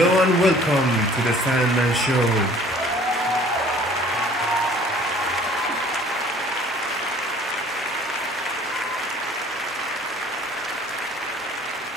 Hello and welcome to the Sandman Show.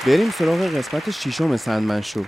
بریم سراغ قسمت ششم سندمن شو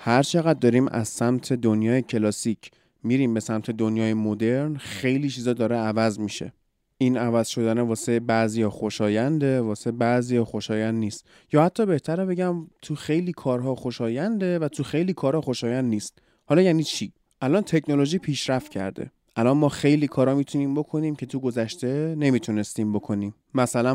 هر چقدر داریم از سمت دنیای کلاسیک میریم به سمت دنیای مدرن خیلی چیزا داره عوض میشه این عوض شدن واسه بعضی خوشاینده واسه بعضی خوشایند نیست. یا حتی بهتره بگم تو خیلی کارها خوشاینده و تو خیلی کارها خوشایند نیست. حالا یعنی چی؟ الان تکنولوژی پیشرفت کرده. الان ما خیلی کارا می‌تونیم بکنیم که تو گذشته نمی‌تونستیم بکنیم. مثلا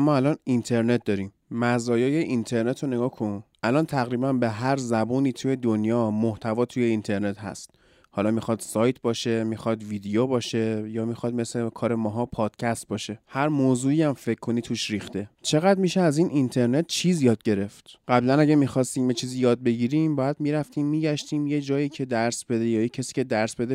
ما الان اینترنت داریم. مزایای اینترنت رو نگاه کن. الان تقریبا به هر زبونی توی دنیا محتوا توی اینترنت هست. حالا می‌خواد سایت باشه می‌خواد ویدیو باشه یا می‌خواد مثل کار ماها پادکست باشه. هر موضوعی هم فکر کنی توش ریخته. چقدر میشه از این اینترنت چیز یاد گرفت؟ قبلا اگه می‌خواستیم یه چیزی یاد بگیریم باید می‌رفتیم میگشتیم یه جایی که درس بده یا یه کسی که درس بده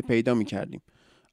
پیدا می‌کردیم.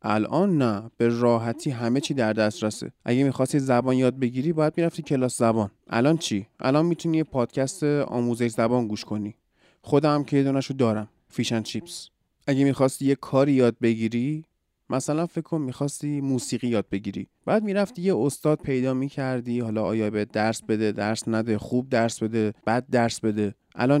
الان نه به راحتی همه چی در دسترسه. اگه می‌خواستی زبان یاد بگیری باید می‌رفتی کلاس زبان. الان چی؟ الان می‌تونی یه پادکست آموزش زبان گوش کنی. خودم که یه دارم. Fish and Chips اگه می‌خواستی یه کاری یاد بگیری مثلا فکر کن می‌خواستی موسیقی یاد بگیری. بعد می‌رفتی یه استاد پیدا می‌کردی حالا آیا بهت درس بده درس نده خوب درس بده بعد درس بده. الان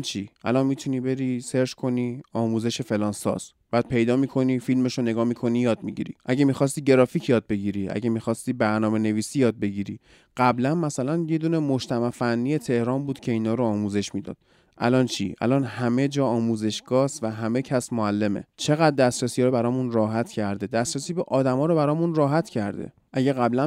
چی؟ الان می‌تونی بری search کنی آموزش فلان ساز. بعد پیدا می‌کنی فیلمش رو نگاه می‌کنی یاد می‌گیری. اگه می‌خواستی گرافیک یاد بگیری اگه می‌خواستی برنامه نویسی یاد بگیری. قبلا مثلا یه دونه مجتمع فنی تهران بود که اینا رو آموزش می‌داد. الان چی؟ الان همه جا آموزشگاه و همه کس معلمه. چقدر دسترسی رو برامون راحت کرده. دسترسی به آدما رو برامون راحت کرده. اگه قبلا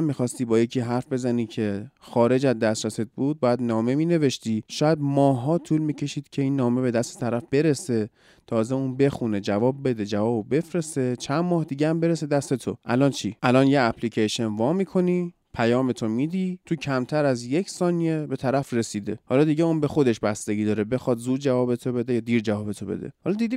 می‌خواستی با یکی حرف بزنی که خارج از دسترست بود باید نامه مینوشتی. شاید ماها طول می‌کشید که این نامه به دست طرف برسه. تازه اون بخونه جواب بده جواب بفرسته. چند ماه دیگه هم برسه دست تو. الان چی؟ الان یه اپلیکیشن وا می‌کنی؟ پیام تو میدی تو کمتر از یک ثانیه به طرف رسیده. حالا دیگه اون به خودش بستگی داره بخواد زود جواب تو بده یا دیر جواب تو بده. حالا دیدی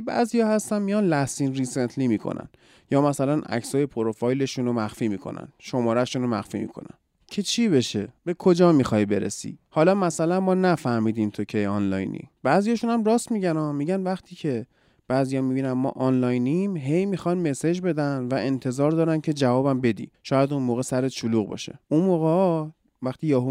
بعضیا هستن میان لسین ریسنتلی می‌کنن یا مثلا عکسای پروفایلشون رو مخفی می‌کنن شمارهشون رو مخفی می‌کنن. که چی بشه؟ به کجا می‌خوای برسی؟ حالا مثلا ما نفهمیدیم تو که آنلاینی. بعضیاشون هم راست میگن میگن وقتی که بعضیا می‌بینن ما آنلاینیم هی می‌خوان message بدن و انتظار دارن که جوابم بدی. شاید اون موقع سرت شلوغ باشه. اون موقع وقتی یاهو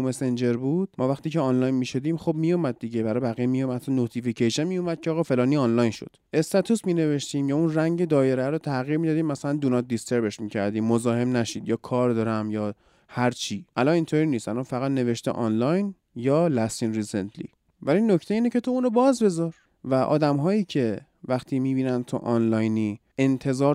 مسنجر بود ما وقتی که آنلاین می‌شدیم خب میومد دیگه. برای بقیه میومد تو notification میومد که آقا فلانی آنلاین شد. status می نوشتیم یا اون رنگ دایره رو تغییر می‌دادیم. مثلا do not disturb ش می‌کردیم. مزاحم نشید. یا کار دارم یا هر چی. الان اینطوری نیست. الان فقط نوشته آنلاین یا لستین ریسنتلی ولی نکته اینه که تو اونو باز بذار. و آدم هایی که وقتی می‌بینن تو آنلاینی انتظار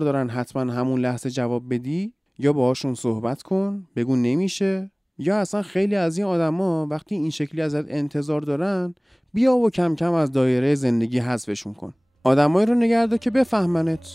دارن حتما همون لحظه جواب بدی یا باهاشون صحبت کن بگو نمیشه یا اصلا خیلی از این آدما وقتی این شکلی ازت انتظار دارن بیا و کم کم از دایره زندگی حذفشون کن. آدمایی رو نگرده که بفهمنت.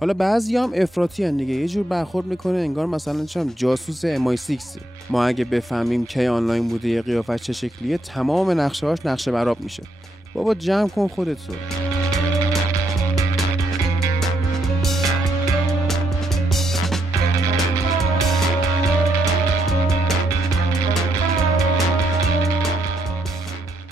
حالا بعضی هم افراطی هن دیگه یه جور برخورد می‌کنه انگار مثلا چم جاسوس امای 6 ما اگه بفهمیم کی آنلاین بوده یه قیافش چه شکلیه تمام نقشه هاش نقشه براب میشه. بابا جمع کن خودت رو.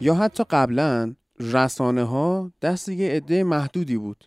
یا حتی قبلا رسانه ها دست یه عده محدودی بود.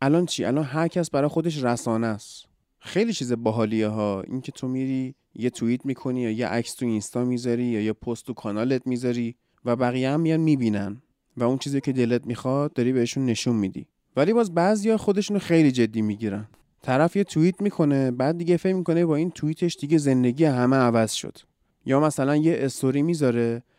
الان چی؟ الان هر کس برای خودش رسانه است. خیلی چیز باحالیه ها اینکه تو میری یه توییت می‌کنی یا یه عکس تو اینستا می‌ذاری یا یه پست تو کانالت می‌ذاری و بقیه هم میان می‌بینن. و اون چیزی که دلت می‌خواد داری بهشون نشون میدی. ولی باز بعضیا خودشونو خیلی جدی می‌گیرن. طرف یه توییت می‌کنه بعد دیگه فکر می‌کنه با این توییتش دیگه زندگی همه عوض شد. یا مثلا یه استوری می‌ذاره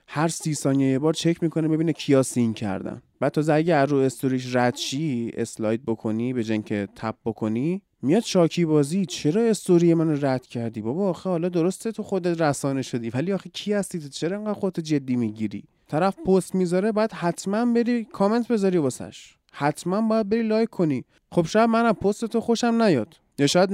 هر سی ثانیه یه بار چک می‌کنه ببینه کیا seen کردن. بعد تا اگه رو استوریش رد شی slide بکنی به جن که tap بکنی میاد شاکی بازی. چرا استوری منو رد کردی؟ بابا آخه حالا درسته تو خودت رسانه شدی. ولی آخه کی هستی؟ تو چرا انقدر خودت جدی می‌گیری؟ طرف پست می‌ذاره بعد حتما بری کامنت بذاری واسش. حتما باید بری like کنی. خب شاید منم پست تو خوشم نیاد. یا شاید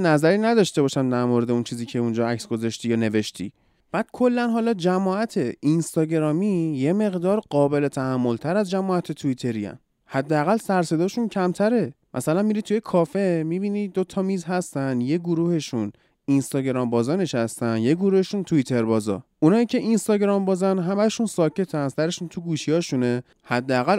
نظری نداشته باشم در مورد اون چیزی که اونجا عکس گذاشتی یا نوشتی. بعد کلا حالا جماعت اینستاگرامی یه مقدار قابل تحملتر از جماعت توییتری. حداقل سرصداشون کمتره. مثلا میری توی کافه می‌بینی دو تا میز هستن یه گروهشون. اینستاگرام بازا نشستن یه گروهشون توییتر بازا. اونایی که اینستاگرام بازن همشون ساکتن سرشون تو گوشیاشونه. حداقل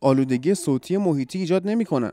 آلودگی صوتی محیطی ایجاد نمی‌کنن.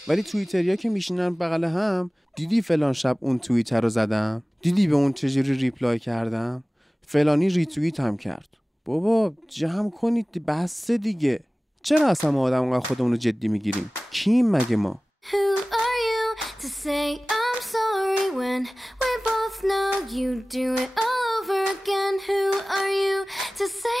ولی توییتریا که میشینن بغل هم دیدی فلان شب اون توییتر رو زدم؟ دیدی به اون چجوری ریپلای کردم؟ فلانی ریتوییت هم کرد. بابا جمع کنید بس دیگه. چرا اصلا ما آدم خودمون رو جدی می‌گیریم؟ کیم مگه ما؟ Who are you to say I'm sorry when we both know you do it over again? Who are you to say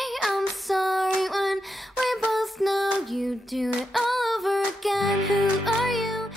I'm sorry when we both know you do it over again? Who are you?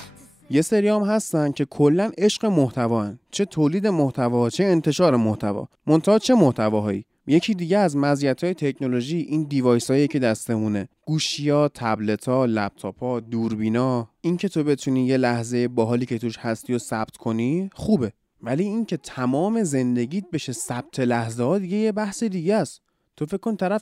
یه سری هم هستن که کلا عشق محتوا چه تولید محتوا چه انتشار محتوا منتها چه محتواهایی یکی دیگه از مزیت‌های تکنولوژی این دیوایس هایی که دستمونه. گوشیا، تبلت ها، لپتاپ ها، دوربینا. این که تو بتونی یه لحظه باحالی که توش هستی و ثبت کنی خوبه. ولی این که تمام زندگیت بشه ثبت لحظه ها دیگه یه بحث دیگه است. تو فکر کن طرف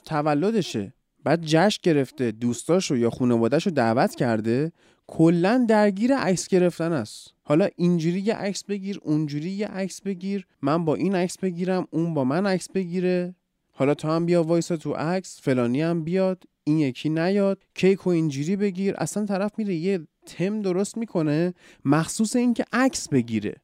تولدشه. بعد جشن گرفته دوستاشو یا خانوادهشو دعوت کرده کلا درگیر عکس گرفتن است. حالا اینجوری یه عکس بگیر اونجوری یه عکس بگیر من با این عکس بگیرم اون با من عکس بگیره. حالا تو هم بیا وایسا تو عکس فلانی هم بیاد این یکی نیاد کیک و اینجوری بگیر. اصلا طرف میره یه تم درست می‌کنه مخصوص اینکه عکس بگیره.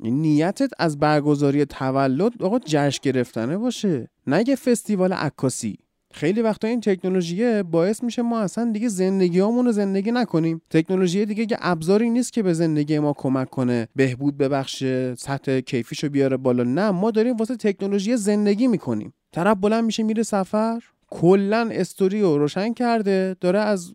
یعنی نیتت از برگزاری تولد آقا جشن گرفتنه باشه. نه یه فستیوال عکاسی. خیلی وقتا این تکنولوژیه باعث میشه ما اصلا دیگه زندگیامون رو زندگی نکنیم. تکنولوژی دیگه یه ابزاری نیست که به زندگی ما کمک کنه بهبود ببخشه سطح کیفیشو بیاره بالا. نه ما داریم واسه تکنولوژی زندگی می‌کنیم. طرف بلند میشه میره سفر کلا استوری رو روشن کرده داره از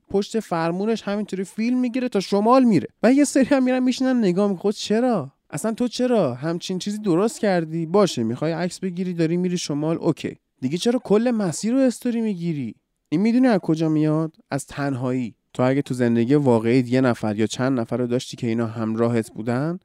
پشت فرمونش همینطوری فیلم می‌گیره تا شمال میره. و یه سری هم میرن میشینن نگاه می‌کنن چرا؟ اصلا تو چرا؟ همچین چیزی درست کردی؟ باشه می‌خوای عکس بگیری داری میری شمال اوکی. دیگه چرا کل مسیر رو استوری می‌گیری؟ این می‌دونی از کجا میاد؟ از تنهایی. تو اگه تو زندگی واقعی یه نفر یا چند نفر رو داشتی که اینا همراهت بودن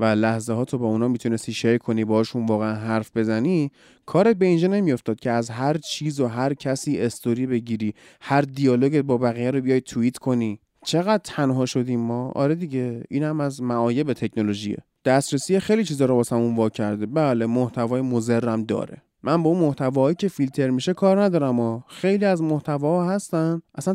و لحظه ها تو با اونا می‌تونستی شیر کنی باشون واقعا حرف بزنی کارت به اینجا نمیافتاد که از هر چیز و هر کسی استوری بگیری هر دیالوگت با بقیه رو بیای توییت کنی. چقدر تنها شدیم ما؟ آره دیگه اینم از معایب تکنولوژیه. دسترسی خیلی چیزا رو واسمون وا کرده. بله محتوای مضرم داره. من با اون محتوایی که فیلتر میشه کار ندارم و خیلی از محتواها هستن. اصلا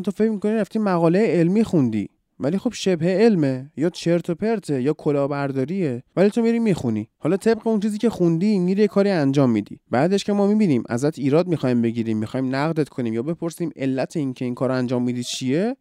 تو فکر می‌کنی رفتی مقاله علمی خوندی؟ ولی خب شبه علمه. یا چرت و پرته یا کلاهبرداریه. ولی تو میری می‌خونی. حالا طبق اون چیزی که خوندی میری یه کاری انجام میدی. بعدش که ما می‌بینیم ازت ایراد می‌خوایم بگیریم می‌خوایم نقدت کنیم یا بپرسیم علت این که این کار انجام میدی چیه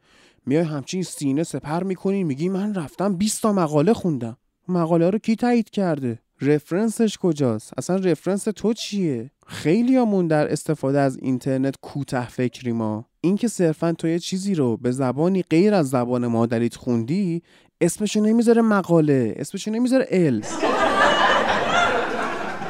میای همچین سینه سپر می‌کنی میگی من رفتم 20 تا مقاله خوندم. مقاله رو کی تایید کرده؟ رفرنسش کجاست؟ اصلا رفرنس تو چیه؟ خیلی همون در استفاده از اینترنت کوته فکری ما. اینکه صرفا تو یه چیزی رو به زبانی غیر از زبان مادریت خوندی اسمشو نمی‌ذاره مقاله اسمشو نمی‌ذاره علم.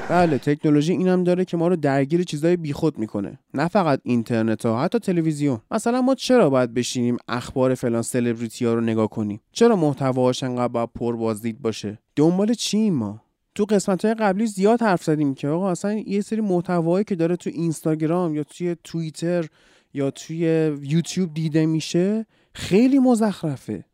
بله تکنولوژی اینم داره که ما رو درگیر چیزای بیخود می‌کنه. نه فقط اینترنت ها حتی تلویزیون. مثلا ما چرا باید بشینیم اخبار فلان سلبریتی ها رو نگاه کنیم؟ چرا محتواش انقدر باید پر بازدید باشه؟ دنبال چی ما؟ تو قسمت های قبلی زیاد حرف زدیم که آقا اصلا یه سری محتوایی که داره تو اینستاگرام یا توی توییتر یا توی یوتیوب دیده میشه خیلی مزخرفه.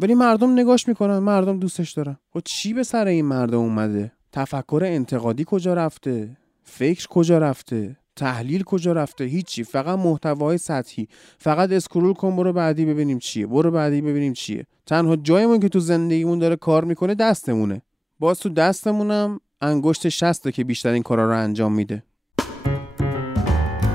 ولی مردم نگاش می‌کنن مردم دوستش دارن. و چی به سر این مردم اومده؟ تفکر انتقادی کجا رفته؟ فکر کجا رفته؟ تحلیل کجا رفته؟ هیچی فقط محتوای سطحی. فقط اسکرول کن برو بعدی ببینیم چیه. برو بعدی ببینیم چیه. تنها جایمون که تو زندگیمون داره کار می‌کنه دستمونه. باز تو دستمونم انگشت شسته که بیشتر این کارا رو انجام میده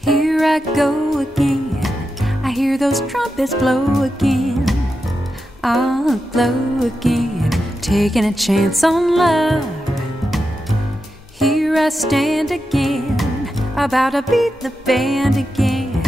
Here I go again. I hear those trumpets blow again. I'll blow again, taking a chance on love. Here I stand again, about to beat the band again.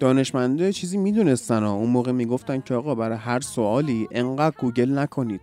دانشمنده چیزی می‌دونستن ها اون موقع می‌گفتن که آقا برای هر سوالی انقدر گوگل نکنید.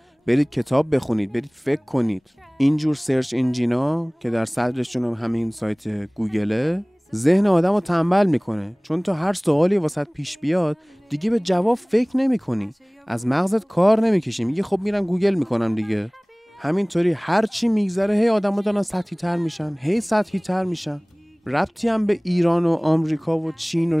برید کتاب بخونید برید فکر کنید. اینجور search engine ا که در صدرشون هم همین سایت گوگله ذهن آدم رو تنبل می‌کنه. چون تو هر سوالی واست پیش بیاد دیگه به جواب فکر نمی‌کنی. از مغزت کار نمی‌کشی. میگه خب میرم گوگل می‌کنم دیگه. همینطوری هر چی میگذره هی آدما دارن سطحی تر میشن هی سطحی تر میشن. ربطی هم به ایران و آمریکا و چین و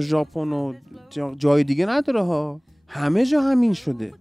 ژاپن و جا- جای دیگه نداره ها. همه جا همین شده.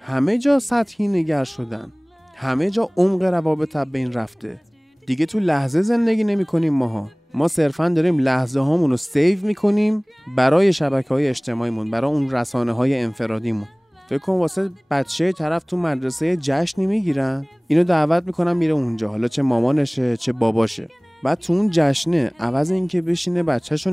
همه جا سطحی نگر شدن. همه جا عمق روابط به این رفته. دیگه تو لحظه زندگی نمی کنیم ماها. ما صرفا داریم لحظه هامون رو سیو می‌کنیم برای شبکه های اجتماعیمون برای اون رسانه های انفرادیمون. فکر کن واسه بچه طرف تو مدرسه جشنی می‌گیرن. اینو دعوت می‌کنن میره اونجا. حالا چه مامانشه چه باباشه. بعد تو اون جشنه عوض اینکه بشینه بچهش رو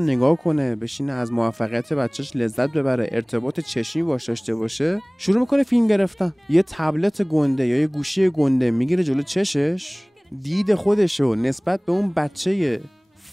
نگاه کنه بشینه از موفقیت بچهش لذت ببره ارتباط چشمی باش داشته باشه شروع می‌کنه فیلم گرفتن. یه تبلت گنده یا یه گوشی گنده می‌گیره جلو چشش. دید خودشو نسبت به اون بچه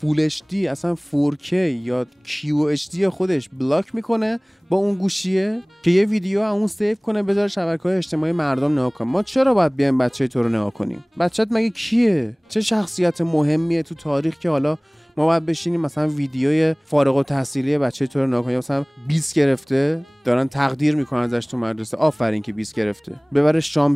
full HD اصلا 4K یا QHD خودش block می‌کنه با اون گوشیه که یه ویدیو اون save کنه بذاره شبکه های اجتماعی مردم نگاه کنن. ما چرا باید بیایم بچه تو رو نگاه کنیم؟ بچت مگه کیه؟ چه شخصیت مهمیه تو تاریخ که حالا ما باید بشینیم مثلا ویدیوی فارغ التحصیلی بچه تو رو نگاه مثلا 20 گرفته دارن تقدیر می‌کنن ازش تو مدرسه. آفرین که 20 گرفته. ببرش شام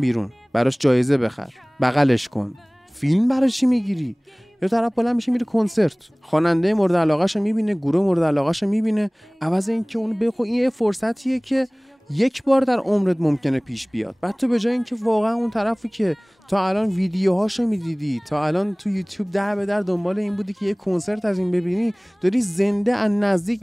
بیرون. براش جایزه بخر. بغلش کن. فیلم برای می‌گیری؟ یا طرف بالا میشه میره کنسرت. خواننده مورد علاقهش می‌بینه گروه مورد علاقهش می‌بینه. عوض اینکه اون بخو این یه فرصتیه که یک بار در عمرت ممکنه پیش بیاد. بعد تو به جای اینکه واقعا اون طرفی که تا الان ویدیوهاشو می‌دیدی تا الان تو یوتیوب در به در دنبال این بودی که یه کنسرت از این ببینی داری زنده از نزدیک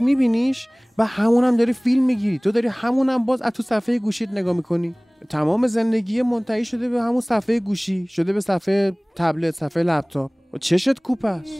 میبینیش و همونم داری فیلم می‌گیری. تو داری همونم باز از تو صفحه گوشیت نگاه می‌کنی. تمام زندگی منتهی شده به همون صفحه گوشی شده به صفحه تبلت صفحه لپتاپ. و چشت کوپ است.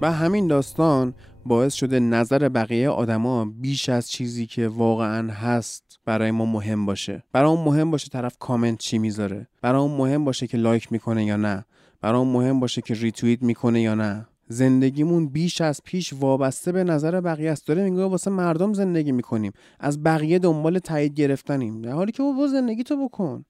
و همین داستان باعث شده نظر بقیه آدما بیش از چیزی که واقعا هست برای ما مهم باشه. برای اون مهم باشه طرف کامنت چی می‌ذاره؟ برای اون مهم باشه که لایک می‌کنه یا نه؟ اون مهم باشه که ریتوییت می‌کنه یا نه. زندگیمون بیش از پیش وابسته به نظر بقیه است. داره میگه واسه مردم زندگی می‌کنیم. از بقیه دنبال تایید گرفتنیم. در حالی که بابا زندگی تو بکن.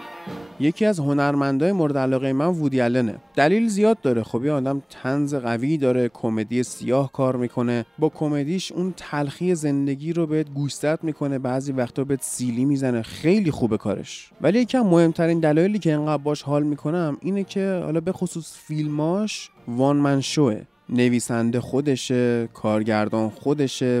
یکی از هنرمندای مورد علاقه من وودی آلنه. دلیل زیاد داره. خب یه آدم طنز قوی داره کمدی سیاه کار می‌کنه. با کمدیش اون تلخی زندگی رو بهت گوشزد می‌کنه بعضی وقتا بهت سیلی می‌زنه. خیلی خوبه کارش. ولی یکم مهمترین دلایلی که انقدر باش حال می‌کنم اینه که حالا به خصوص فیلماش وان من شوه. نویسنده خودشه کارگردان خودشه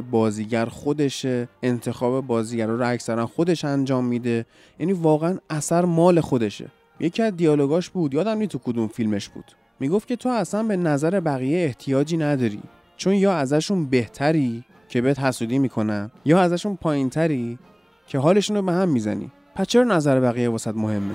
بازیگر خودشه انتخاب بازیگر رو اکثرا خودش انجام میده. یعنی واقعا اثر مال خودشه. یکی از دیالوگاش بود یادم نی تو کدوم فیلمش بود. می‌گفت که تو اصلا به نظر بقیه احتیاجی نداری. چون یا ازشون بهتری که بهت حسودی می‌کنن یا ازشون پایینتری که حالشون رو به هم می‌زنی. پس چرا نظر بقیه واسط مهمه؟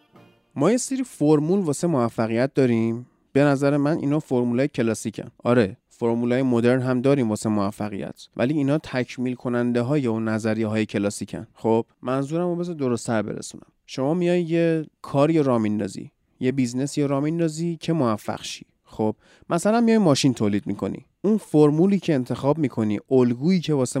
ما یه سری فرمول واسه موفقیت داریم. به نظر من اینا فرمولای کلاسیکن. آره فرمولای مدرن هم داریم واسه موفقیت. ولی اینا تکمیل کننده های اون نظریه های کلاسیکن. خب منظورم رو بذار درست‌تر برسونم. شما میای یه کاری راه میندازی. یه business یا راه میندازی که موفق شی. خب مثلا میای ماشین تولید می‌کنی. اون فرمولی که انتخاب می‌کنی الگویی که واسه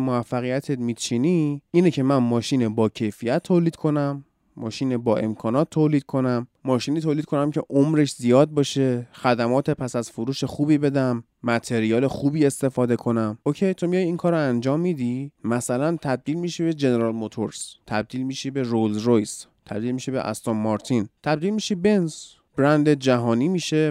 موفقیتت میچینی اینه که من ماشین با کیفیت تولید کنم. ماشین با امکانات تولید کنم. ماشینی تولید کنم که عمرش زیاد باشه خدمات پس از فروش خوبی بدم متریال خوبی استفاده کنم. اوکی تو میای این کار رو انجام میدی؟ مثلا تبدیل میشی به جنرال موتورز تبدیل میشی به رولز رویس تبدیل میشی به استون مارتین تبدیل میشی بنز. برند جهانی میشه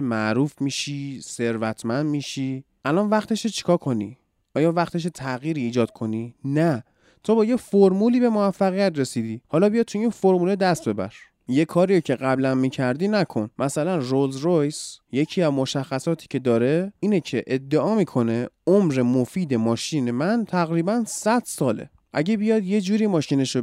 معروف میشی ثروتمند میشی. الان وقتشه چیکار کنی؟ آیا وقتشه تغییری ایجاد کنی؟ نه. تو با یه فرمولی به موفقیت رسیدی. حالا بیا تو این فرمول دست ببر. یه کاری که قبلا می‌کردی نکن. مثلا رولز رویس یکی از مشخصاتی که داره اینه که ادعا می‌کنه عمر مفید ماشین من تقریبا 100 ساله. اگه بیاد یه جوری ماشینش رو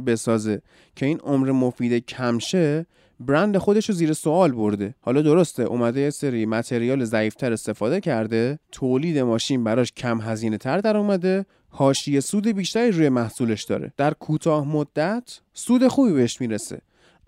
بسازه که این عمر مفید کم شه برند خودش رو زیر سوال برده. حالا درسته اومده یه سری متریال ضعیفتر استفاده کرده تولید ماشین براش کم هزینه تر در اومده. حاشیه سود بیشتری روی محصولش داره. در کوتاه مدت سود خوبی بهش می‌رسه.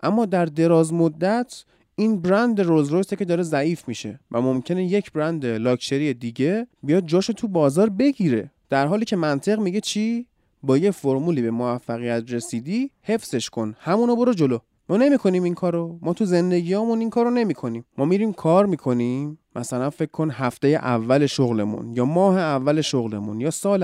اما در دراز مدت این برند رولز رویسه که داره ضعیف میشه و ممکنه یک برند لاکچری دیگه بیاد جاشو تو بازار بگیره. در حالی که منطق میگه چی؟ با یه فرمولی به موفقیت رسیدی حفظش کن. همونو برو جلو. ما نمی‌کنیم این کارو. ما تو زندگیامون این کارو نمی‌کنیم. ما میریم کار می‌کنیم. مثلا فکر کن هفته اول شغلمون یا ماه اول شغلمون یا سال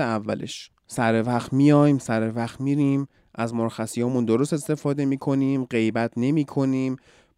اولش. سر وقت میایم سر وقت میریم. از مرخصیامون درست استفاده می‌کنیم غیبت نمی‌کنیم.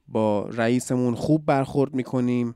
با رئیسمون خوب برخورد می‌کنیم.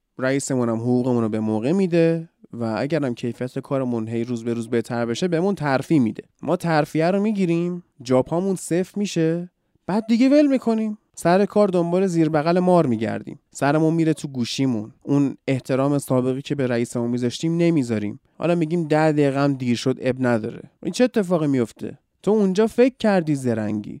رئیسمون هم حقوقمون رو به موقع میده و اگرم کیفیت کارمون هی روز به روز بهتر بشه بهمون ترفی میده. ما ترفیه رو می‌گیریم. جاپامون صفر میشه. بعد دیگه ول می‌کنیم. سر کار دنبال زیر بغل مار میگردیم. سرمون میره تو گوشیمون. اون احترام سابقی که به رئیسمون میذاشتیم نمی‌ذاریم. حالا میگیم ده دقیقه هم دیر شد اب نداره. این چه اتفاقی میفته تو اونجا فکر کردی زرنگی.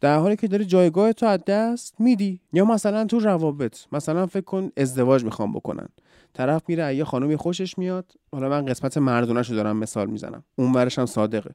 در حالی که داری جایگاه تو از دست میدی. یا مثلا تو روابط. مثلا فکر کن ازدواج می‌خوام بکنن. طرف میره یه خانومی خوشش میاد. حالا من قسمت مردونهشو دارم مثال می‌زنم. اون ورش هم صادقه.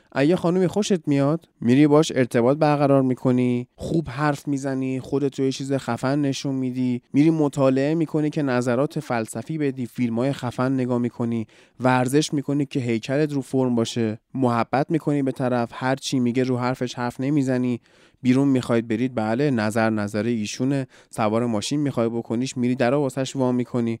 یه خانومی خوشت میاد میری باش ارتباط برقرار می‌کنی خوب حرف می‌زنی خودت رو یه چیز خفن نشون میدی میری مطالعه می‌کنی که نظرات فلسفی بدی فیلم های خفن نگاه می‌کنی ورزش می‌کنی که هیکلت رو فرم باشه محبت می‌کنی به طرف هر چی میگه رو حرفش حرف نمی‌زنی. بیرون می‌خواید برید بله نظر نظر ایشونه سوار ماشین می‌خوای بکنیش میری در واسش وا می‌کنی.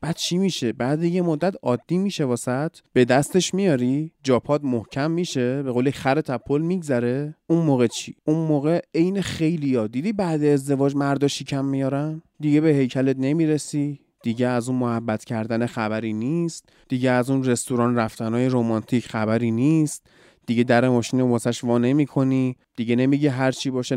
بعد چی میشه؟ بعد یه مدت عادی میشه واسط به دستش میاری جاپات محکم میشه به قول خر تپل میگذره. اون موقع چی؟ اون موقع عین خیلی ها. دیدی بعد ازدواج مردا شیکم میارن؟ دیگه به هیکلت نمی‌رسی. دیگه از اون محبت کردن خبری نیست. دیگه از اون رستوران رفتنهای رمانتیک خبری نیست. دیگه در ماشین واسش وا نمی کنی دیگه نمیگی هر چی باشه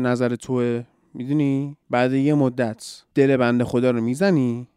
نظر توه. می‌دونی؟ بعد یه مدت دل بنده خدا رو می‌زنی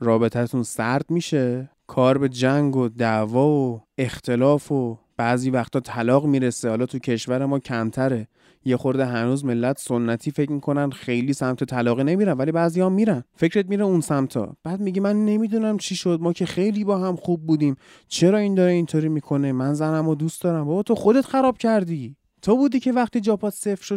رابطتون سرد میشه. کار به جنگ و دعوا و اختلاف و بعضی وقتا طلاق می‌رسه. حالا تو کشور ما کمتره. یه خورده هنوز ملت سنتی فکر می‌کنن خیلی سمت طلاق نمیرن ولی بعضی هم میرن. فکرت میره اون سمتا. بعد میگی من نمی‌دونم چی شد. ما که خیلی با هم خوب بودیم. چرا این داره اینطوری می‌کنه؟ من زنم و دوست دارم. بابا تو خودت خراب کردی. تو بودی که وقتی جاپات صفر شد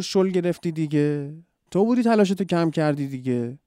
شل گرفتی دیگه. تو بودی تلاشتو کم کردی دیگه.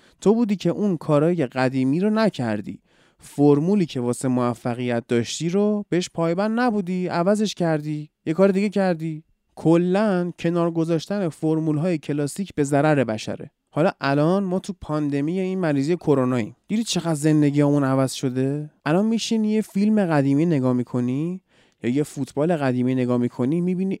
تو بودی که اون کارای قدیمی رو نکردی. فرمولی که واسه موفقیت داشتی رو بهش پایبند نبودی. عوضش کردی. یه کار دیگه کردی. کلا کنار گذاشتن فرمول های کلاسیک به ضرر بشره. حالا الان ما تو پاندمی این مریضی کروناییم دیدی چقدر زندگیامون عوض شده؟ الان میشینی یه فیلم قدیمی نگاه می‌کنی یا یه فوتبال قدیمی نگاه می‌کنی می‌بینی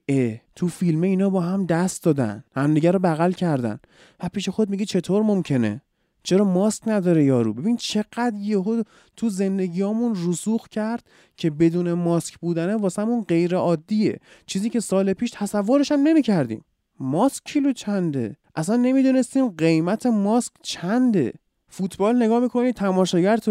اه تو فیلم اینا با هم دست دادن همدیگه رو بغل کردن. و پیش خود میگی چطور ممکنه؟ چرا ماسک نداره یارو؟ ببین چقدر یهو تو زندگیامون رسوخ کرد که بدون ماسک بودنه واسمون غیر عادیه. چیزی که سال پیش تصورش هم نمی‌کردیم. ماسک کیلو چنده؟ اصلا نمی‌دونستیم قیمت ماسک چنده. فوتبال نگاه می‌کنی تماشاگر تو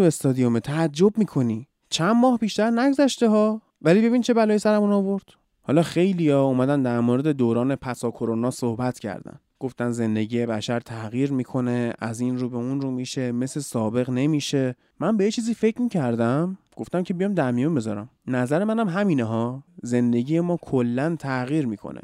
استادیومه تعجب می‌کنی. چند ماه بیشتر نگذشته ها ولی ببین چه بلایی سرمون آورد. حالا خیلی ها اومدن در مورد دوران پسا کرونا صحبت کردن. گفتن زندگی بشر تغییر می‌کنه از این رو به اون رو میشه مثل سابق نمیشه. من به یه چیزی فکر می‌کردم گفتم که بیام در میون بذارم. نظر منم همینه ها زندگی ما کلا تغییر می‌کنه.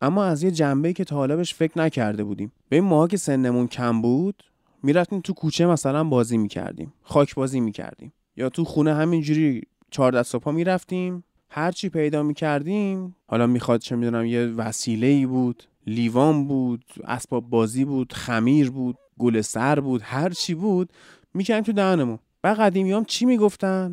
اما از یه جنبه که تا حالا بهش فکر نکرده بودیم. به این ماها که سنمون کم بود می‌رفتیم تو کوچه مثلا بازی می‌کردیم خاک بازی می‌کردیم. یا تو خونه همینجوری چهار دست پا می‌رفتیم. هر چی پیدا می‌کردیم حالا می‌خواد چه می‌دونم یه وسیله ای بود لیوان بود اسباب بازی بود خمیر بود گل سر بود هر چی بود می‌کنیم تو دهنمون. و قدیمیام چی می‌گفتن؟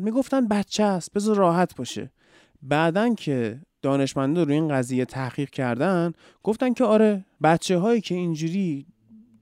می‌گفتن بچه است بذار راحت باشه. بعدن که دانشمندا روی این قضیه تحقیق کردن گفتن که آره بچه هایی که اینجوری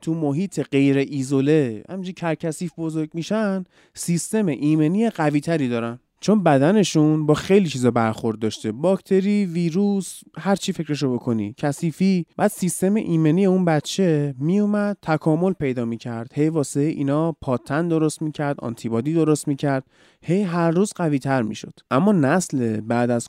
تو محیط غیر ایزوله همینجوری کرکسیف بزرگ میشن سیستم ایمنی قوی تری دارن. چون بدنشون با خیلی چیزا برخورد داشته. باکتری ویروس هر چی فکرشو بکنی. کثیفی بعد سیستم ایمنی اون بچه میومد تکامل پیدا می‌کرد. هی واسه اینا پاتن درست می‌کرد آنتیبادی درست می‌کرد. هی هر روز قوی تر می‌شد. اما نسل بعد از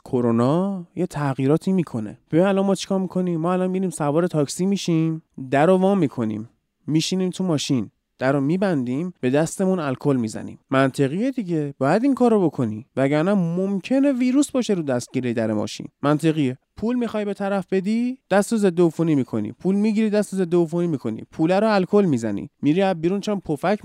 کرونا یه تغییراتی می‌کنه. ببین الان ما چیکار می‌کنیم؟ ما الان میریم سوار تاکسی میشیم در وام می‌کنیم. میشینیم تو ماشین. در رو میبندیم به دستمون الکل می‌زنیم. منطقیه دیگه. باید این کارو بکنی. وگرنه ممکنه ویروس باشه رو دستگیره در ماشین. منطقیه. پول می‌خوای به طرف بدی دستو ضد عفونی می‌کنی. پول می‌گیری دستو ضد عفونی می‌کنی. پول رو الکل می‌زنی. میری از بیرون چون پفک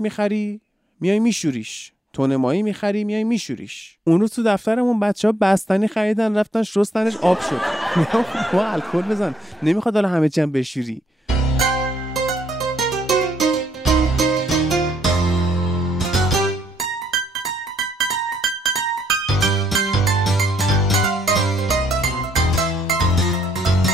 می‌خری میای میشوریش. تون مایی می‌خری میای میشوریش. اون روز تو دفترمون بچه ها بستنی خریدن رفتن شستنش آب شد. با الکل بزن. نمی‌خواد حالا همه چی هم بشوری.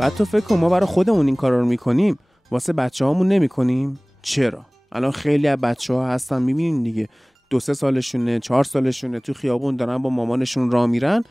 بعد تو فکر کن ما برای خودمون این کارا رو می‌کنیم واسه بچه هامون نمی‌کنیم. چرا؟ الان خیلی از بچه ها هستن می‌بینین دیگه. دو سه سالشونه چهار سالشونه تو خیابون دارن با مامانشون را میرن.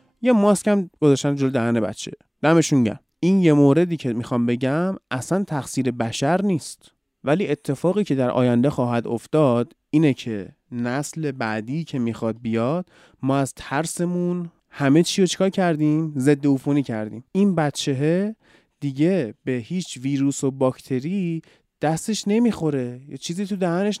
یه ماسک هم گذاشتن جلو دهن بچه. دمشون گرم. این یه موردی که می‌خوام بگم اصلا تقصیر بشر نیست. ولی اتفاقی که در آینده خواهد افتاد اینه که نسل بعدی که می‌خواد بیاد ما از ترسمون همه چی رو چیکار کردیم؟ ضد عفونی کردیم. این بچهه دیگه به هیچ ویروس و باکتری دستش نمی‌خوره. یا چیزی تو دهنش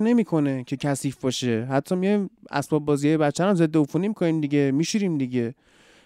نمی‌کنه که کثیف باشه. حتی میایم اسباب بازی بچه هم ضد عفونی می‌کنیم دیگه. میشوریم دیگه.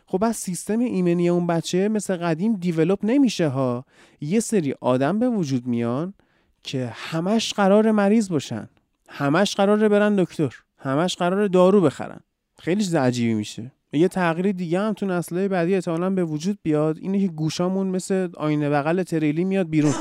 خب بس سیستم ایمنی اون بچه مثل قدیم دیولپ نمیشه ها. یه سری آدم به وجود میان که همش قرار مریض باشن. همش قراره برن دکتر. همش قرار دارو بخرن. خیلی چیز عجیبی میشه. یه تغییر دیگه هم تو نسلهای بعدی احتمالاً به وجود بیاد اینه که گوشامون مثل آینه بغل تریلی میاد بیرون.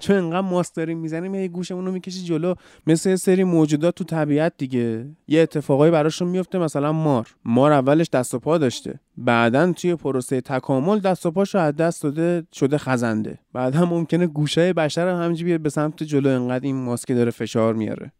چون انقدر ماست داریم می‌زنیم یه گوشمون رو می‌کشی جلو مثل سری موجودات تو طبیعت دیگه. یه اتفاقایی براشون میفته مثلا مار. مار اولش دست و پا داشته. بعدا توی پروسه تکامل دست و پاشو از دست داده شده خزنده. بعدا ممکنه گوشای بشر هم همینجوری به سمت جلو انقدر این ماسک داره فشار میاره.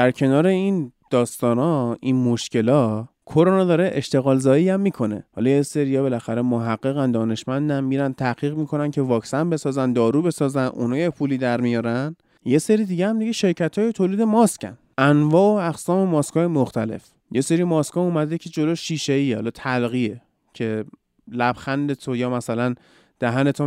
در کنار این داستانا این مشکلا کرونا داره اشتغال زایی هم می‌کنه. حالا یه سریا بالاخره محققن دانشمندن میرن تحقیق می‌کنن که واکسن بسازن دارو بسازن اونا یه پولی در میارن. یه سری دیگه هم دیگه شرکت های تولید ماسکن. انواع و اقسام ماسک های مختلف. یه سری ماسک ها اومده که جلو شیشه ای حالا تلقیه که لبخند تو یا مثلا دهن تو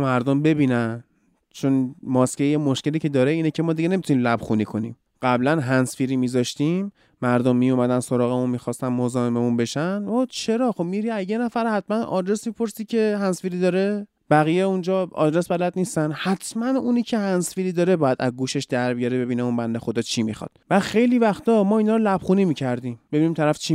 مردم ببینن. چون ماسکه یه مشکلی که داره اینه که ما دیگه نمی‌تونیم لب خونی کنیم. قبلا هنس فری میذاشتیم. مردم می اومدن سراغمون می‌خواستن مزاحممون بشن. او چرا؟ خب میری یه نفر حتما آدرس می‌پرسی که هنس فری داره. بقیه اونجا آدرس بلد نیستن. حتما اونی که هنس فری داره باید از گوشش در بیاره ببینه اون بنده خدا چی می‌خواد. و خیلی وقتا ما اینا رو لبخونی می‌کردیم. ببینیم طرف چی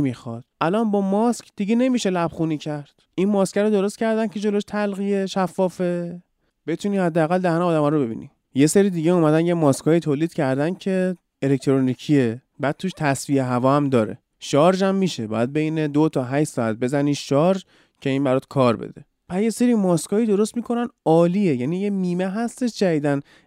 می‌خواد. الان با ماسک دیگه نمیشه لبخونی کرد. این ماسک رو درست کردن که جلوش تلقیه شفافه. بتونی حداقل دهن آدما رو ببینی. یه سری دیگه اومدن یه ماسکای تولید کردن که الکترونیکیه. بعد توش تصفیه هوا هم داره. شارژ هم میشه. باید بین دو تا 8 ساعت بزنی شارژ که این برات کار بده. بعد یه سری ماسکایی درست می‌کنن عالیه. یعنی یه میمه هستش جدیدن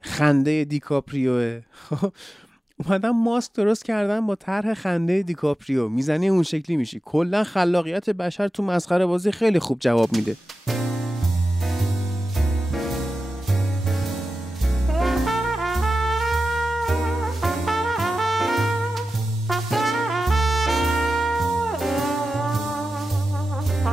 خنده دیکاپریوه خب اومدن ماسک درست کردن با طرح خنده دیکاپریو. می‌زنی اون شکلی میشی. کلا خلاقیت بشر تو مسخره بازی خیلی خوب جواب میده.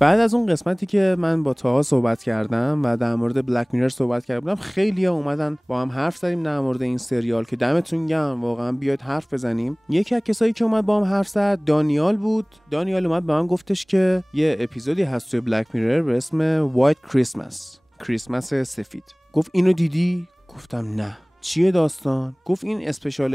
بعد از اون قسمتی که من با تاها صحبت کردم و در مورد بلک مینر صحبت کرده بودم خیلی ها اومدن با هم حرف زدیم در مورد این سریال که دمتون گرم واقعا بیاید حرف بزنیم. یکی از کسایی که اومد با هم حرف زد دانیال بود. دانیال اومد به من گفتش که یه اپیزودی هست توی بلک میرر به اسم وایت کریسمس کریسمس سفید. گفت اینو دیدی؟ گفتم نه. چیه داستان؟ گفت این اسپشال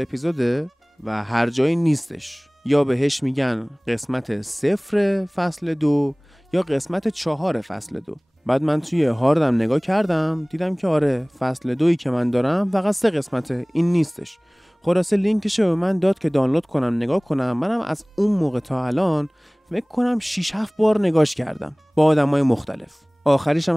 اپیزوده و هر جایی نیستش. یا بهش میگن قسمت صفر فصل دو یا قسمت چهار فصل دو. بعد من توی هاردم نگاه کردم دیدم که آره فصل دویی که من دارم فقط سه قسمته این نیستش. خلاصه لینکش به من داد که دانلود کنم نگاه کنم. منم از اون موقع تا الان فکر کنم 6 7 بار نگاش کردم با آدمای مختلف. آخریش هم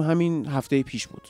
همین هفته پیش بود.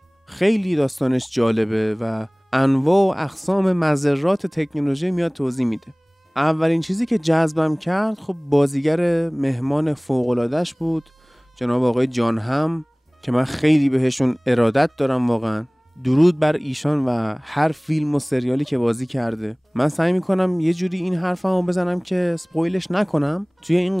خیلی داستانش جالبه و انواع و اقسام مذرات تکنولوژی میاد توضیح میده. اولین چیزی که جذبم کرد خب بازیگر مهمان فوقلادش بود جناب آقای جان هم که من خیلی بهشون ارادت دارم واقعا. درود بر ایشان و هر فیلم و سریالی که بازی کرده. من سعی می‌کنم یه جوری این حرفمو بزنم که سپویلش نکنم. توی این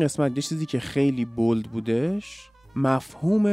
قسمت یه چیزی که خیلی بولد بودش مفهوم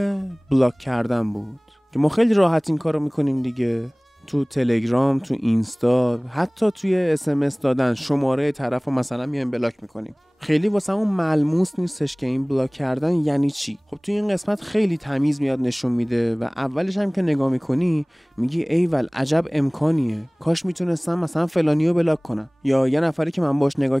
بلاک کردن بود. که ما خیلی راحت این کارو می‌کنیم دیگه. تو تلگرام تو اینستا حتی توی SMS دادن شماره طرف رو مثلا میایم block می‌کنیم. خیلی واسه اون ملموس نیستش که این block کردن یعنی چی؟ خب توی این قسمت خیلی تمیز میاد نشون میده و اولش هم که نگاه می‌کنی میگی ایول عجب امکانیه. کاش می‌تونستم مثلا فلانیو block کنم. یا یه نفری که من باش نگاه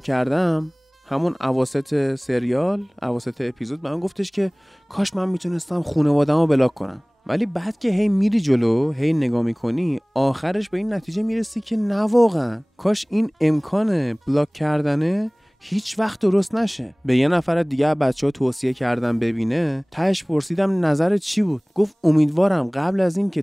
کردم همون اواسط سریال اواسط اپیزود به من گفتش که کاش من می‌تونستم خانواده‌مو block کنم. ولی بعد که هی میری جلو هی نگاه می‌کنی آخرش به این نتیجه می‌رسی که نه واقعا. کاش این امکان block کردنه هیچ وقت درست نشه. به یه نفر دیگه بچه ها توصیه کردم ببینه تهش پرسیدم نظر چی بود؟ گفت امیدوارم قبل از این که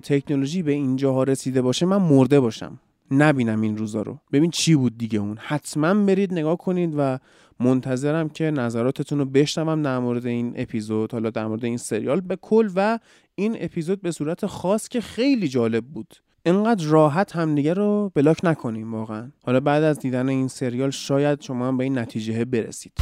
تکنولوژی به اینجاها رسیده باشه من مرده باشم. نبینم این روزا رو. ببین چی بود دیگه اون. حتما برید نگاه کنید و منتظرم که نظراتتون رو بشنوم در مورد این اپیزود حالا در مورد این سریال به کل و این اپیزود به صورت خاص که خیلی جالب بود. اینقدر راحت همدیگه رو بلاک نکنیم واقعا. حالا بعد از دیدن این سریال شاید شما هم به این نتیجه برسید.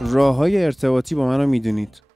راه های ارتباطی با من رو می‌دونید.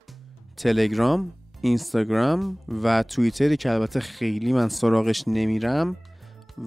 تلگرام اینستاگرام و توییتری که البته خیلی من سراغش نمیرم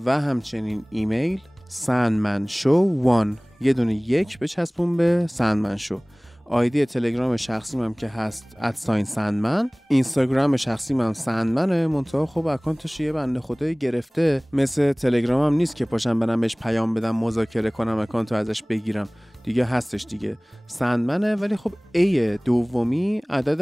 و همچنین ایمیل سندمن شو وان یه دونه یک بچسبون به سندمن شو آیدی تلگرام شخصی هم که هست ادساین سندمن. اینستاگرام شخصی من سندمنه. منتها خب اکانتش یه بنده خدایی گرفته. مثل تلگرام هم نیست که پاشم برم بهش پیام بدم مذاکره کنم اکانت رو ازش بگیرم. دیگه هستش دیگه. سندمنه ولی خب ای دومی عدد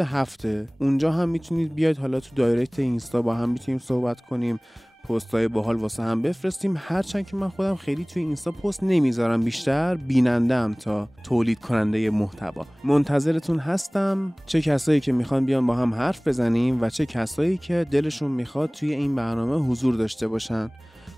هفته اونجا هم می‌تونید بیاید. حالا تو دایرکت اینستا با هم می‌تونیم صحبت کنیم. پست های باحال واسه هم بفرستیم. هرچند که من خودم خیلی توی اینستا پست نمی‌ذارم. بیشتر بینندم تا تولید کننده محتوا. منتظرتون هستم. چه کسایی که می‌خوان بیان با هم حرف بزنیم و چه کسایی که دلشون می‌خواد توی این برنامه حضور داشته باشن.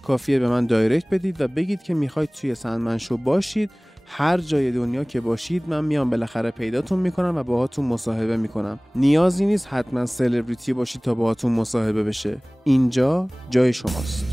کافیه به من دایرکت بدید و بگید که می‌خواید توی سندمن شو باشید. هر جای دنیا که باشید من میام بالاخره پیداتون می‌کنم و باهاتون مصاحبه می‌کنم. نیازی نیست حتما سلبریتی باشید تا باهاتون مصاحبه بشه. اینجا جای شماست.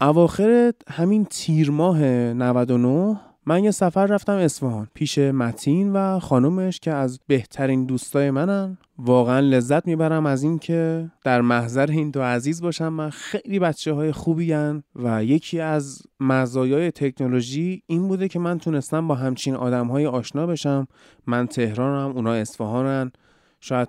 اواخر همین تیر ماه 99 من یه سفر رفتم اصفهان. پیش متین و خانومش که از بهترین دوستای منن. واقعا لذت می‌برم از اینکه در محضر این دو عزیز باشم. من خیلی بچه های خوبی هن و یکی از مزایای تکنولوژی این بوده که من تونستم با همچین آدم های آشنا بشم. من تهرانم اونا اصفهانن. شاید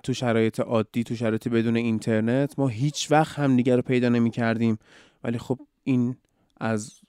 تو شرایط عادی تو شرایط بدون اینترنت ما هیچ وقت همدیگه رو پیدا نمی کردیم ولی خب این از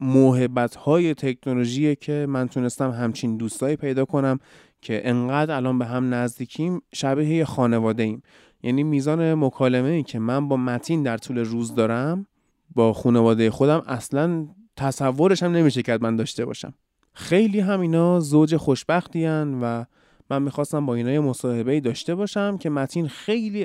موهبت های تکنولوژی که من تونستم همچین دوستایی پیدا کنم که انقدر الان به هم نزدیکیم شبیه یه خانواده ایم یعنی میزان مکالمه ای که من با متین در طول روز دارم با خانواده خودم اصلا تصورش هم نمیشه که من داشته باشم. خیلی هم اینا زوج خوشبختی و من می‌خواستم با اینا یه مصاحبه داشته باشم که متین خیلی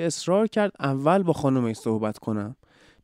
اصرار کرد اول با خانمش صحبت کنم.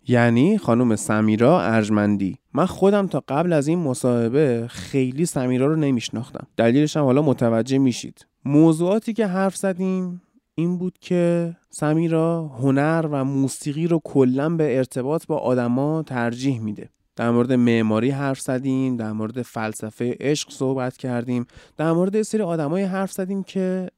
یعنی خانم سمیرا ارجمندی. من خودم تا قبل از این مصاحبه خیلی سمیرا رو نمیشناختم. دلیلش هم حالا متوجه میشید. موضوعاتی که حرف زدیم این بود که سمیرا هنر و موسیقی رو کلا به ارتباط با آدما ترجیح میده. در مورد معماری حرف زدیم در مورد فلسفه عشق صحبت کردیم در مورد سری آدمای حرف زدیم که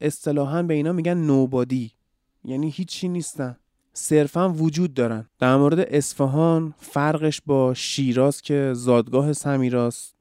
اصطلاحا به اینا میگن نوبادی یعنی هیچی نیستن. صرفا وجود دارن. در مورد اصفهان فرقش با شیراز که زادگاه سمیراست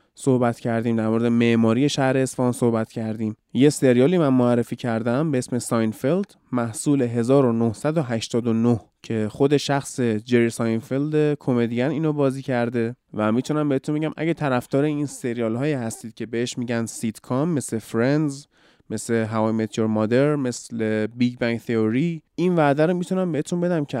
صحبت کردیم در مورد معماری شهر اصفهان صحبت کردیم. یه سریالی من معرفی کردم به اسم Seinfeld محصول 1989 که خود شخص Jerry Seinfeld کمدین اینو بازی کرده. و می‌تونم بهتون میگم اگه طرفدار این سریال هایی هستید که بهش میگن سیتکام مثل Friends مثل How I Met Your Mother مثل Big Bang Theory این وعده رو می‌تونم بهتون بدم که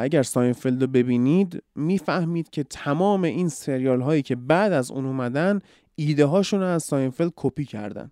اگر ساینفلد رو ببینید می‌فهمید که تمام این سریال هایی که بعد از اون اومدن ایده هاشون رو از ساینفلد کپی کردن.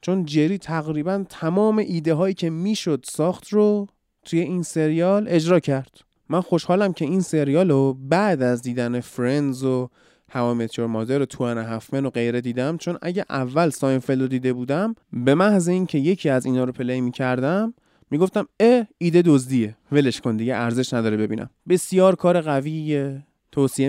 چون جری تقریبا تمام ایده هایی که می‌شد ساخت رو توی این سریال اجرا کرد. من خوشحالم که این سریال رو بعد از دیدن Friends و How I Met Your Mother و Two and a Half Men و غیره دیدم. چون اگه اول ساینفلد رو دیده بودم به محض اینکه یکی از اینا رو play می‌کردم می‌گفتم اه ایده دزدیه. ولش کن دیگه ارزش نداره ببینم. بسیار کار قویه. توصیه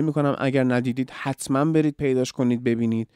می‌کنم اگر ندیدید حتما برید پیداش کنید ببینید.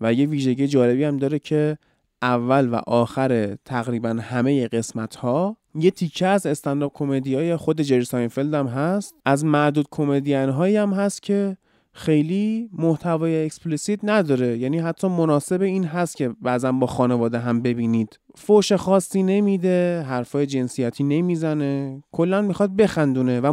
و یه ویژگی جالبی هم داره که اول و آخر تقریبا همه قسمت ها یه تیکه از stand-up comedy های خود جری ساینفلد هم هست. از معدود کمدین هایی هم هست که خیلی محتوای explicit نداره. یعنی حتی مناسب این هست که بعضا با خانواده هم ببینید. فوش خاصی نمیده حرفای جنسیتی نمی‌زنه کلا می‌خواد بخندونه و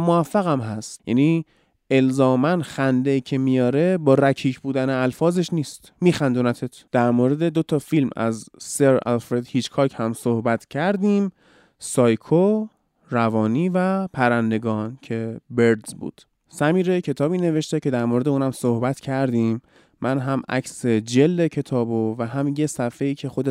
موفقم هست. یعنی الزاما خنده که میاره با رکیک بودن الفاظش نیست. میخندونتت. در مورد دو تا فیلم از سر آلفرد هیچکاک هم صحبت کردیم. سایکو روانی و پرندگان که Birds بود. سمیرا کتابی نوشته که در مورد اونم صحبت کردیم. من هم عکس جلد کتابو و هم یه صفحه‌ای که خود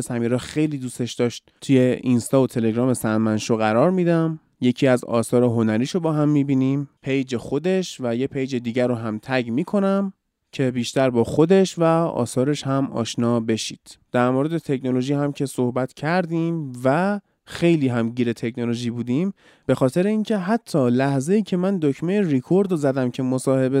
سمیرا خیلی دوستش داشت توی اینستا و تلگرام سنمنشو قرار میدم. یکی از آثار هنریشو با هم می‌بینیم. page خودش و یه page دیگر رو هم tag می‌کنم که بیشتر با خودش و آثارش هم آشنا بشید. در مورد تکنولوژی هم که صحبت کردیم و خیلی هم گیر تکنولوژی بودیم. به خاطر اینکه حتی لحظه ای که من دکمه ریکورد رو زدم که مصاحبه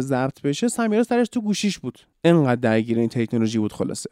ضبط بشه سمیرا سرش تو گوشیش بود. انقدر درگیر این تکنولوژی بود خلاصه.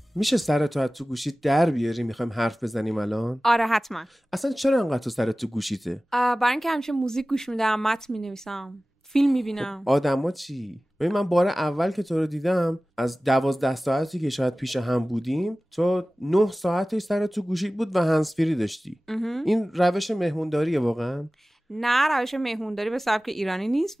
میشه سرتو از تو گوشیت در بیاری؟ می‌خوایم حرف بزنیم الان؟ آره حتما. اصلا چرا انقدر تو سرت تو گوشیته؟ برای اینکه همیشه موزیک گوش میدم متن می‌نویسم فیلم می‌بینم. آدما چی؟ ببین من بار اول که تو رو دیدم از دوازده ساعتی که شاید پیش هم بودیم تو نه ساعتش سر تو گوشیت بود و هنسفری داشتی. این روش مهمونداریه واقعا؟ نه روش مهمونداری به سبک ایرانی نیست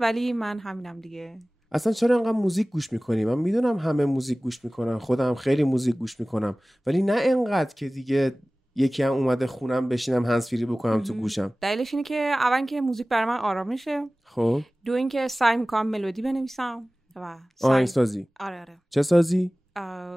ولی من همینم دیگه. اصلا چرا انقدر موزیک گوش می‌کنی؟ من می‌دونم همه موزیک گوش می‌کنن خودم خیلی موزیک گوش می‌کنم ولی نه انقدر که دیگه یکی هم اومده خونم بشینم هنسفری بکنم تو گوشم. دلیلش اینه که اول که موزیک برای من آرامشه خب. دو اینکه سعی می‌کنم ملودی بنویسم و سعی... آهنگسازی. آره آره. چه سازی؟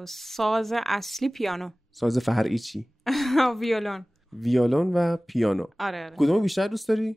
ساز اصلی پیانو. ساز فرعی چی؟ ویولون. ویولون و پیانو. آره آره. کدوم بیشتر دوست داری؟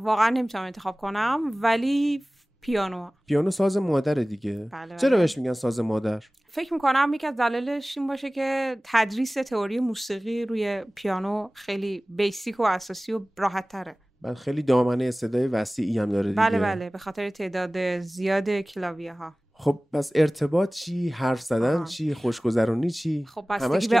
واقعا نمی‌تونم انتخاب کنم ولی پیانو. پیانو ساز مادر دیگه. بله، چرا بله. بهش میگن ساز مادر؟ فکر می‌کنم یکی از دلایلش این باشه که تدریس تئوری موسیقی روی پیانو خیلی بیسیک و اساسی و راحت تره بعد خیلی دامنه صدای وسیعی هم داره دیگه. بله بله. به خاطر تعداد زیاد کلاویه ها خب پس ارتباط چی؟ حرف زدن آها. چی؟ خوشگذرونی چی؟ خب همش که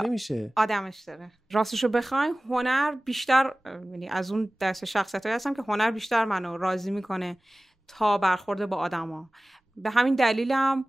نمیشه. آدمش داره. راستشو بخواین هنر بیشتر یعنی از اون دست شخصیت هستم که هنر بیشتر منو راضی می‌کنه. تا برخورد با آدما. به همین دلیلم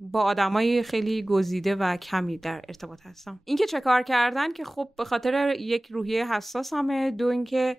با آدمای خیلی گزیده و کمی در ارتباط هستم. اینکه چه کار کردن که خب به خاطر یک روحیه حساس همه دو اینکه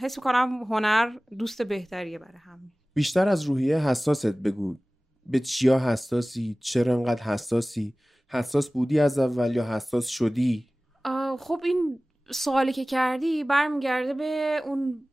حس می‌کنم هنر دوست بهتریه برای همین. بیشتر از روحیه حساست بگو. به چیا حساسی؟ چرا انقدر حساسی؟ حساس بودی از اول یا حساس شدی؟ آه، خب این سوالی که کردی برمیگرده به اون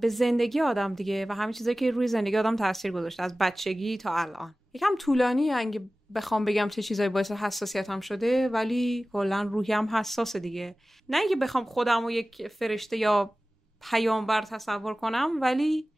به زندگی آدم دیگه و همین چیزایی که روی زندگی آدم تاثیر گذاشته از بچگی تا الان. یکم طولانی اگه بخوام بگم چه چیزایی باعث حساسیتم شده ولی کلا روحیم حساسه دیگه. نه اینکه بخوام خودم رو یک فرشته یا پیامبر تصور کنم ولی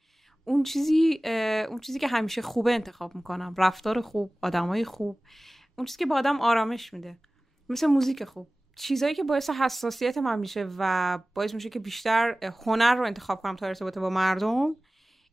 اون چیزی اون چیزی که همیشه خوبه انتخاب می‌کنم. رفتار خوب آدمای خوب اون چیزی که با آدم آرامش میده. مثل موزیک خوب. چیزایی که باعث حساسیت من میشه و باعث میشه که بیشتر هنر رو انتخاب کنم تا ارتباط با مردم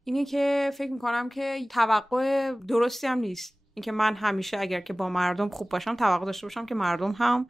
اینه که فکر می‌کنم که توقع درستی هم نیست. اینکه من همیشه اگر که با مردم خوب باشم توقع داشته باشم که مردم هم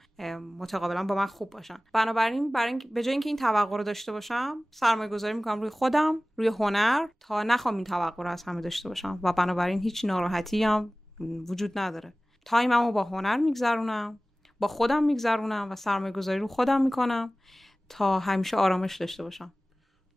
متقابلا با من خوب باشن. بنابراین برای اینکه- به جای اینکه این توقع رو داشته باشم سرمایه گذاری می‌کنم روی خودم روی هنر تا نخوام این توقع رو از همه داشته باشم. و بنابراین هیچ ناراحتی هم وجود نداره. time مو با هنر میگذرونم. با خودم میگذرونم و سرمایه گذاری رو خودم می‌کنم تا همیشه آرامش داشته باشم.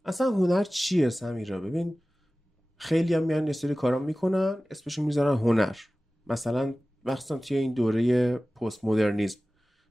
اصلا هنر چیه سمیرا؟ ببین خیلی هم میان یه سری کارا می‌کنن اسمشو می‌ذارن هنر. مثلا مخصوصا توی این دوره پست مدرنیزم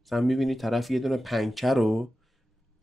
مثلا می‌بینی طرف یه دونه پنکه رو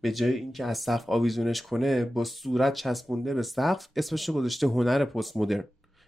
به جای اینکه از سقف آویزونش کنه با صورت چسبونده به سقف اسمش رو گذاشته هنر پست مدرن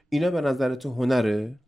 اینا به نظر تو هنره؟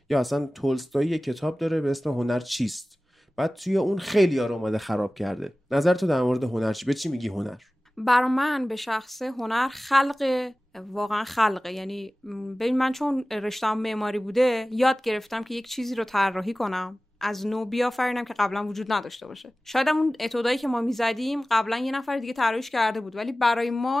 یا اصلا تولستوی یه کتاب داره به اسم هنر چیست؟ بعد توی اون خیلی ها رو اومده خراب کرده. نظر تو در مورد هنر چی؟ به چی میگی هنر؟ برا من به شخصه هنر خلق واقعا خلقه. یعنی ببین من چون رشتم معماری بوده یاد گرفتم که یک چیزی رو طراحی کنم. از نو بیافرینم که قبلا وجود نداشته باشه. شاید اون اتودایی که ما می‌زدیم قبلا یه نفر دیگه طراحیش کرده بود. ولی برای ما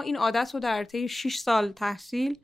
این عادت رو در طی 6 سال تحصیل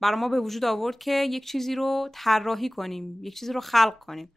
برای ما به وجود آورد که یک چیزی رو طراحی کنیم یک چیزی رو خلق کنیم.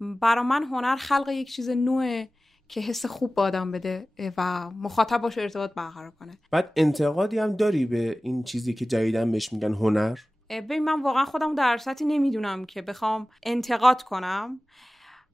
برای من هنر خلق یک چیز نوعه که حس خوب به آدم بده و مخاطب باشه ارتباط برقرار کنه. بعد انتقادی هم داری به این چیزی که جدیدن بهش میگن هنر؟ ببین من واقعا خودم در سطحی نمی‌دونم که بخوام انتقاد کنم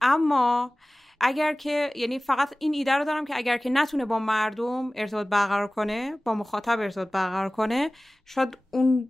اما اگر که یعنی فقط این ایده رو دارم که اگر که نتونه با مردم ارتباط برقرار کنه با مخاطب ارتباط برقرار کنه شاید اون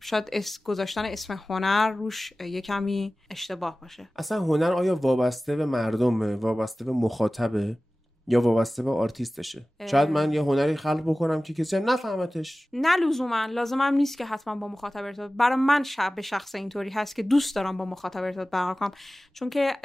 شاید اس گذاشتن اسم هنر روش یه کمی اشتباه باشه. اصلا هنر آیا وابسته به مردمه؟ وابسته به مخاطبه؟ یا وابسته به آرتیستشه. اه. شاید من یه هنری خلق بکنم که کسی هم نفهمتش. نه لزوما. لازمم نیست که حتما با مخاطب ارتباط برای من شب به شخص اینطوری هست که دوست دارم با مخاطب ارتباط برقرار کنم. چون که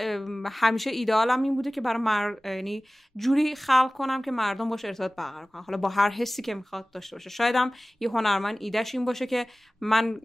همیشه ایدئالم این بوده که برای مر... یعنی جوری خلق کنم که مردم باش ارتباط برقرار کنم حالا با هر حسی که می‌خواد داشته باشه. شاید هم یه هنرمند ایدهش این باشه که من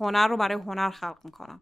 هنر رو برای هنر خلق می‌کنم.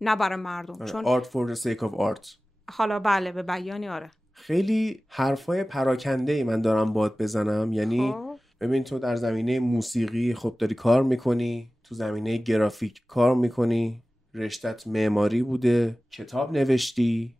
نه برای مردم. چون art for the sake of art. حالا بله به بیانی آره. خیلی حرفای پراکنده ای من دارم باد بزنم. یعنی خب. ببین تو در زمینه موسیقی خب داری کار می‌کنی تو زمینه گرافیک کار می‌کنی رشتت معماری بوده کتاب نوشتی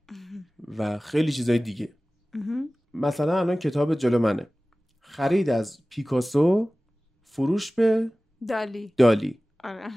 و خیلی چیزای دیگه. مثلا الان کتاب جلو منه. خرید از پیکاسو فروش به دالی. دالی. آره.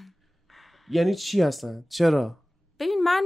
یعنی چی هستن چرا؟ ببین من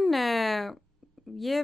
یه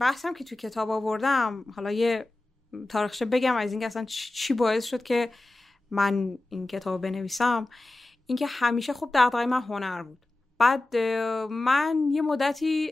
بحثم که تو کتاب آوردم حالا یه تاریخچه بگم از اینکه اصلا چی باعث شد که من این کتاب بنویسم اینکه همیشه خب دغدغه من هنر بود. بعد من یه مدتی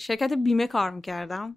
شرکت بیمه کار می‌کردم.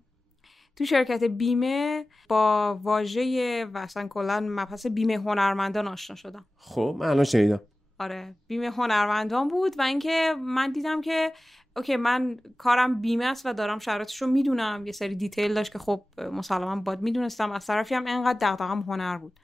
تو شرکت بیمه با واژه و اصلا کلا مبحث بیمه هنرمندان آشنا شدم. خب من الان شنیدم. آره بیمه هنرمندان بود و اینکه من دیدم که اوکی من کارم بیمه است و دارم شرایطش رو می‌دونم. یه سری دیتیل داشت که خب مسلما باید می‌دونستم. از طرفی هم انقدر دغدغم هنر بود.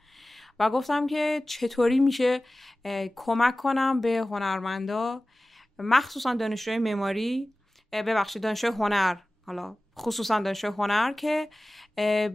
و گفتم که چطوری میشه کمک کنم به هنرمندا مخصوصا دانشجوی معماری. ببخشید دانشجوی هنر. حالا خصوصا دانشجوی هنر که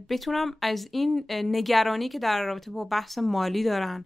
بتونم از این نگرانی که در رابطه با بحث مالی دارن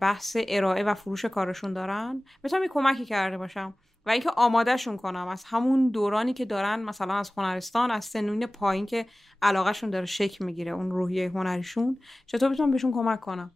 بحث ارائه و فروش کارشون دارن بتونم یه کمکی کرده باشم و اینکه آمادهشون کنم. از همون دورانی که دارن مثلا از هنرستان از سنین پایین که علاقهشون داره شکل می‌گیره اون روحیه هنریشون چطور بتونم بهشون کمک کنم؟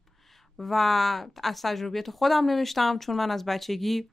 و از تجربیات خودم نوشتم چون من از بچگی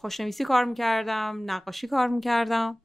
خوشنویسی کار می‌کردم نقاشی کار می‌کردم.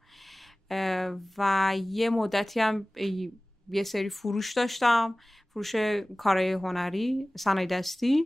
و یه مدتی هم یه سری فروش داشتم فروش کارهای هنری صنایع دستی.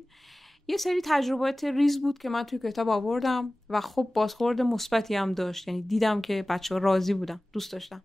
یه سری تجربات ریز بود که من توی کتاب آوردم و خب بازخورد مثبتی هم داشت. یعنی دیدم که بچه راضی بودن دوست داشتم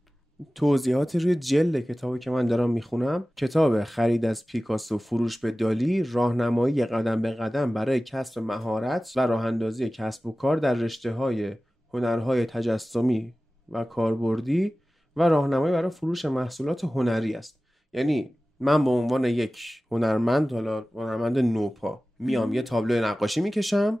توضیحات روی جلد کتابی که من دارم می‌خونم کتاب خرید از پیکاسو فروش به دالی راهنمایی قدم به قدم برای کسب مهارت و راه اندازی کسب و کار در رشته های هنرهای تجسمی و کاربردی و راهنمایی برای فروش محصولات هنری است. یعنی من به عنوان یک هنرمند حالا هنرمند نوپا میام یه تابلو نقاشی می‌کشم.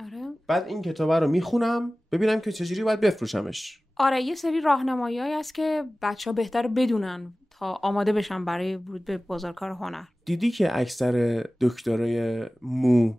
آره. بعد این کتاب رو می‌خونم ببینم که چجوری باید بفروشمش. آره یه سری راهنمایی است که بچه ها بهتر بدونن تا آماده بشن برای ورود به بازار کار هنر. دیدی که اکثر دکترای مو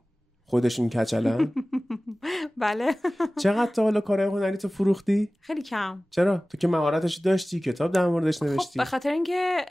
خودشون کچلن؟ بله. چقدر تا حالا کارهای هنری تو فروختی؟ خیلی کم. چرا؟ تو که مهارتش داشتی کتاب در موردش خب نوشتی. به خاطر اینکه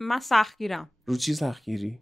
من سختگیرم. رو چی سختگیری؟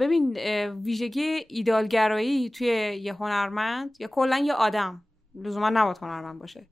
ببین ویژگی ایدالگرایی توی یه هنرمند یا کلا یه آدم لزوما نباید هنرمند باشه.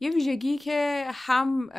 یه ویژگی که هم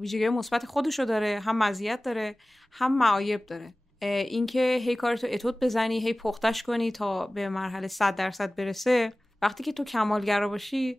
ویژگی مثبت خودشو داره هم مزیت داره هم معایب داره. اینکه هی کارتو اتود بزنی هی پختش کنی تا به مرحله 100 درصد برسه. وقتی که تو کمالگرا باشی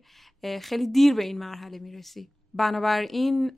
خیلی دیر به این مرحله می‌رسی. بنابراین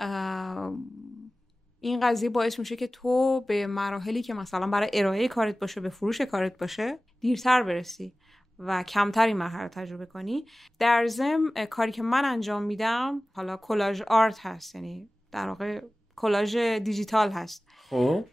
این قضیه باعث میشه که تو به مراحلی که مثلا برای ارائه کارت باشه به فروش کارت باشه دیرتر برسی و کمتر این مرحله تجربه کنی. در ضمن کاری که من انجام میدم حالا کلاژ آرت هست یعنی در واقع کلاژ دیجیتال هست. خب.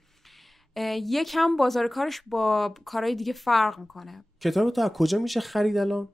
یکم بازار کارش با کارهای دیگه فرق می‌کنه. کتاب تو از کجا میشه خرید الان؟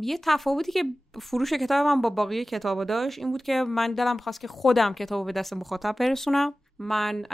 یه تفاوتی که فروش کتاب من با باقی کتابا داشت این بود که من دلم خواست که خودم کتابو به دست مخاطب برسونم. من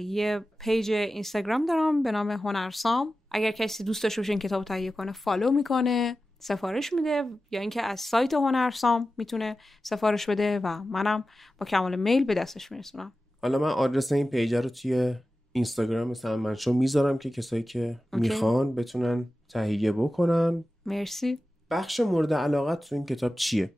یه page اینستاگرام دارم به نام هنرسام. اگر کسی دوست داشته باشه این کتاب تهیه کنه فالو می‌کنه سفارش میده یا اینکه از سایت هنرسام می‌تونه سفارش بده و منم با کمال میل به دستش میرسونم. حالا من آدرس این page رو توی اینستاگرام مثلا من شو می‌ذارم که کسایی که OK. می‌خوان بتونن تهیه بکنن. مرسی. بخش مورد علاقت تو این کتاب چیه؟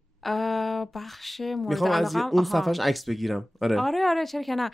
بخش مورد می‌خوام از اون. صفحش عکس بگیرم. آره. آره آره چرا که نه.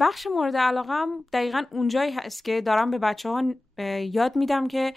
بخش مورد علاقم دقیقا اونجایی هست که دارم به بچه ها یاد میدم که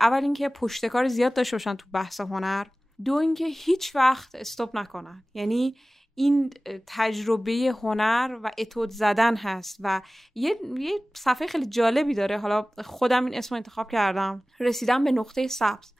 اول اینکه پشتکار زیاد داشته باشن تو بحث هنر. دو اینکه هیچ وقت استوب نکنن. یعنی این تجربه هنر و اتود زدن هست و یه, یه صفحه خیلی جالبی داره. حالا خودم این اسم انتخاب کردم. رسیدم به نقطه سبز.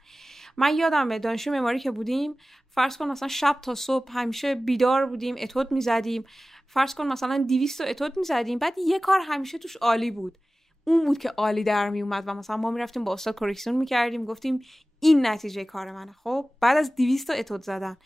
من یادمه دانشجو معماری که بودیم فرض کن مثلا شب تا صبح همیشه بیدار بودیم اتود می‌زدیم. فرض کن مثلا 200 تا اتود می‌زدیم. بعد یه کار همیشه توش عالی بود. اون بود که عالی در می اومد و مثلا ما می‌رفتیم با استاد کرکسیون می‌کردیم گفتیم این نتیجه کار منه. خب بعد از 200 تا اتود زدن.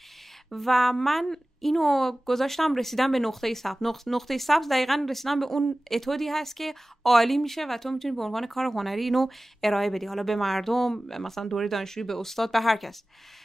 و من اینو گذاشتم رسیدم به نقطه سبز. نق- نقطه سبز دقیقا رسیدم به اون اتودی هست که عالی میشه و تو می‌تونی به عنوان کار هنری اینو ارائه بدی. حالا به مردم مثلا دوره دانشجویی به استاد به هر کس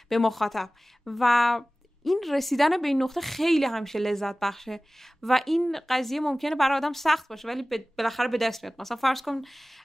به مخاطب. و این رسیدن به این نقطه خیلی همیشه لذت بخشه و این قضیه ممکنه برای آدم سخت باشه ولی بالاخره به دست میاد. مثلا فرض کن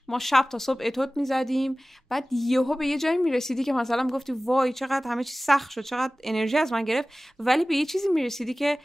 ما شب تا صبح اتود می‌زدیم بعد یهو به یه جایی می‌رسیدی که مثلا می‌گفتی وای چقدر همه چیز سخت شد چقدر انرژی از من گرفت ولی به یه چیزی می‌رسیدی که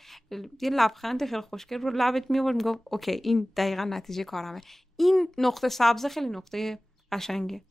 یه لبخند خیلی خوشگل رو لبت میورد می‌گفت اوکی این دقیقا نتیجه کارمه. این نقطه سبز خیلی نقطه قشنگه.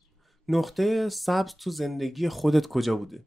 نقطه سبز تو زندگی خودت کجا بوده؟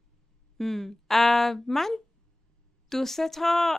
من دو سه تا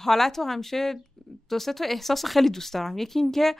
حالت رو همیشه دو سه تا احساس خیلی دوست دارم. یکی اینکه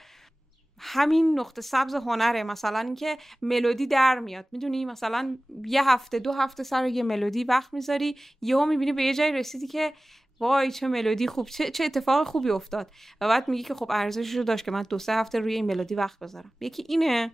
همین نقطه سبز هنره مثلا اینکه ملودی در میاد. می‌دونی؟ مثلا یه هفته دو هفته سر یه ملودی وقت می‌ذاری یهو می‌بینی به یه جایی رسیدی که وای چه ملودی خوب چه, چه اتفاق خوبی افتاد. و بعد میگی که خب ارزشش رو داشت که من دو سه هفته روی این ملودی وقت بذارم. یکی اینه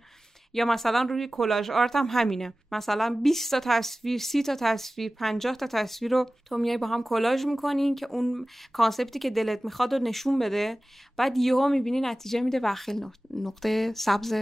یا مثلا روی کلاژ آرت هم همینه. مثلا 20 تا تصویر 30 تا تصویر 50 تا تصویر رو تو میای با هم کلاژ می‌کنین که اون کانسپتی که دلت می‌خواد رو نشون بده. بعد یهو می‌بینی نتیجه میده و خیلی نق- نقطه سبز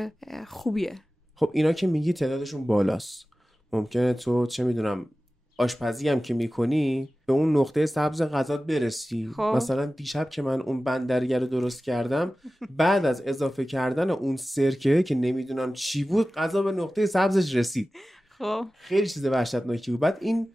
خوبیه. خب اینا که میگی تعدادشون بالاست. ممکنه تو چه می‌دونم آشپزی هم که می‌کنی به اون نقطه سبز غذات برسی. خب. مثلا دیشب که من اون بندرگر رو درست کردم بعد از اضافه کردن اون سرکه که نمی‌دونم چی بود غذا به نقطه سبزش رسید. خب. خیلی چیز وحشتناکی بود. بعد این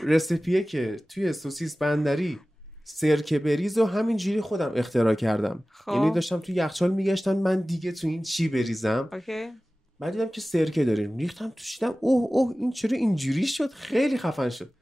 recipe ه که توی سوسیس بندری سرکه بریز و همینجوری خودم اختراع کردم. خب. یعنی داشتم تو یخچال میگشتم من دیگه تو این چی بریزم؟ OK. بعد دیدم که سرکه داریم ریختم توش دیدم اوه اوه این چرا اینجوری شد؟ خیلی خفن شد.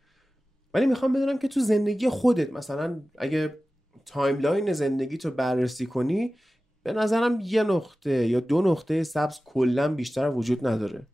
ولی می‌خوام بدونم که تو زندگی خودت مثلا اگه timeline زندگی تو بررسی کنی به نظرم یه نقطه یا دو نقطه سبز کلا بیشتر وجود نداره.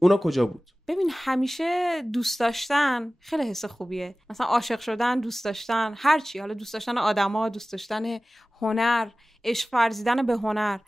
اونا کجا بود؟ ببین همیشه دوست داشتن خیلی حس خوبیه. مثلا عاشق شدن دوست داشتن هر چی. حالا دوست داشتن آدما دوست داشتن هنر عشق ورزیدن به هنر.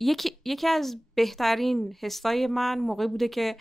یکی یکی از بهترین حسای من موقعی بوده که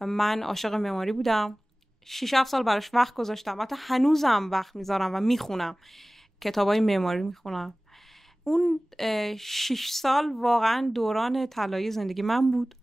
من عاشق معماری بودم. 6 7 سال براش وقت گذاشتم. حتی هنوزم وقت می‌ذارم و می‌خونم. کتابای معماری می‌خونم. اون 6 سال واقعا دوران طلایی زندگی من بود.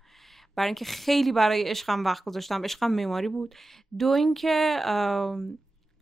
برای اینکه خیلی برای عشقم وقت گذاشتم. عشقم معماری بود. دو اینکه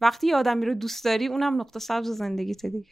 وقتی آدمی رو دوست داری اونم نقطه سبز زندگیت دیگه.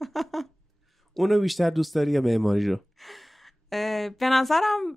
اونو بیشتر دوست داری یا معماری رو؟ به نظرم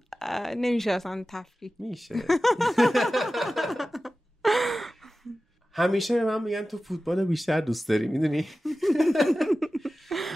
نمیشه اصلا تفکیک. میشه. همیشه به من میگن تو فوتبال بیشتر دوست داری می‌دونی؟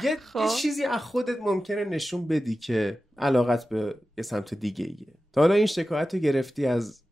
یه خب. چیزی از خودت ممکنه نشون بدی که علاقت به یه سمت دیگه ایه. تا حالا این شکایت رو گرفتی از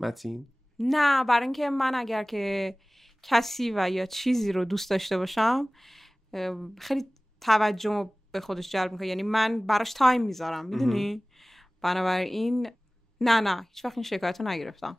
متین؟ نه برای اینکه من اگر که کسی و یا چیزی رو دوست داشته باشم خیلی توجه به خودش جلب می‌کنه. یعنی من براش تایم می‌ذارم می‌دونی؟ بنابراین نه نه هیچ وقت این شکایت رو نگرفتم.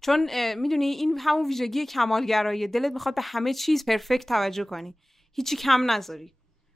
چون می‌دونی این همون ویژگی کمالگرایی دلت می‌خواد به همه چیز پرفکت توجه کنی. هیچی کم نذاری.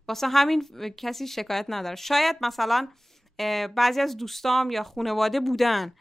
واسه همین کسی شکایت نداره. شاید مثلا بعضی از دوستام یا خانواده بودن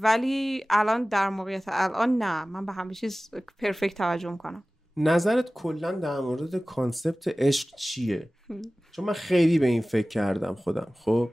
ولی الان در موقعیت الان نه. من به همه چیز پرفکت توجه می‌کنم. نظرت کلا در مورد کانسپت عشق چیه؟ چون من خیلی به این فکر کردم خودم خب؟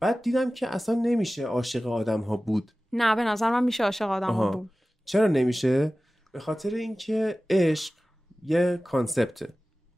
بعد دیدم که اصلا نمیشه عاشق آدم ها بود. نه به نظر من میشه عاشق آدم آها. بود. چرا نمیشه؟ به خاطر اینکه عشق یه کانسپته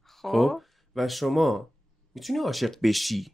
خب. خب؟ و شما می‌تونی عاشق بشی.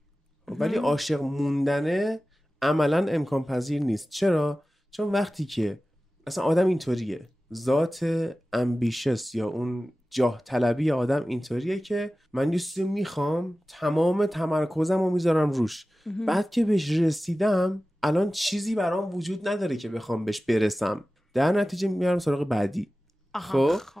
خب، ولی عاشق موندنه عملا امکان پذیر نیست. چرا؟ چون وقتی که اصلا آدم اینطوریه. ذات امبیشس یا اون جاه طلبی آدم اینطوریه که من یه چیزی می‌خوام تمام تمرکزم رو می‌ذارم روش. بعد که بهش رسیدم الان چیزی برام وجود نداره که بخوام بهش برسم. در نتیجه میارم سراغ بعدی. آها، خب.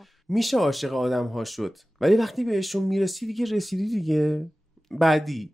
میشه عاشق آدم ها شد. ولی وقتی بهشون می‌رسی دیگه رسیدی دیگه. بعدی.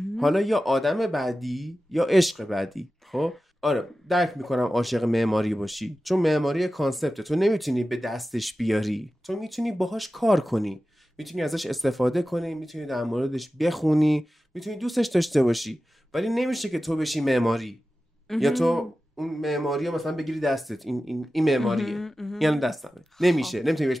حالا یا آدم بعدی یا عشق بعدی. خب؟ آره درک می‌کنم عاشق معماری باشی. چون معماری کانسپته. تو نمی‌تونی به دستش بیاری. تو می‌تونی باهاش کار کنی. می‌تونی ازش استفاده کنی می‌تونی در موردش بخونی می‌تونی دوستش داشته باشی. ولی نمیشه که تو بشی معماری. یا تو اون معماری مثلا بگیری دستت. این این, این معماریه. یعنی دستمه. نمیشه. نمی‌تونی بهش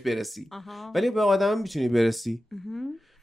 برسی. ولی به آدم می‌تونی برسی.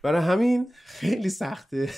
برای همین خیلی سخته.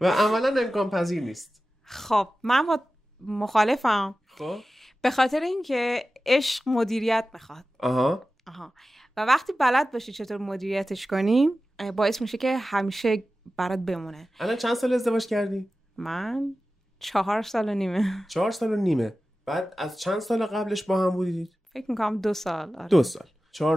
و عملا امکان پذیر نیست. خب من با مخالفم. خب. به خاطر اینکه عشق مدیریت می‌خواد. آها. آها. و وقتی بلد باشی چطور مدیریتش کنی باعث میشه که همیشه برات بمونه. الان چند سال ازدواج کردی؟ من چهار سال و نیمه. چهار سال و نیمه. بعد از چند سال قبلش با هم بودید؟ فکر می‌کنم دو سال. آره. دو سال. چهار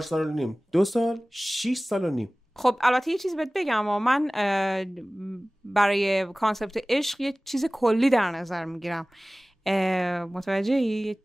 سال و نیم. دو سال شیش سال و نیم. خب البته یه چیز بهت بگم و من برای concept عشق یه چیز کلی در نظر می‌گیرم. متوجهی؟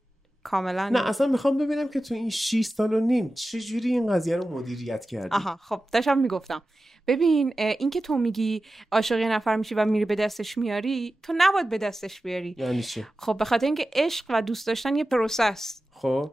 کاملا نه اصلا می‌خوام ببینم که تو این شیش سال و نیم چجوری این قضیه رو مدیریت کردی؟ آها خب داشتم می‌گفتم. ببین اه، اینکه تو میگی عاشق یه نفر میشی و میری به دستش میاری تو نباید به دستش بیاری. یعنی چی؟ خب به خاطر اینکه عشق و دوست داشتن یه پروسس خب.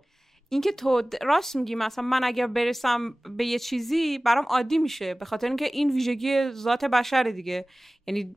اینکه تو راست میگی مثلا من اگر برسم به یه چیزی برام عادی میشه به خاطر اینکه این ویژگی ذات بشره دیگه. یعنی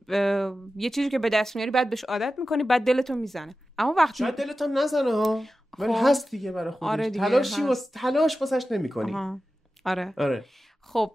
یه چیزی که به دست میاری بعد بهش عادت می‌کنی بعد دلتو می‌زنه. اما وقتی شاید دلت هم نزنه ها. ولی خب. هست دیگه برای خودش. آره دیگه، تلاشی. واس... تلاش واسش نمی‌کنی. آره. آره. خب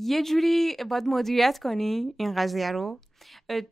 یه جوری باید مدیریت کنی این قضیه رو.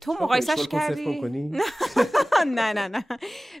تو مقایسش کردی؟ نه. نه نه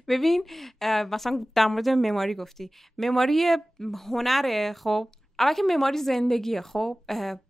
ببین مثلا در مورد معماری گفتی. معماری هنره خب؟ اول که معماری زندگیه خب؟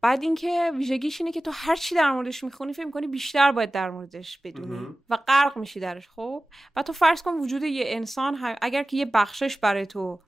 بعد اینکه ویژگیش اینه که تو هر چی در موردش می‌خونی فکر می‌کنی بیشتر باید در موردش بدونی. و غرق میشی درش خب؟ و تو فرض کن وجود یه انسان اگر که یه بخشش برای تو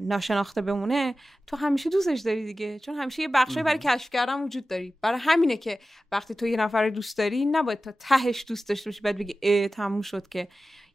ناشناخته بمونه تو همیشه دوستش داری دیگه. چون همیشه یه بخشی برای کشف کردن وجود داری. برای همینه که وقتی تو یه نفر رو دوست داری نباید تا تهش دوست داشته باشی بعد بگی اه تموم شد که.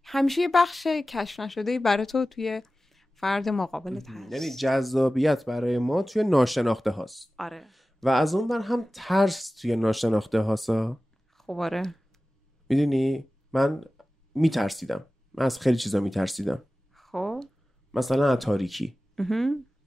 همیشه یه بخش کشف نشده برای تو توی فرد مقابلت هست. یعنی جذابیت برای ما توی ناشناخته هاست. آره. و از اون بر هم ترس توی ناشناخته هاستا. خب آره. می‌دونی؟ من میترسیدم. من از خیلی چیزا میترسیدم. مثلا از تاریکی.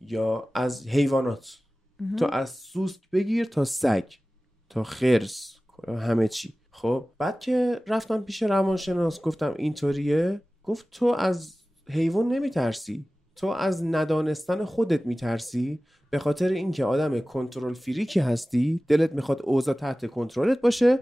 یا از حیوانات. تو از سوسک بگیر تا سگ تا خرس همه چی. خب بعد که رفتم پیش روانشناس گفتم اینطوریه گفت تو از حیوان نمیترسی. تو از ندانستن خودت میترسی. به خاطر اینکه آدم کنترل فریکی هستی دلت می‌خواد اوضاع تحت کنترلت باشه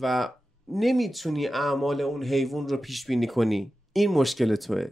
و نمی‌تونی اعمال اون حیوان رو پیش بینی کنی. این مشکل توه.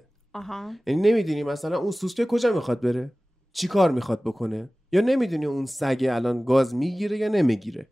یعنی نمی‌دونی مثلا اون سوسکه کجا می‌خواد بره چی کار می‌خواد بکنه یا نمی‌دونی اون سگه الان گاز می‌گیره یا نمی‌گیره.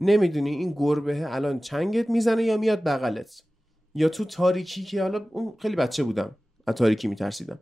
نمی‌دونی این گربه الان چنگت می‌زنه یا میاد بغلت یا تو تاریکی که حالا اون خیلی بچه بودم از تاریکی میترسیدم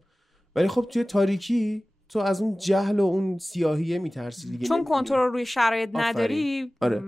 ولی خب توی تاریکی تو از اون جهل و اون سیاهیه میترسی دیگه چون. کنترل روی شرایط. نداری آره.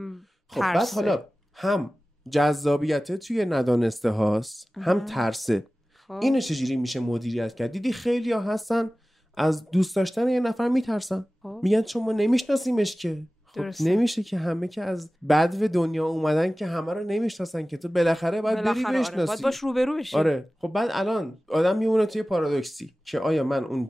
خب بعد. حالا هم جذابیت توی ندانسته هاست هم. ترسه خب. اینو چجوری میشه مدیریت کرد دیدی خیلی ها هستن از دوست داشتن یه نفر میترسن خب. میگن چون ما نمیشناسیمش که خب درسته. نمیشه که همه که از بدو دنیا اومدن که همه رو نمی‌شناسن که تو بالاخره باید بری بالاخره آره. بشناسی باید باش روبرو بشی آره خب بعد الان آدم میمونه توی پارادوکسی که آیا من اون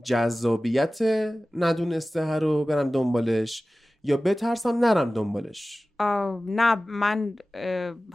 جذابیت ندونسته رو برم دنبالش یا بترسم نرم دنبالش نه من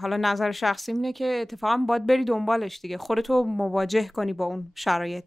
حالا نظر شخصی اینه که اتفاقا باید بری دنبالش دیگه خودتو مواجه کنی با اون شرایط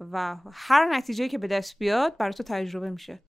و هر نتیجه که به دست بیاد برای تو تجربه میشه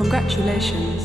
Congratulations,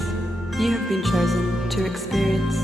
you have been chosen to experience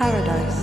paradise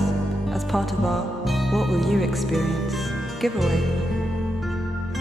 as part of our What Will You Experience giveaway.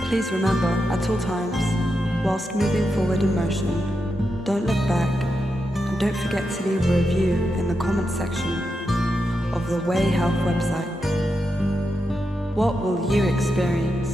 Please remember at all times, whilst moving forward in motion, don't look back and don't forget to leave a review in the comments section of the Way Health website. What will you experience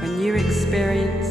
when you experience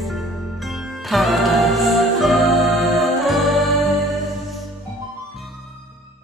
paradise?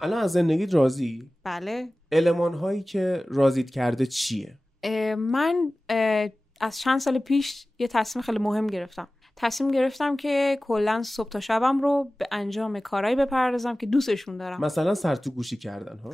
الان از زندگیت راضی بله علمان هایی که راضیت کرده چیه اه، من اه، از چند سال پیش یه تصمیم خیلی مهم گرفتم تصمیم گرفتم که کلا صبح تا شبم رو به انجام کارهایی بپردازم که دوستشون دارم. مثلا سر تو گوشی کردن ها؟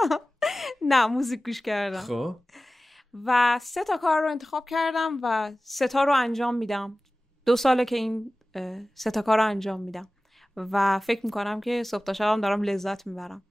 نه موزیک گوش کردم. خب. و سه تا کار رو انتخاب کردم و سه تا رو انجام میدم. دو ساله که این سه تا کار رو انجام میدم. و فکر می‌کنم که صبح تا شبم دارم لذت می‌برم.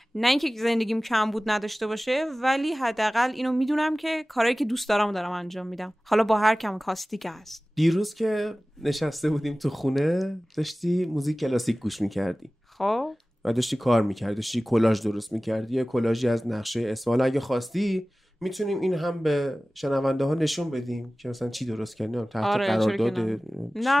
نه اینکه زندگیم کم بود نداشته باشه ولی حداقل اینو می‌دونم که کارهایی که دوست دارم دارم انجام میدم. حالا با هر کم کاستی که هست. دیروز که نشسته بودیم تو خونه داشتی موزیک کلاسیک گوش می‌کردی. خب. و داشتی کار می‌کردی داشتی کلاژ درست می‌کردی. یه کلاژی از نقشه اسفال اگه خواستی می‌تونیم این هم به شنونده ها نشون بدیم که مثلا چی درست کردیم تحت آره، قرارداد نه. نه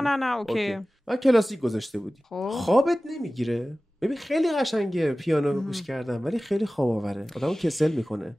نه نه OK, OK. و کلاسیک گذاشته بودی. خب. خوابت نمی‌گیره. ببین خیلی قشنگه پیانو رو گوش کردن ولی خیلی خواب آوره آدمو کسل می‌کنه.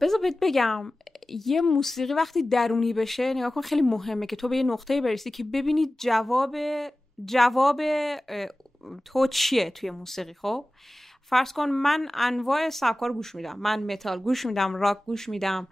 بذار بهت بگم یه موسیقی وقتی درونی بشه نگاه کن خیلی مهمه که تو به یه نقطه برسی که ببینی جواب جواب تو چیه توی موسیقی خب؟ فرض کن من انواع سبکا رو گوش میدم. من متال گوش میدم راک گوش میدم.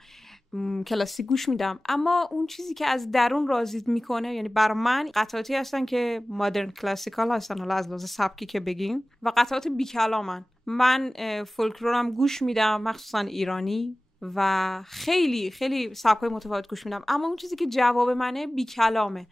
کلاسیک گوش میدم. اما اون چیزی که از درون راضیت می‌کنه یعنی برا من قطعاتی هستن که modern classical هستن حالا از لحاظ سبکی که بگیم و قطعات بی کلامن من فولکلورم گوش میدم مخصوصا ایرانی و خیلی خیلی سبکای متفاوت گوش میدم. اما اون چیزی که جواب منه بی کلامه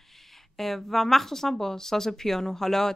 اه، و مخصوصا با ساز پیانو. حالا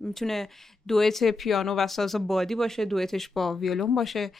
می‌تونه دوئت پیانو و ساز بادی باشه دوئتش با ویولون باشه.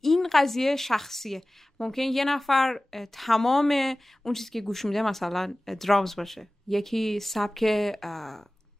این قضیه شخصیه. ممکن یه نفر تمام اون چیزی که گوش میده مثلا درامز باشه. یکی سبک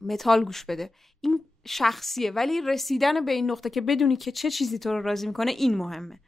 متال گوش بده. این شخصیه ولی رسیدن به این نقطه که بدونی که چه چیزی تو رو راضی می‌کنه این مهمه.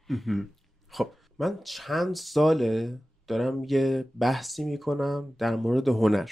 خب من چند ساله دارم یه بحثی می‌کنم در مورد هنر.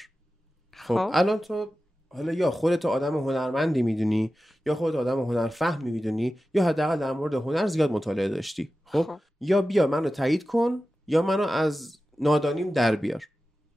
خب خب. الان تو حالا یا خودت آدم هنرمندی می‌دونی یا خودت آدم هنر فهمی می‌دونی یا حداقل در مورد هنر زیاد مطالعه داشتی. خب خب. یا بیا منو تایید کن یا منو از نادانیم در بیار.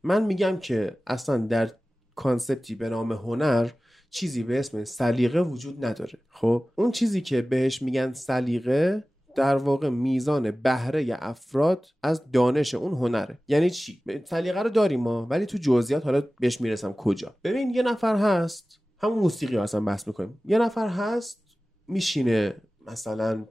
من میگم که اصلا در concept ی به نام هنر چیزی به اسم سلیقه وجود نداره. خب؟ اون چیزی که بهش میگن سلیقه در واقع میزان بهره افراد از دانش اون هنره. یعنی چی؟ سلیقه رو داریم ما ولی تو جزئیات حالا بهش می‌رسم کجا. ببین یه نفر هست همون موسیقی اصلا بحث می‌کنیم. یه نفر هست میشینه مثلا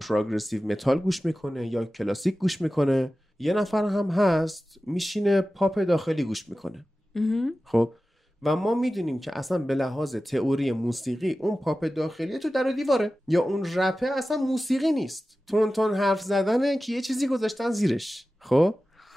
progressive metal گوش می‌کنه یا کلاسیک گوش می‌کنه یه نفر هم هست میشینه پاپ داخلی گوش می‌کنه. خب؟ و ما می‌دونیم که اصلا به لحاظ تئوری موسیقی اون پاپ داخلی تو در و دیواره یا اون رپه اصلا موسیقی نیست. تون تون حرف زدنه که یه چیزی گذاشتن زیرش. خب؟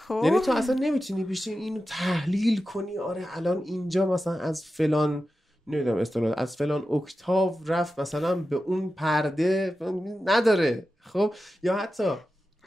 خب. یعنی تو اصلا نمی‌تونی بشین اینو تحلیل کنی آره الان اینجا مثلا از فلان نمی‌دونم اصطلاح. از فلان اکتاو رفت مثلا به اون پرده نداره خب؟ یا حتی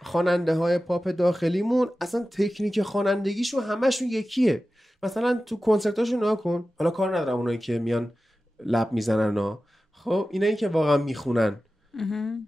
خواننده های پاپ داخلیمون اصلا تکنیک خوانندگیشون همشون یکیه. مثلا تو کنسرتاشون نگاه کن. حالا کار ندارم اونایی که میان لب می‌زنن ها خب؟ اینایی که واقعا می‌خونن.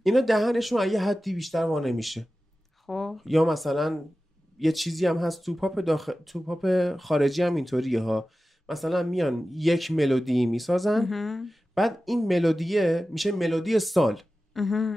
اینا دهنشون یه حدی بیشتر وا نمیشه. خب. یا مثلا یه چیزی هم هست تو پاپ داخل تو پاپ خارجی هم اینطوریه ها. مثلا میان یک ملودی می‌سازن بعد این ملودیه میشه ملودی سال.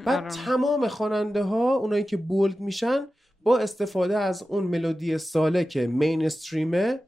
بعد تمام خواننده ها اونایی که بولد میشن با استفاده از اون ملودی ساله که مین استریمه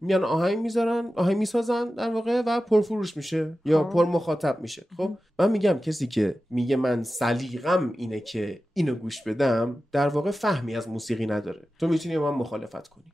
میان آهنگ می‌ذارن آهنگ می‌سازن در واقع و پرفروش میشه یا خب. پر مخاطب میشه خب من میگم کسی که میگه من سلیقم اینه که اینو گوش بدم در واقع فهمی از موسیقی نداره. تو می‌تونی با من مخالفت کنی.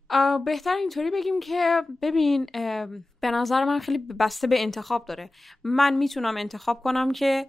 بهتر اینطوری بگیم که ببین به نظر من خیلی بسته به انتخاب داره. من می‌تونم انتخاب کنم که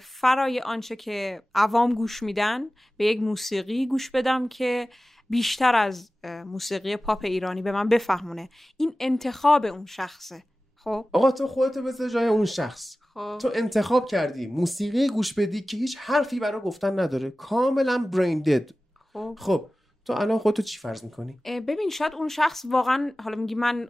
فرای آنچه که عوام گوش میدن به یک موسیقی گوش بدم که بیشتر از موسیقی پاپ ایرانی به من بفهمونه. این انتخاب اون شخصه. خب؟ آقا تو خودتو بذار جای اون شخص. خب. تو انتخاب کردی. موسیقی گوش بدی که هیچ حرفی برای گفتن نداره. کاملا برین دد خب. خب تو الان خودتو چی فرض می‌کنی؟ ببین شاید اون شخص واقعا حالا میگی من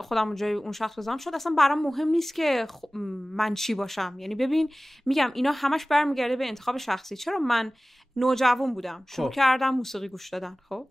خودم جای اون شخص بذارم شاید اصلا برام مهم نیست که خ- من چی باشم. یعنی ببین میگم اینا همش برمیگرده به انتخاب شخصی. چرا من نوجوان بودم؟ شروع خب. کردم موسیقی گوش دادن خب؟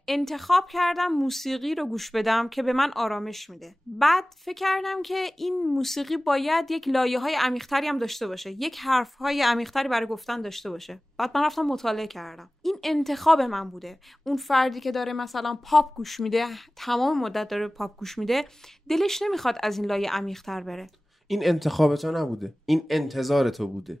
انتخاب کردم موسیقی رو گوش بدم که به من آرامش میده. بعد فکر کردم که این موسیقی باید یک لایه های عمیقتری هم داشته باشه یک حرف های عمیقتری برای گفتن داشته باشه. بعد من رفتم مطالعه کردم. این انتخاب من بوده. اون فردی که داره مثلا پاپ گوش میده تمام مدت داره پاپ گوش میده دلش نمی‌خواد از این لایه عمیقتر بره. این انتخاب تو نبوده. این انتظار تو بوده.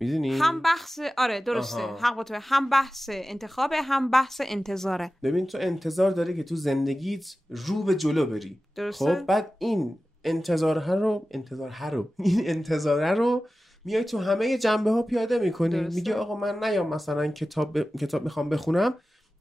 می‌دونی؟ هم بحث آره درسته. آها. حق با توه. هم بحث انتخابه هم بحث انتظاره. ببین تو انتظار داری که تو زندگیت رو به جلو بری. درسته. خب بعد این انتظارها رو انتظارها رو. این انتظاره رو میای تو همه جنبه ها پیاده می‌کنی. میگه آقا من نیام مثلا کتاب ب... کتاب می‌خوام بخونم.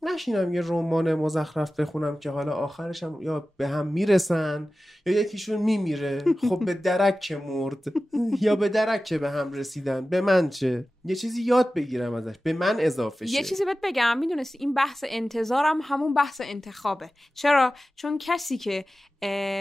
نشینم یه رمان مزخرف بخونم که حالا آخرش هم یا به هم می‌رسن یا یکیشون میمیره. خب به درک که مرد. یا به درک که به هم رسیدن. به من چه؟ یه چیزی یاد بگیرم ازش. به من اضافه شه. یه چیزی بهت بگم. می‌دونستی این بحث انتظارم همون بحث انتخابه. چرا؟ چون کسی که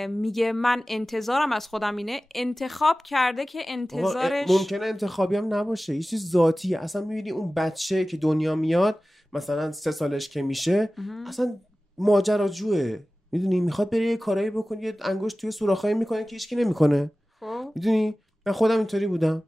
میگه من انتظارم از خودم اینه انتخاب کرده که انتظارش ممکنه انتخابی هم نباشه. یه چیز ذاتیه. اصلا می‌بینی اون بچه که دنیا میاد مثلا سه سالش که میشه. اصلا ماجراجوه می‌دونی می‌خواد بره یه کارایی بکنه یه انگشت توی سوراخایی می‌کنه که هیچکی نمی‌کنه. خب. می‌دونی؟ من خودم اینطوری بودم.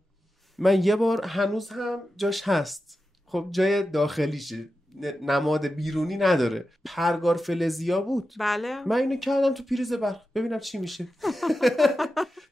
من یه بار هنوز هم جاش هست. خب جای داخلیشه نماد بیرونی نداره. پرگار فلزیا بود. بله. من اینو کردم تو پریز برق ببینم چی میشه.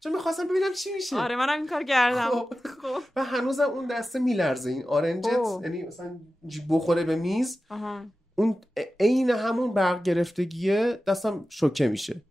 چون می‌خواستم ببینم چی میشه. آره منم این کار کردم. خب. خب. و هنوزم اون دسته میلرزه این آرنجت. یعنی مثلا بخوره به میز. آها. اون عین همون برق گرفتگیه دستم شوکه میشه.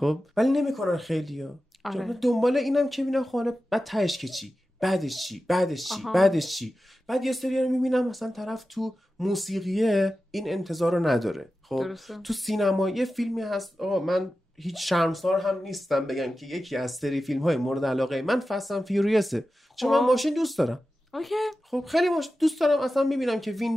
خب. ولی نمی‌کنن خیلیا آره. دنبال اینم که می‌بینم خب حالا بعد تهش که چی؟ بعدش چی؟ بعدش چی؟ آها. بعدش چی؟ بعد یه سری رو می‌بینم مثلا طرف تو موسیقیه این انتظار رو نداره. خب. درسته. تو سینما یه فیلمی هست آقا من هیچ شرمسار هم نیستم بگم که یکی از سری فیلم های مورد علاقه من فستم فیوریسه چون من خب. ماشین دوست دارم. okay. خب خیلی باش دوست دارم. اصلا می‌بینم که وین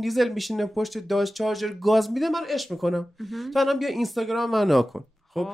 دیزل میشینه پشت داج چارجر گاز میده من عشق می‌کنم. تو الان بیا اینستاگرام من نگا کن خب خب.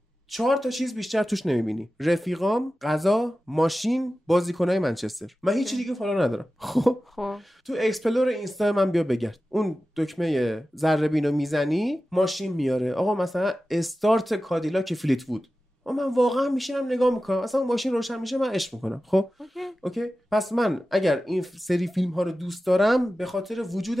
چهار تا چیز بیشتر توش نمی‌بینی. رفیقام غذا ماشین بازیکنای منچستر. من هیچی دیگه follow ندارم. خب. خب. تو explore اینستا من بیا بگرد. اون دکمه ذره بینو می‌زنی ماشین میاره. آقا مثلا استارت کادیلاک فلیت وود آقا من واقعا میشینم نگاه می‌کنم. اصلا اون ماشین روشن میشه من عشق می‌کنم. خب. okay. okay. پس من اگر این سری فیلم ها رو دوست دارم به خاطر وجود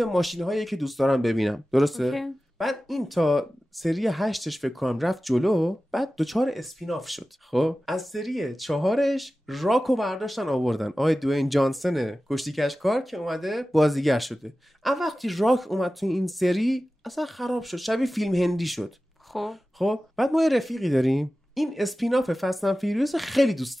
ماشین هایی که دوست دارم ببینم. درسته؟ okay. بعد این تا سری هشتش فکر کنم رفت جلو بعد دچار spin-off شد. خب؟ از سری چهارش راکو برداشتن آوردن. آقای دوین جانسن کشتی کج کار که اومده بازیگر شده. اما وقتی راک اومد تو این سری اصلا خراب شد. شبیه فیلم هندی شد. خب. خب؟ بعد ما یه رفیقی داریم. این spin-off Fast and Furious خیلی دوست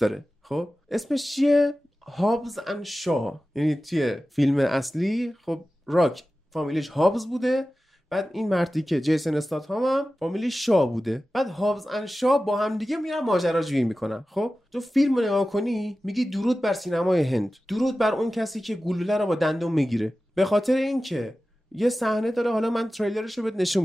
داره. خب؟ اسمش چیه؟ هابز ان شا. یعنی توی فیلم اصلی خب راک فامیلیش هابز بوده. بعد این مردی که جیسن استاتهام هم فامیلی شا بوده. بعد هابز ان شا با هم دیگه میرن ماجراجویی می‌کنن. خب؟ تو فیلم رو نگاه کنی میگی درود بر سینمای هند. درود بر اون کسی که گلوله رو با دندون می‌گیره. به خاطر اینکه یه صحنه داره حالا من تریلرش رو بهت نشون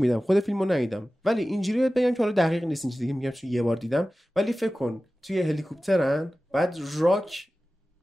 میدم. خود فیلمو ندیدم. ولی اینجوری بهت بگم که حالا دقیق نیست این چیزی میگم چون یه بار دیدم. ولی فکر کن توی هلیکوپترن بعد راک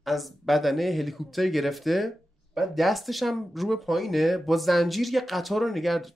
از بدنه هلیکوپتر گرفته. بعد دستش هم رو به پایینه با زنجیر یه قطار رو نگه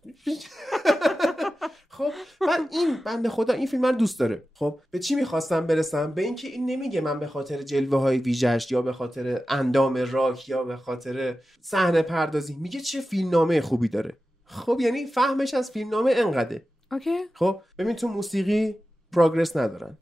خب بعد این بنده خدا این فیلم من دوست داره. خب به چی می‌خواستم برسم؟ به اینکه این نمیگه من به خاطر جلوه های ویژش یا به خاطر اندام راک یا به خاطر صحنه پردازی. میگه چه فیلمنامه خوبی داره. خب یعنی فهمش از فیلمنامه انقدره. اوکی. خب ببین تو موسیقی پروگرس ندارن.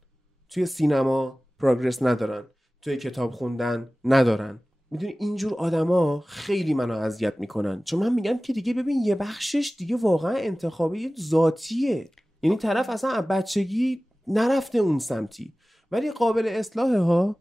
توی سینما پروگرس ندارن. توی کتاب خوندن ندارن. می‌دونی اینجور آدما خیلی منو اذیت می‌کنن. چون من میگم که دیگه ببین یه بخشش دیگه واقعا انتخابی ذاتیه. یعنی طرف اصلا از بچگی نرفته اون سمتی. ولی قابل اصلاحه ها.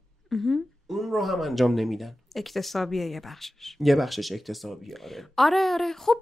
اون رو هم انجام نمیدن. اکتسابیه یه بخشش. یه بخشش اکتسابیه آره. آره آره. خب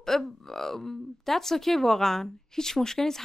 دتس اوکی واقعا. هیچ مشکلی نیست.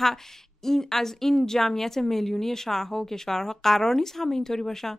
این از این جمعیت میلیونی شهرها و کشورها قرار نیست همه اینطوری باشن.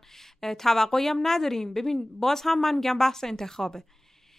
توقعی هم نداریم. ببین باز هم من میگم بحث انتخابه.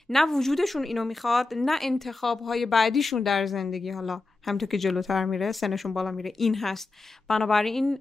نه وجودشون اینو می‌خواد نه انتخاب های بعدیشون در زندگی. حالا همینطور که جلوتر میره سنشون بالا میره. این هست. بنابراین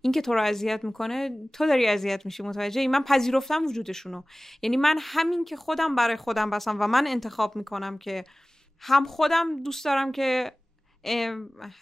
این که تو رو اذیت می‌کنه تو داری اذیت میشی. متوجه من پذیرفتم وجودشونو. یعنی من همین که خودم برای خودم بسم و من انتخاب می‌کنم که هم خودم دوست دارم که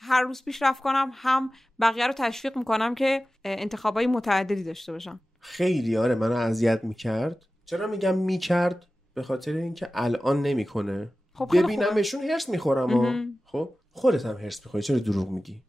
هر روز پیشرفت کنم هم بقیه رو تشویق می‌کنم که انتخابای متعددی داشته باشم. خیلی آره منو اذیت می‌کرد. چرا میگم می‌کرد؟ به خاطر اینکه الان نمی‌کنه. خب. ببینمشون هرس می‌خورم. خب خودت هم هرس می‌خوری. چرا دروغ میگی؟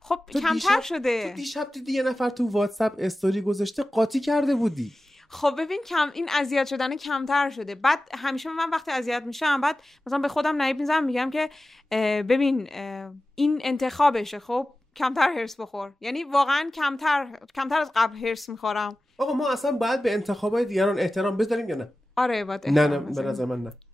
خب کمتر شده. تو دیشب دیدی یه نفر تو واتساپ استوری گذاشته قاطی کرده بودی. خب ببین کم این اذیت شدن کمتر شده. بعد همیشه من وقتی اذیت میشم بعد مثلا به خودم نایب می‌زنم میگم که اه، ببین اه، این انتخابشه خب؟ کمتر هرس بخور. یعنی واقعا کمتر کمتر از قبل هرس می‌خورم. آقا ما اصلا باید به انتخابات دیگران احترام بذاریم یا نه؟ آره باید نه نه به. نظر من نه.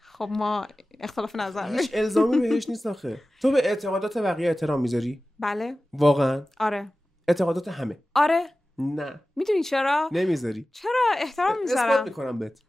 خب ما اختلاف نظر. هیچ الزامی بهش نیست آخه. تو به اعتقادات بقیه احترام می‌ذاری؟ بله. واقعا؟ آره. اعتقادات همه. آره. نه. می‌دونی چرا؟ نمی‌ذاری. چرا؟ احترام اثبات می‌ذارم. می‌کنم بهت.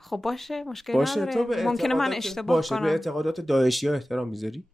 خب باشه مشکل باشه نداره. تو به ممکنه من اشتباه باشه به کنم. اعتقادات داعشی ها احترام می‌ذاری؟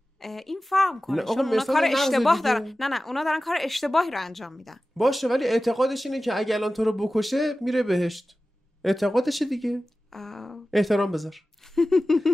این فرق کنه نه، چون اونا کار اشتباه دیگه. دارن. نه نه اونا دارن کار اشتباهی رو انجام میدن. باشه ولی اعتقادش اینه که اگه الان تو رو بکشه میره بهشت. اعتقادشه دیگه. آه، احترام بذار.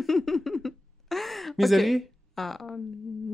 می‌ذاری؟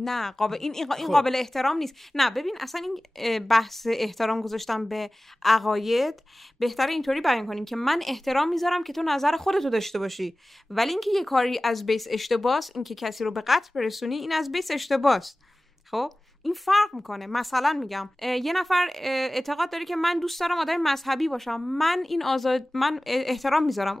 نه قابل این این این خب. قابل احترام نیست. نه ببین اصلا این بحث احترام گذاشتن به عقاید بهتر اینطوری بیان کنیم که من احترام می‌ذارم که تو نظر خودتو داشته باشی. ولی اینکه یه کاری از بیس اشتباس اینکه کسی رو به قتل برسونی این از بیس اشتباس خب؟ این فرق می‌کنه. مثلا میگم یه نفر اعتقاد داره که من دوست دارم آدم مذهبی باشم. من این آزاد من احترام می‌ذارم.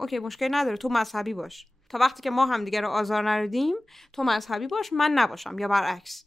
اوکی مشکل نداره. تو مذهبی باش. تا وقتی که ما همدیگه رو آزار ندیم تو مذهبی باش من نباشم یا برعکس.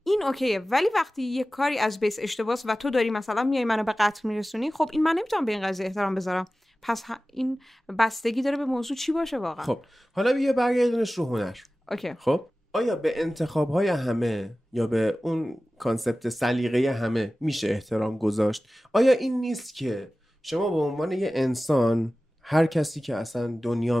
این okay ه ولی وقتی یه کاری از base اشتباس و تو داری مثلا میای منو به قتل میرسونی خب این من نمی‌تونم به این قضیه احترام بذارم. پس این بستگی داره به موضوع چی باشه واقعا؟ خب حالا بیا برگردونش رو هنر. okay. خب آیا به انتخاب های همه یا به اون concept سلیقه همه میشه احترام گذاشت؟ آیا این نیست که شما به عنوان یه انسان هر کسی که اصلا دنیا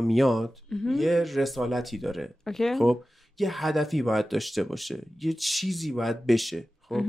میاد یه رسالتی داره. اوکی. خب یه هدفی باید داشته باشه. یه چیزی باید بشه. خب.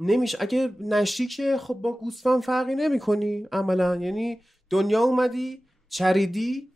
نمیشه اگه نشی که خب با گوسفند فرقی نمی کنی عملا. یعنی دنیا اومدی چریدی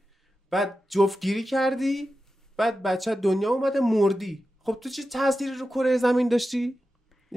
بعد جفتگیری کردی بعد بچه دنیا اومده مردی. خب تو چه تأثیری رو کره زمین داشتی؟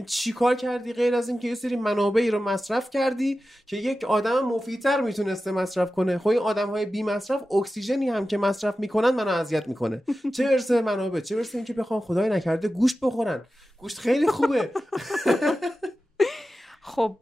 چی کار کردی غیر از اینکه یه سری منابعی رو مصرف کردی که یک آدم مفیدتر می‌تونسته مصرف کنه. خب این آدم های بی مصرف اکسیژنی هم که مصرف می‌کنن منو اذیت می‌کنه. چه برسه به منابع؟ چه برسه اینکه بخوام خدای نکرده گوشت بخورن. گوشت خیلی خوبه. خب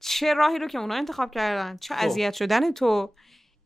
چه راهی رو که اونا انتخاب کردن؟ چه خب. اذیت شدن تو؟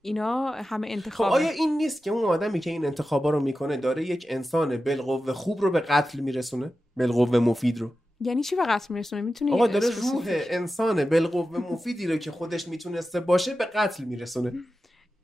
اینا همه خب انتخاب آیا این نیست که اون آدمی که این انتخابا رو می‌کنه داره یک انسان بالقوه خوب رو به قتل میرسونه؟ بالقوه مفید رو. یعنی چی به قتل میرسونه؟ می‌تونی آقا داره روح انسان بالقوه مفیدی رو که خودش می‌تونسته باشه به قتل میرسونه.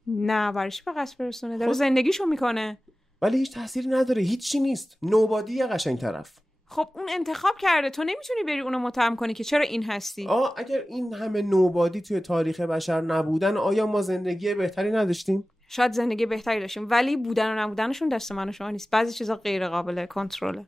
نه برای چی به قصد برسونه. داره زندگیشو می‌کنه. ولی هیچ تأثیری نداره. هیچی نیست. نوبادی قشنگ طرف. خب اون انتخاب کرده. تو نمی‌تونی بری اونو متهم کنی که چرا این هستی. آه اگر این همه نوبادی توی تاریخ بشر نبودن آیا ما زندگی بهتری نداشتیم؟ شاید زندگی بهتری داشتیم. ولی بودن و نبودنشون دست من و شما نیست. بعضی چیزا غیر قابل کنترله.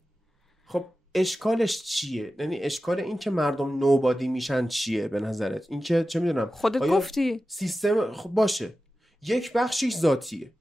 خب اشکالش چیه؟ یعنی اشکال این که مردم نوبادی میشن چیه به نظرت؟ این که چه می‌دونم خودت گفتی. سیستم خب باشه. یک بخشیش ذاتیه.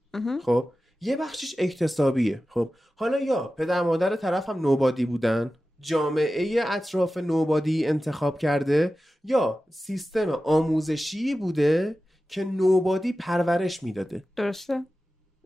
خب؟ یه بخشیش اکتسابیه. خب؟ حالا یا پدر مادر طرف هم نوبادی بودن جامعه اطراف نوبادی انتخاب کرده یا سیستم آموزشی بوده که نوبادی پرورش می‌داده. درسته.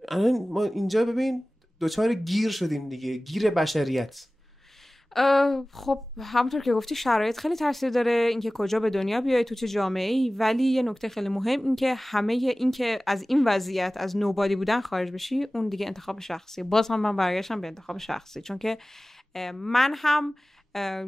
الان ما اینجا ببین دوچار گیر شدیم دیگه. گیر بشریت. خب همونطور که گفتی شرایط خیلی تاثیر داره اینکه کجا به دنیا بیای تو چه جامعه ای ولی یه نکته خیلی مهم این که همه این که از این وضعیت از نوبادی بودن خارج بشی اون دیگه انتخاب شخصی. باز هم من برگشتم به انتخاب شخصی. چون که من هم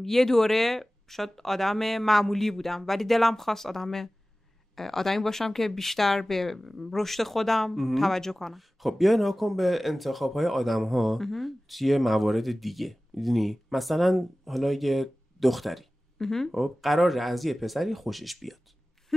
یه دوره شاید آدم معمولی بودم ولی دلم خواست آدم آدمی باشم که بیشتر به رشد خودم مهم. توجه کنم خب بیا نها کن به انتخاب های آدم ها. توی موارد دیگه می‌دونی مثلا حالا یه دختری. خب قراره از یه پسری خوشش بیاد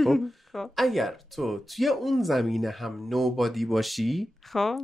خب خب. اگر تو توی اون زمینه هم نوبادی باشی خب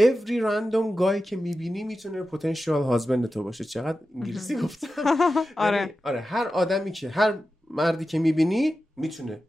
every random guy که می‌بینی می‌تونه potential husband تو باشه چقدر انگلیسی گفتم آره یعنی- آره هر آدمی که هر مردی که می‌بینی می‌تونه.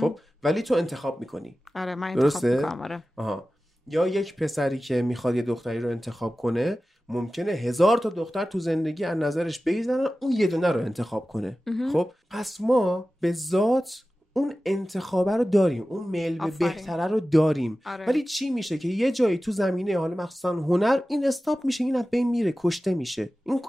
خب ولی تو انتخاب می‌کنی آره من انتخاب درسته؟ می‌کنم آره آها یا یک پسری که می‌خواد یه دختری رو انتخاب کنه ممکنه هزار تا دختر تو زندگی از نظرش بگذرن اون یه دونه رو انتخاب کنه. خب پس ما به ذات اون انتخابه رو داریم اون میل به. بهتره رو داریم آره. ولی چی میشه که یه جایی تو زمینه حالا مخصوصا هنر این استاپ میشه این از بین میره کشته میشه این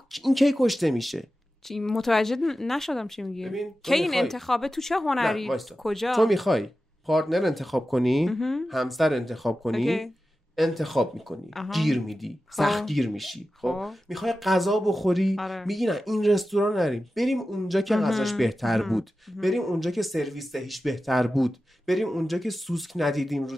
این کی کشته میشه چی متوجه نشدم چی میگی که این میخوای- انتخابه تو چه هنری. کجا تو می‌خوای پارتنر انتخاب کنی. همسر انتخاب کنی. انتخاب می‌کنی. گیر میدی خب. سخت گیر میشی خب خب. می‌خوای غذا بخوری آره. میگی نه این رستوران نریم بریم اونجا که. غذاش بهتر. بود بریم اونجا که سرویس دهیش بهتر بود بریم اونجا که سوسک ندیدیم رو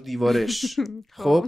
دیوارش خب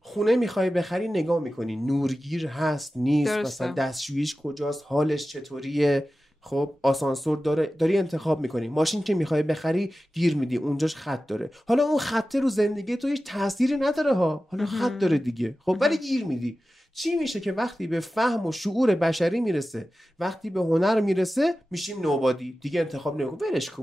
خونه می‌خوای بخری نگاه می‌کنی. نورگیر هست نیست. درسته. مثلا دستشویش کجاست حالش چطوریه؟ خب آسانسور داره. داری انتخاب می‌کنی. ماشین که می‌خوای بخری گیر میدی. اونجاش خط داره. حالا اون خطه رو زندگی تو هیچ تأثیری نداره ها. حالا خط داره دیگه. خب ولی گیر میدی. چی میشه که وقتی به فهم و شعور بشری می‌رسه وقتی به هنر می‌رسه میشیم نوبادی. دیگه انتخاب نمی‌کنه ولش کن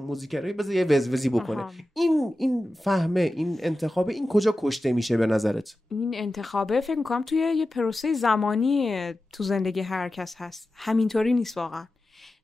موزیکری بذار یه وزوزی بکنه. آها. این این فهمه این انتخابه این کجا کشته میشه به نظرت؟ این انتخابه فکر می‌کنم توی یه پروسه زمانی تو زندگی هر کس هست. همینطوری نیست واقعا.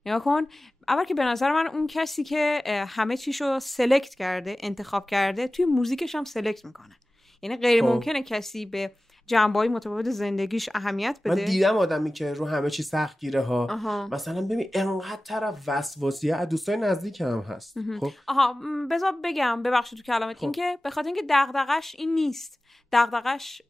نگاه کن اول که به نظر من اون کسی که همه چیشو سلکت کرده انتخاب کرده توی موزیکش هم سلکت می‌کنه. یعنی غیر خب. ممکنه کسی به جنبه متفاوت زندگیش اهمیت من بده. دیدم آدمی که رو همه چی سخت گیره ها آها. مثلا ببین انقدر طرف وسواسیه از دوستای نزدیک هم هست. خب؟ آها بذار بگم ببخشید تو کلامت خب. اینکه به خاطر اینکه دغدغش این نیست. دغدغش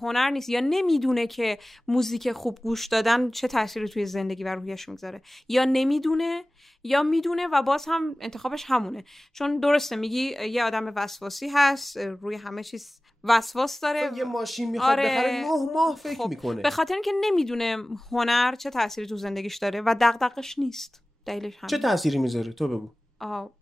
هنر نیست یا نمی‌دونه که موزیک خوب گوش دادن چه تأثیری توی زندگی و روحیش می‌گذاره. یا نمی‌دونه یا می‌دونه و باز هم انتخابش همونه. چون درسته میگی یه آدم وسواسی هست روی همه چیز وسواس داره. یه ماشین می‌خواد آره. بخره نه ماه فکر خب، می‌کنه. به خاطر اینکه نمی‌دونه هنر چه تأثیری تو زندگیش داره و دغدغش نیست. دلیلش همین چه تأثیری می‌ذاره؟ تو بگو. آها.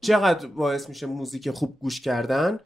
چقدر باعث میشه موزیک خوب گوش کردن؟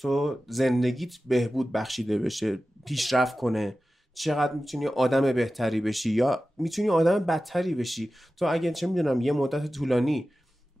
تو زندگیت بهبود بخشیده بشه پیشرفت کنه. چقدر می‌تونی آدم بهتری بشی یا می‌تونی آدم بدتری بشی؟ تو اگه چه می‌دونم یه مدت طولانی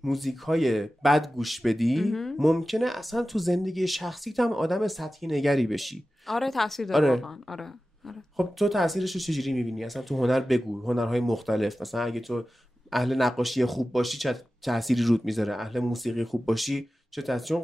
موزیک های بد گوش بدی. ممکنه اصلا تو زندگی شخصیت هم آدم سطحی نگری بشی. آره تاثیر داره آره. آره آره. خب تو تاثیرش رو چجوری می‌بینی؟ اصلا تو هنر بگو هنرهای مختلف. مثلا اگه تو اهل نقاشی خوب باشی چه تأثیری رود می‌ذاره؟ اهل موسیقی خوب باشی چه تأثیر؟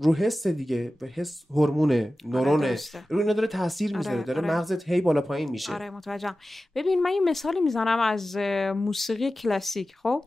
رو حس دیگه به حس هورمونه نورونه درسته. رو اینا داره تاثیر می‌ذاره آره، داره آره. مغزت هی بالا پایین میشه. آره متوجهم. ببین من یه مثالی می‌زنم از موسیقی کلاسیک خب؟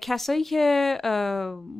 کسایی که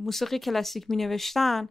موسیقی کلاسیک می نوشتن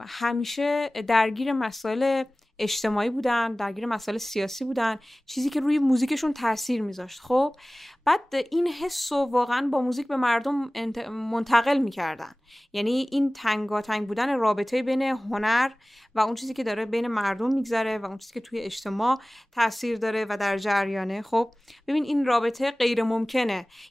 همیشه درگیر مسائل اجتماعی بودن درگیر مسائل سیاسی بودن چیزی که روی موزیکشون تاثیر میذاشت خب؟ بعد این حس رو واقعا با موزیک به مردم منتقل می‌کردن. یعنی این تنگاتنگ بودن رابطه بین هنر و اون چیزی که داره بین مردم میگذره و اون چیزی که توی اجتماع تاثیر داره و در جریانه. خب ببین این رابطه غیر ممکنه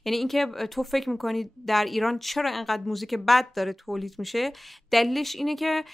یعنی اینکه تو فکر می‌کنی در ایران چرا انقدر موزیک بد داره تولید میشه؟ دلیلش اینه که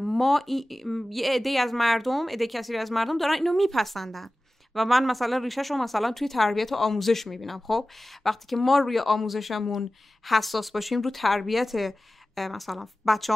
ما یه عده از مردم عده کثیری از مردم دارن اینو میپسندن. و من مثلا ریشش رو مثلا توی تربیت و آموزش می‌بینم خب؟ وقتی که ما روی آموزشمون حساس باشیم رو تربیت مثلا بچه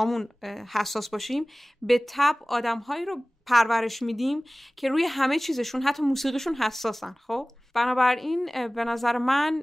حساس باشیم به تب آدمهایی رو پرورش میدیم که روی همه چیزشون حتی موسیقیشون حساسن خب؟ بنابراین به نظر من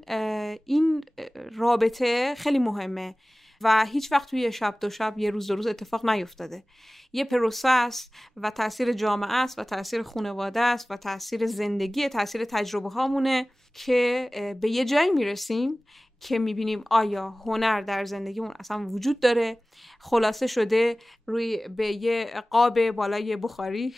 این رابطه خیلی مهمه. و هیچ وقت توی شب دو شب یه روز دو روز اتفاق نیفتاده. یه پروسه است و تاثیر جامعه است و تاثیر خانواده است و تاثیر زندگی تاثیر تجربه هامونه که به یه جایی می‌رسیم که می‌بینیم آیا هنر در زندگیمون اصلا وجود داره. خلاصه شده روی به یه قاب بالای بخاری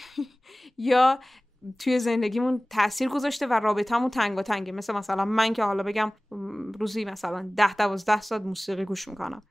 یا توی زندگیمون تاثیر گذاشته و رابطمون تنگ و تنگه مثل مثلا من که حالا بگم روزی مثلا ده دوازده ساعت موسیقی گوش می‌کنم.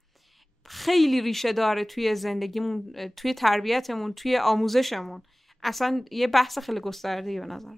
خیلی ریشه داره توی زندگیمون توی تربیتمون توی آموزشمون. اصلا یه بحث خیلی گسترده به نظر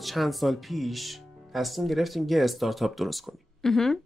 چند سال پیش تصمیم گرفتیم یه استارتاپ درست کنیم.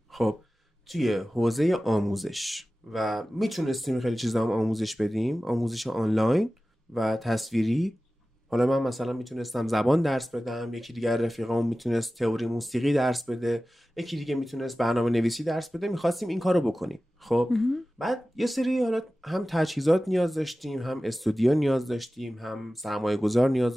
خب توی حوزه آموزش و می‌تونستیم خیلی چیزا هم آموزش بدیم آموزش آنلاین و تصویری. حالا من مثلا می‌تونستم زبان درس بدم یکی دیگر رفیقام می‌تونست تئوری موسیقی درس بده یکی دیگه می‌تونست برنامه نویسی درس بده می‌خواستیم این کارو بکنیم. خب بعد یه سری حالا هم تجهیزات نیاز داشتیم هم استودیو نیاز داشتیم هم سرمایه گذار نیاز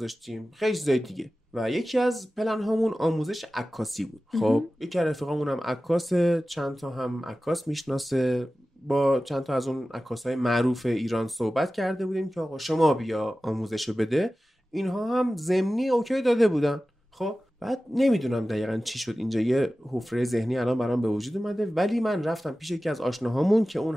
داشتیم خیلی چیزای دیگه. و یکی از پلن هامون آموزش عکاسی بود. خب یکی از رفیقامون هم عکاس چند تا هم عکاس می‌شناسه. با چند تا از اون عکاس های معروف ایران صحبت کرده بودیم که آقا شما بیا آموزشو بده. اینها هم زمینی اوکی داده بودن. خب بعد نمی‌دونم دقیقا چی شد. اینجا یه حفره ذهنی الان برام به وجود اومده. ولی من رفتم پیش یکی از آشناهامون که اون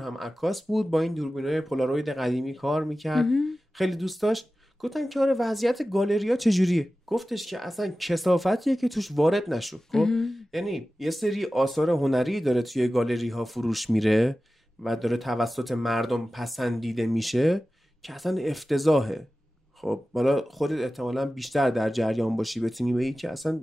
هم عکاس بود با این دوربینای پولاروید قدیمی کار می‌کرد. خیلی دوست داشت. گفتم که آره وضعیت گالریا چجوریه؟ گفتش که اصلا کسافتیه که توش وارد نشو خب؟ یعنی یه سری آثار هنری داره توی گالری ها فروش میره و داره توسط مردم پسندیده میشه که اصلا افتضاحه. خب بالا خودت احتمالا بیشتر در جریان باشی بتونی بگی که اصلا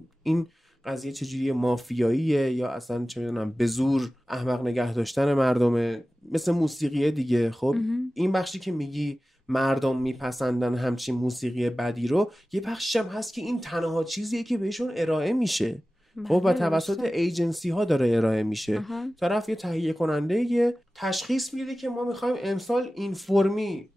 این قضیه چجوری مافیاییه یا اصلا چه می‌دونم به زور احمق نگه داشتن مردمه مثل موسیقیه دیگه خب؟ این بخشی که میگی مردم میپسندن همچین موسیقی بدی رو یه بخشش هم هست که این تنها چیزیه که بهشون ارائه میشه. خب و توسط ایجنسی ها داره ارائه میشه. طرف یه تهیه کننده یه تشخیص میده که ما می‌خوایم امسال این فرمی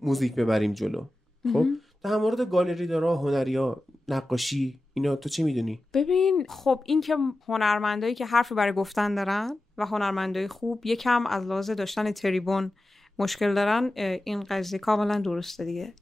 موزیک ببریم جلو. خب در مورد گالری دارا هنریا نقاشی اینا تو چی می‌دونی؟ ببین خب این که هنرمندایی که حرفی برای گفتن دارن و هنرمندای خوب یکم از لحاظ داشتن تریبون مشکل دارن این قضیه کاملا درسته دیگه.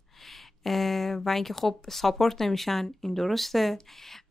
و اینکه خب support نمیشن این درسته.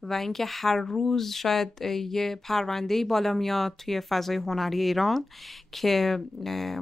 و اینکه هر روز شاید یه پرونده بالا میاد توی فضای هنری ایران که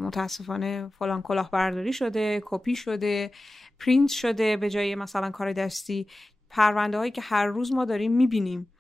متاسفانه فلان کلاهبرداری شده کپی شده پرینت شده به جای مثلا کار دستی. پرونده هایی که هر روز ما داریم می‌بینیم.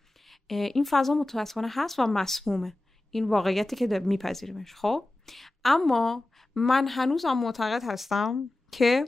این فضا متاسفانه هست و مسمومه. این واقعیتی که میپذیریمش خب؟ اما من هنوزم معتقد هستم که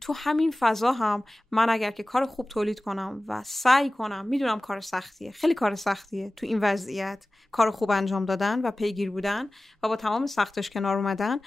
تو همین فضا هم من اگر که کار خوب تولید کنم و سعی کنم می‌دونم کار سختیه خیلی کار سختیه تو این وضعیت کار خوب انجام دادن و پیگیر بودن و با تمام سختش کنار اومدن.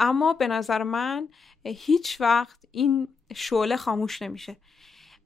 اما به نظر من هیچ وقت این شعله خاموش نمیشه.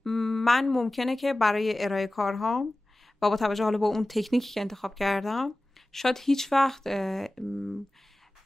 من ممکنه که برای ارائه کارهام و با توجه حالا با اون تکنیکی که انتخاب کردم شاید هیچ وقت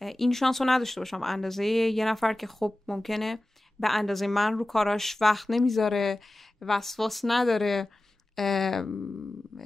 این شانس رو نداشته باشم. اندازه یه نفر که خب ممکنه به اندازه من رو کاراش وقت نمی‌ذاره وسواس نداره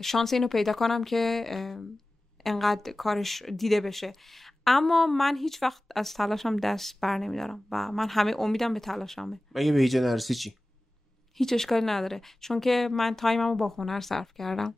شانس اینو پیدا کنم که انقدر کارش دیده بشه. اما من هیچ وقت از تلاشم دست بر نمیدارم و من همه امیدم به تلاشمه. اگه به هیچ نرسی چی؟ هیچ اشکالی نداره. چون که من time مو با هنر صرف کردم.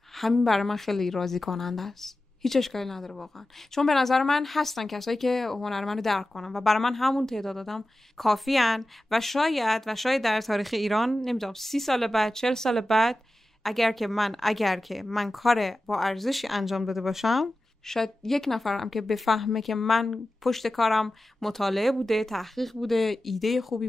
همین برای من خیلی راضی کننده است. هیچ اشکالی نداره واقعا. چون به نظر من هستن کسایی که هنر منو درک کنن و برای من همون تعداد آدم کافیان و شاید و شاید در تاریخ ایران نمی‌دونم سی سال بعد چل سال بعد اگر که من اگر که من کار با ارزشی انجام داده باشم شاید یک نفرم که بفهمه که من پشت کارم مطالعه بوده تحقیق بوده ایده خوبی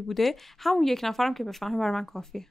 بوده همون یک نفرم که بفهمه برای من کافیه.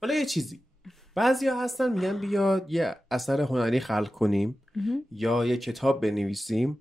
حالا یه چیزی. بعضیا هستن میگن بیا یه اثر هنری خلق کنیم. یا یه کتاب بنویسیم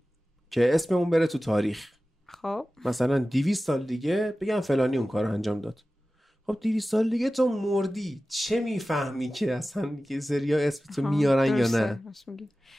که اسممون بره تو تاریخ. خب. مثلا 200 سال دیگه بگم فلانی اون کار انجام داد. خب 200 سال دیگه تو مردی. چه می‌فهمی که اصلا که سریا اسم تو آها، میارن یا نه.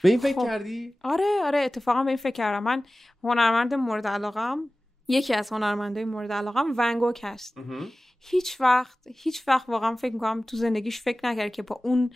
به این فکر خب. کردی؟ آره آره اتفاقا به این فکر کردم. من هنرمند مورد علاقم یکی از هنرمندای مورد علاقم ونگوک هست. هیچ وقت هیچ وقت واقعا فکر می‌کنم تو زندگیش فکر نکرد که با اون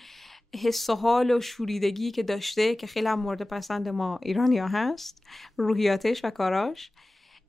حس و حال و شوریدگی که داشته که خیلی هم مورد پسند ما ایرانیا هست روحیاتش و کاراش.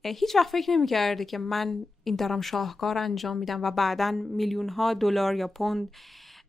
هیچ وقت فکر نمی‌کرده که من این دارم شاهکار انجام میدم و بعدا میلیون ها دلار یا پوند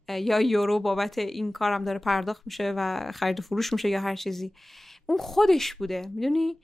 یا یورو بابت این کارم داره پرداخت میشه و خرید و فروش میشه یا هر چیزی. اون خودش بوده می‌دونی؟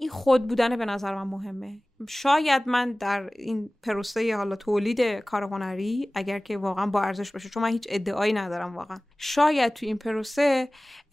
این خود بودن به نظر من مهمه. شاید من در این پروسه حالا تولید کار هنری اگر که واقعا با ارزش باشه چون من هیچ ادعایی ندارم واقعا. شاید تو این پروسه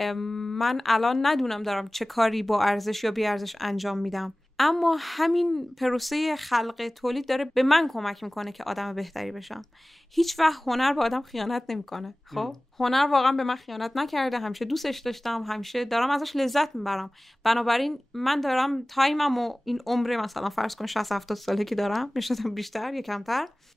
من الان ندونم دارم چه کاری با ارزش یا بی ارزش انجام میدم. اما همین پروسه خلق تولید داره به من کمک می‌کنه که آدم بهتری بشم. هیچ وقت هنر به آدم خیانت نمی‌کنه خب؟ هنر واقعا به من خیانت نکرده همیشه دوستش داشتم همیشه دارم ازش لذت می‌برم. بنابراین من دارم تایمم و این عمر مثلا فرض کن 60 70 ساله که دارم نشدم بیشتر یا کمتر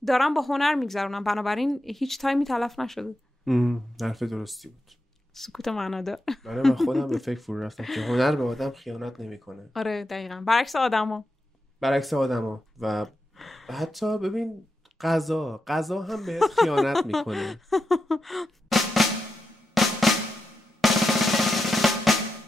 دارم با هنر میگذرونم. بنابراین هیچ تایمی تلف نشده. حرف درستی بود. سکوت معنادار برای من خودم به فکر فرو رفتم که هنر به آدم خیانت نمی‌کنه. آره دقیقا. برعکس آدما برعکس آدما و حتی ببین قضا قضا هم بهت خیانت می‌کنه.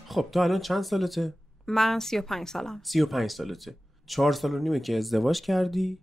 خب تو الان چند سالته؟ من 35 سالم. سی و پنج سالته. چهار سال و نیمه که ازدواج کردی.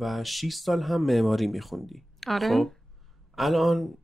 و 6 سال هم معماری میخوندی. آره. خب الان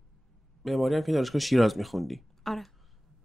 معماری هم که دانشگاه شیراز میخوندی. آره.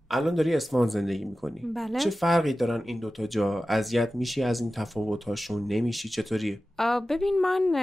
الان داری اصفهان زندگی می‌کنی. بله. چه فرقی دارن این دوتا جا؟ اذیت میشی از این تفاوتاشون نمیشی؟ چطوریه؟ آه، ببین من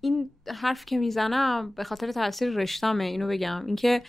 این حرف که می‌زنم به خاطر تاثیر رشتمه اینو بگم. اینکه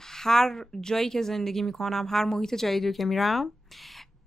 هر جایی که زندگی می‌کنم هر محیط جدیدی رو که میرم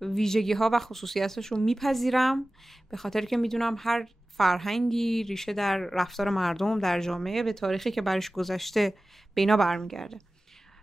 ویژگی ها و خصوصیتش رو میپذیرم. به خاطر که می‌دونم هر فرهنگی ریشه در رفتار مردم در جامعه به تاریخی که برش گذشته به اینا برمیگرده.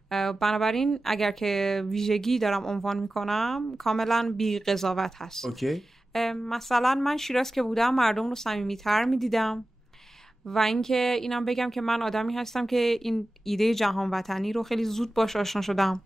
بنابراین اگر که ویژگی دارم عنوان می‌کنم کاملا بی قضاوت هست. اوکی. مثلا من شیراز که بودم مردم رو صمیمیتر می‌دیدم و اینکه اینم بگم که من آدمی هستم که این ایده جهان وطنی رو خیلی زود باش آشنا شدم.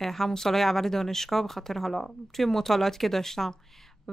همون سالهای اول دانشگاه به خاطر حالا توی مطالعاتی که داشتم.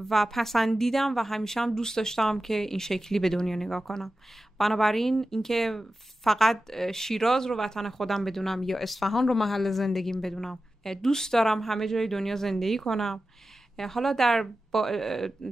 و پسندیدم و همیشه هم دوست داشتم که این شکلی به دنیا نگاه کنم. بنابراین اینکه فقط شیراز رو وطن خودم بدونم یا اصفهان رو محل زندگیم بدونم دوست دارم همه جای دنیا زندگی کنم. حالا در با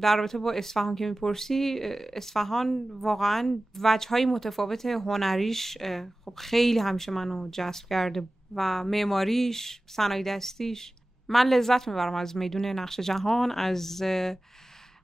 در رابطه با اصفهان که می‌پرسی اصفهان واقعا وجه های متفاوت هنریش خب خیلی همیشه منو جذب کرده و معماریش صنایع دستیش من لذت می‌برم از میدون نقش جهان از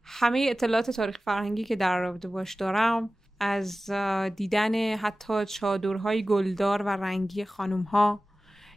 همه اطلاعات تاریخ فرهنگی که در رابطه باش دارم از دیدن حتی چادرهای گلدار و رنگی خانم ها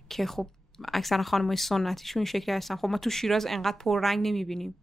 که خب اکثر خانم های سنتیشون این شکلی هستن خب ما تو شیراز انقدر پررنگ نمی‌بینیم.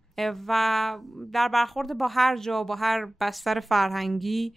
و در برخورد با هر جا با هر بستر فرهنگی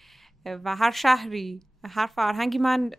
و هر شهری هر فرهنگی من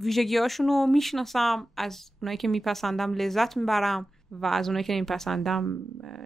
ویژگی رو می‌شناسم از اونایی که میپسندم لذت می‌برم. و از اونایی که نمیپسندم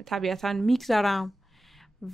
طبیعتا میگذرم.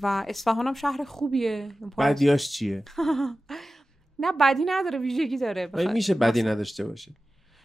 و اصفهانم شهر خوبیه. بدیاش چیه؟ نه بدی نداره ویژگی داره. میشه بدی نداشته باشه.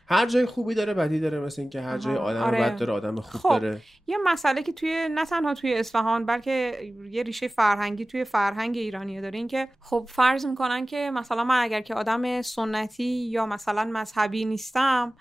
هر جای خوبی داره بدی داره مثل اینکه هر جای آدم آره. بد داره آدم خوب خب، داره. یه مسئله که توی نه تنها توی اصفهان بلکه یه ریشه فرهنگی توی فرهنگ ایرانی داره این که خب فرض می‌کنن که مثلا من اگر که آدم سنتی یا مثلا مذهبی نیستم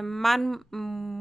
من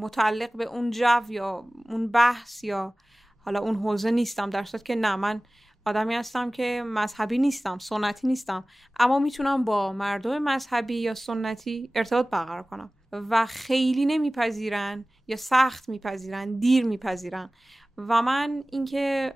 متعلق به اون جو یا اون بحث یا حالا اون حوزه نیستم در صورت که نه من آدمی هستم که مذهبی نیستم سنتی نیستم اما می‌تونم با مردم مذهبی یا سنتی ارتباط برقرار کنم و خیلی نمیپذیرن یا سخت میپذیرن دیر میپذیرن و من اینکه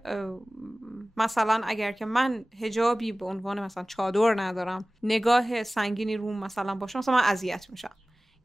مثلا اگر که من هجابی به عنوان مثلا چادر ندارم نگاه سنگینی روم مثلا باشه مثلا من اذیت میشم.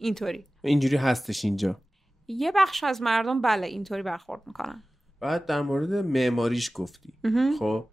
اینطوری. اینجوری هستش اینجا. یه بخش از مردم بله اینطوری برخورد می‌کنن. بعد در مورد معماریش گفتی. خب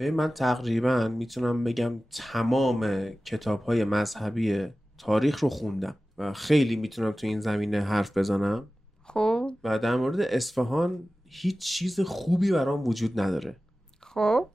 من تقریبا می‌تونم بگم تمام کتاب های مذهبی تاریخ رو خوندم و خیلی می‌تونم تو این زمینه حرف بزنم. خب. و در مورد اصفهان هیچ چیز خوبی برام وجود نداره. خب.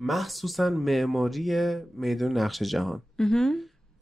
مخصوصا معماری میدان نقش جهان.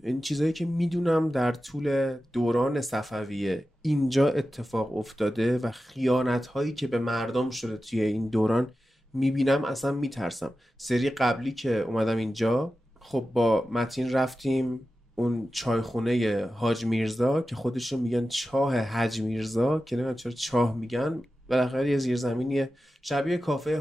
این چیزایی که می‌دونم در طول دوران صفویه اینجا اتفاق افتاده و خیانت هایی که به مردم شده توی این دوران می‌بینم اصلا میترسم. سری قبلی که اومدم اینجا خب با متین رفتیم اون چایخونه حاج میرزا که خودشون میگن چاه حج میرزا که نمی‌دونم چرا چاه میگن. بالاخره یه زیرزمینیه شبیه کافه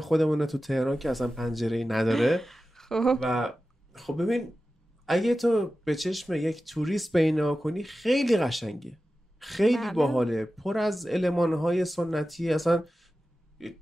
خودمونه تو تهران که اصلا پنجره نداره. خب. و خب ببین اگه تو به چشم یک توریست به این نگاه کنی خیلی قشنگه خیلی. باحاله. پر از المانهای سنتی اصلا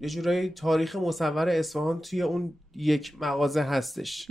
یه جورایی تاریخ مصور اصفهان توی اون یک مغازه هستش.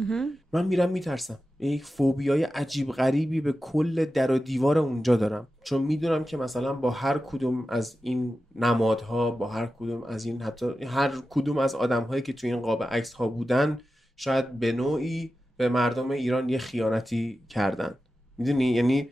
من میرم میترسم. یک فوبیای عجیب غریبی به کل در و دیوار اونجا دارم. چون می‌دونم که مثلا با هر کدوم از این نمادها با هر کدوم از این حتی هر کدوم از آدمهایی که توی این قاب عکس ها بودن شاید به نوعی به مردم ایران یه خیانتی کردن. می‌دونی؟ یعنی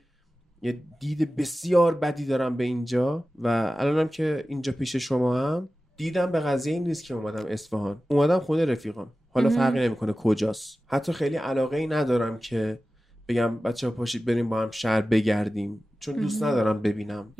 یه دید بسیار بدی دارم به اینجا و الانم که اینجا پیش شما هم دیدم به قضیه این نیست که اومدم اصفهان. اومدم خونه رفیقم. حالا. فرقی نمی‌کنه کجاست. حتی خیلی علاقه ای ندارم که بگم بچه پاشید بریم با هم شهر بگردیم. چون دوست. ندارم ببینم.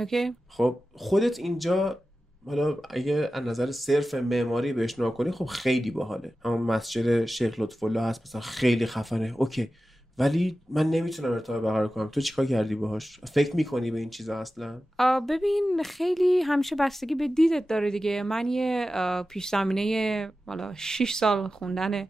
خب خودت اینجا حالا اگه از نظر صرف معماری بهش نگاه کنی خب خیلی باحاله. همون مسجد شیخ لطف الله هست مثلا خیلی خفنه. اوکی. ولی من نمی‌تونم ارتباط برقرار کنم. تو چیکار کردی باهاش؟ فکر می‌کنی به این چیزا اصلا؟ ببین خیلی همیشه بستگی به دیدت داره دیگه. من یه پیش زمینه حالا 6 سال خوندن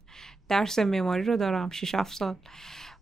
درس معماری رو دارم 6 7 سال.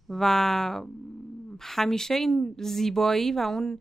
و همیشه این زیبایی و اون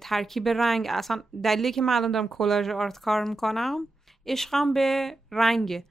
ترکیب رنگ. اصلا دلیلی که من الان دارم collage art کار می‌کنم عشقم به رنگه.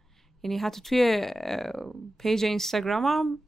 یعنی حتی توی page اینستاگرامم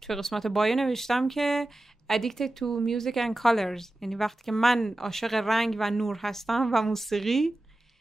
توی قسمت bio نوشتم که addicted to music and colors. یعنی وقتی که من عاشق رنگ و نور هستم و موسیقی.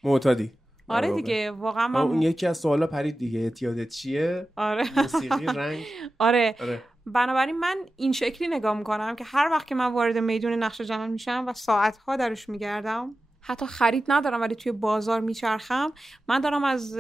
معتادی. آره واقع. دیگه واقعا آه، اون من یکی از سوالا پرید دیگه اعتیادت چیه؟ آره. موسیقی رنگ؟ آره. آره. بنابراین من این شکلی نگاه می‌کنم که هر وقت که من وارد میدون نقش جهان میشم و ساعتها درش میگردم حتی خرید ندارم ولی توی بازار میچرخم من دارم از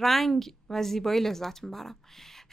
رنگ و زیبایی لذت می‌برم.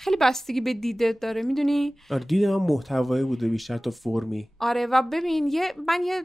خیلی بستگی به دیدت داره می‌دونی؟ آره دید من محتوایی بوده بیشتر تا فرمی. آره و ببین یه من یه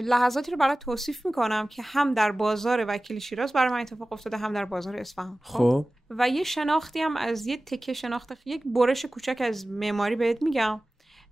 لحظاتی رو برات توصیف می‌کنم که هم در بازار وکیل شیراز برای من اتفاق افتاده هم در بازار اصفهان. خب؟ و یه شناختی هم از یه تکه شناخت یک برش کوچک از معماری بهت میگم.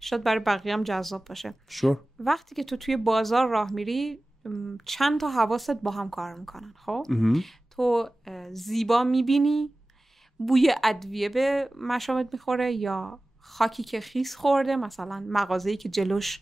شاید برای بقیه هم جذاب باشه. شور. وقتی که تو توی بازار راه میری چند تا حواست با هم کار می‌کنن خب. تو زیبا می‌بینی بوی ادویه به مشامت می‌خوره یا خاکی که خیس خورده مثلا مغازه‌ای که جلوش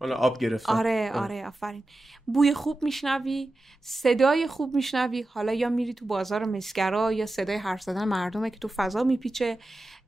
حالا آب گرفته آره آره آفرین. بوی خوب میشنوی صدای خوب میشنوی. حالا یا میری تو بازار مسگرا یا صدای حرف زدن مردمه که تو فضا میپیچه.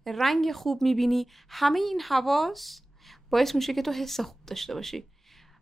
رنگ خوب می‌بینی. همه این حواس باعث میشه که تو حس خوب داشته باشی.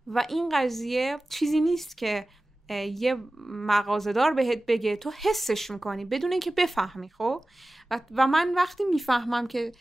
و این قضیه چیزی نیست که یه مغازهدار بهت بگه تو حسش می‌کنی بدون اینکه بفهمی خب؟ و, من وقتی می‌فهمم که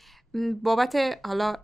بابت حالا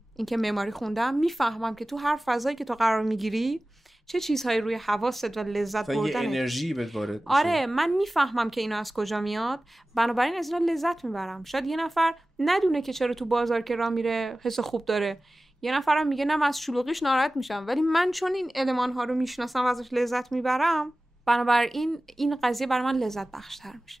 اینکه معماری خوندم می‌فهمم که تو هر فضایی که تو قرار می‌گیری چه چیزهایی روی حواست و لذت مثلا یه بردن انرژی بهت وارد میشه. آره من می‌فهمم که اینا از کجا میاد. بنابراین از اینا لذت می‌برم. شاید یه نفر ندونه که چرا تو بازار که راه میره حس خوب داره. یه نفرم میگه نه من از شلوغیش ناراحت میشم. ولی من چون این المان ها رو می‌شناسم و ازش لذت می‌برم بنابراین این قضیه برای من لذت بخشتر میشه.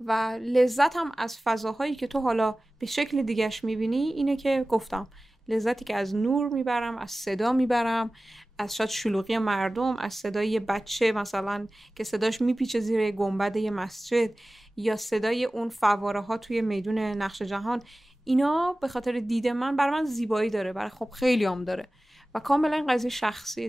و لذت هم از فضاهایی که تو حالا به شکل دیگهش می‌بینی اینه که گفتم لذتی که از نور می‌برم از صدا می‌برم از شاید شلوغی مردم از صدای بچه مثلا که صداش میپیچه زیر گنبد یه مسجد یا صدای اون فواره ها توی میدون نقش جهان. اینا به خاطر دید من برای من زیبایی داره برای خب خیلی هم داره. و کاملا این قضیه شخصیه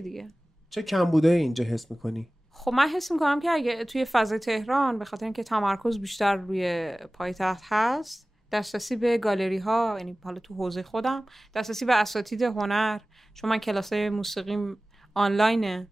دیگه. چه کمبوده اینجا حس می‌کنی؟ خب من حس می‌کنم که اگه توی فضای تهران به خاطر اینکه تمرکز بیشتر روی پایتخت هست دسترسی به گالری ها یعنی حالا تو حوزه خودم دسترسی به اساتید هنر چون من کلاس موسیقی آنلاینه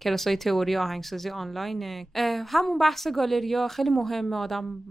کلاس های تئوری آهنگسازی آنلاینه. همون بحث گالری ها خیلی مهمه آدم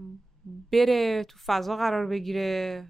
بره تو فضا قرار بگیره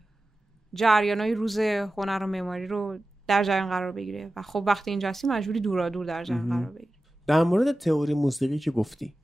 جریان های روز هنر و معماری رو در جریان قرار بگیره و خب وقتی اینجا هستی مجبوری دورا دور در جریان. قرار بگیری در مورد تئوری موسیقی که گفتی.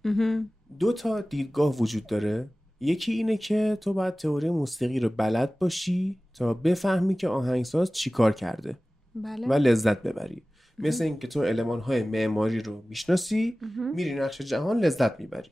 دو تا دیدگاه وجود داره یکی اینه که تو باید تئوری موسیقی رو بلد باشی تا بفهمی که آهنگساز چیکار کرده بله و لذت ببری مثل اینکه تو علمان های معماری رو می‌شناسی. میری نقش جهان لذت می‌بری.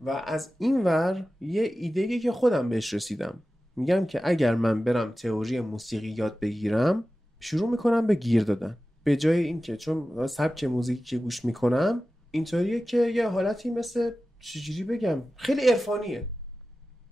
و از این ور یه ایده که خودم بهش رسیدم. میگم که اگر من برم تئوری موسیقی یاد بگیرم شروع می‌کنم به گیر دادن. به جای اینکه چون سبک موزیکی که گوش می‌کنم اینطوریه که یه حالتی مثل چجوری بگم خیلی عرفانیه.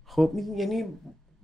خب یعنی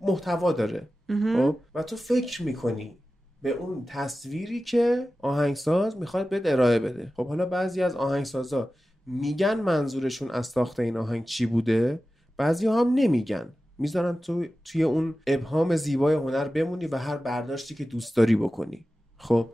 محتوا داره. خب و تو فکر می‌کنی به اون تصویری که آهنگساز می‌خواد بهت ارائه بده. خب حالا بعضی از آهنگسازا میگن منظورشون از ساخت این آهنگ چی بوده؟ بعضی هم نمیگن. می‌ذارن تو توی اون ابهام زیبای هنر بمونی و هر برداشتی که دوست داری بکنی. خب.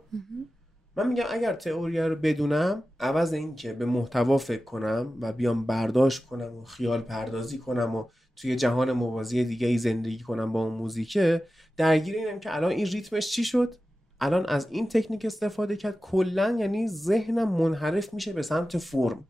من میگم اگر تئوری رو بدونم عوض این که به محتوا فکر کنم و بیام برداشت کنم و خیال پردازی کنم و توی جهان موازی دیگه ای زندگی کنم با اون موزیکه درگیر اینم که الان این ریتمش چی شد؟ الان از این تکنیک استفاده کرد. کلا یعنی ذهنم منحرف میشه به سمت فرم.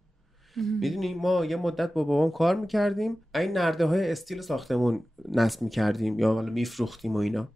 می‌دونی ما یه مدت با بابام کار می‌کردیم. این نرده های استیل ساختمون نصب می‌کردیم یا حالا میفروختیم و اینا.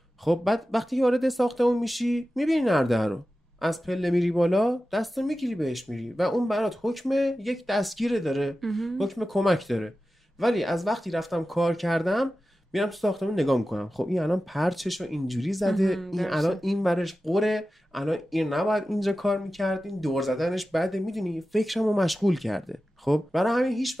خب بعد وقتی که وارد ساختمون میشی می‌بینی نرده رو. از پله میری بالا دست می‌گیری بهش میری و اون برات حکم یک دستگیره داره. حکم کمک داره. ولی از وقتی رفتم کار کردم میرم تو ساختمون نگاه می‌کنم. خب این الان پرچش رو اینجوری زده. این. الان این برش قره. الان این نباید اینجا کار می‌کردین دور زدنش بده. می‌دونی؟ فکرمو مشغول کرده. خب برای همین هیچ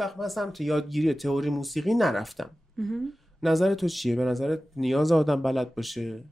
وقت من سمت یادگیری تئوری موسیقی نرفتم. نظر تو چیه؟ به نظرت نیاز آدم بلد باشه؟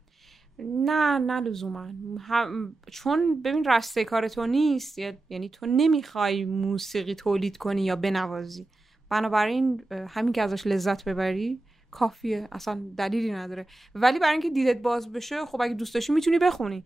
نه نه لزوما. هم- چون ببین رسته کار تو نیست. یعنی تو نمی‌خوای موسیقی تولید کنی یا بنوازی. بنابراین همین که ازش لذت ببری کافیه اصلا دلیلی نداره. ولی برای اینکه دیدت باز بشه خب اگه دوست داشتی می‌تونی بخونی.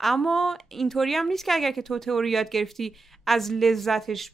اما اینطوری هم نیست که اگر که تو تئوری یاد گرفتی از لذتش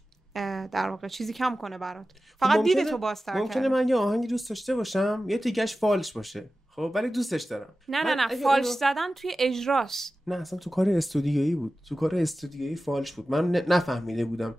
در واقع چیزی کم کنه برات. فقط ممکنه- دیدتو بازتر ممکنه کرده. من یه آهنگی دوست داشته باشم یه تیکش فالش باشه. خب ولی دوستش دارم. نه نه نه فالش اونو- زدن توی اجراست. نه اصلا تو کار استودیویی بود. تو کار استودیویی فالش بود. من نفهمیده بودم.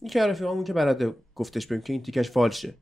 این که رفیقامون که بلده گفتش بهم که این تیکش فالشه.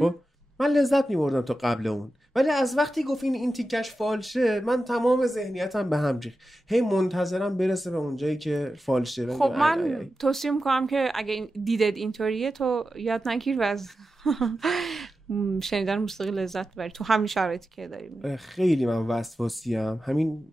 خب؟ من لذت میبردم تا قبل اون. ولی از وقتی گفت این این تیکش فالشه من تمام ذهنیتم به هم ریخت هی منتظرم برسه به اونجایی که فالشه. خب ای- ای- من ای. توصیه می‌کنم که اگه دیدت اینطوریه تو یاد نگیر و از شنیدن موسیقی لذت ببری. تو همین شرایطی که داریم خیلی من وسواسیم همین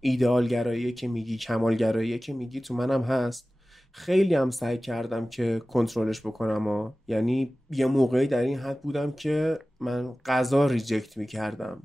ایدئالگراییه که میگی کمالگراییه که میگی تو منم هست. خیلی هم سعی کردم که کنترلش بکنم و یعنی یه موقعی در این حد بودم که من غذا ریجکت می‌کردم.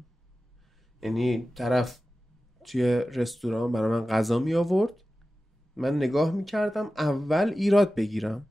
یعنی طرف توی رستوران برای من غذا می آورد من نگاه می‌کردم اول ایراد بگیرم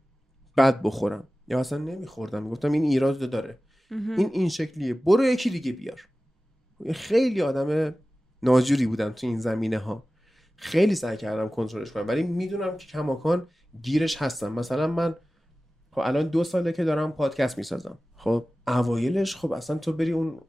بعد بخورم. یا اصلا نمیخوردم. گفتم این ایراد داره. این این شکلیه. برو یکی دیگه بیار. خیلی آدم ناجوری بودم تو این زمینه ها خیلی سعی کردم کنترلش کنم ولی می‌دونم که کماکان گیرش هستم مثلا من خب الان دو ساله که دارم پادکست می‌سازم. خب اوایلش خب اصلا تو بری اون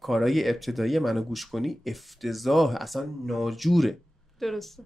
کارهای ابتدایی منو گوش کنی افتضاح اصلا ناجوره. درسته.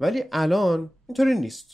ولی الان اینطوری نیست.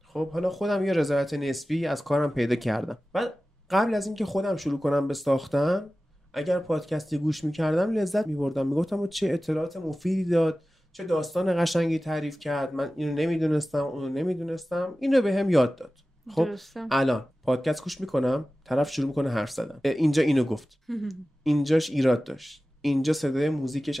خب حالا خودم یه رضایت نسبی از کارم پیدا کردم. و قبل از اینکه خودم شروع کنم به ساختن اگر پادکستی گوش می‌کردم لذت میبردم. می‌گفتم چه اطلاعات مفیدی داد. چه داستان قشنگی تعریف کرد. من اینو نمی‌دونستم اونو نمی‌دونستم. اینو به هم یاد داد. خب درسته. الان پادکست گوش می‌کنم طرف شروع می‌کنه حرف زدن. اینجا اینو گفت. اینجاش ایراد داشت. اینجا صدای موزیکش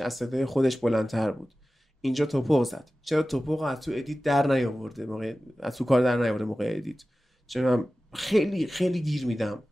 از صدای خودش بلندتر بود. اینجا تپق زد. چرا تپق از تو edit در نیاورده؟ موقع از تو کار در نیاورده موقع edit. چرا من خیلی خیلی گیر میدم.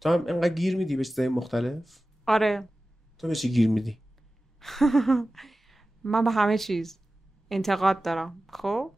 تو هم انقدر گیر میدی به چیزای مختلف؟ آره. تو به چی گیر میدی. من به همه چیز انتقاد دارم خب؟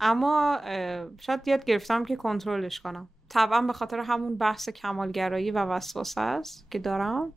اما شاید یاد گرفتم که کنترلش کنم. طبعا به خاطر همون بحث کمالگرایی و وسوسه است که دارم.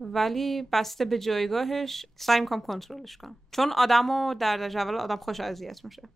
ولی بسته به جایگاهش سعی می‌کنم کنترلش کنم. چون آدمو در اول آدم خوش اذیت میشه.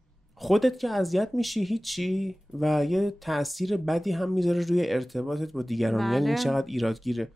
خودت که اذیت میشی هیچی و یه تاثیر بدی هم می‌ذاره روی ارتباطت با دیگران. بله. یعنی چقدر ایرادگیره.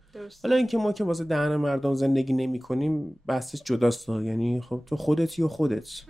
حالا اینکه ما که واسه دهن مردم زندگی نمی کنیم بحثش جداست یعنی خب تو خودتی و خودت.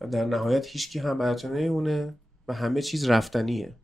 و در نهایت هیچکی هم برات نمیمونه و همه چیز رفتنیه.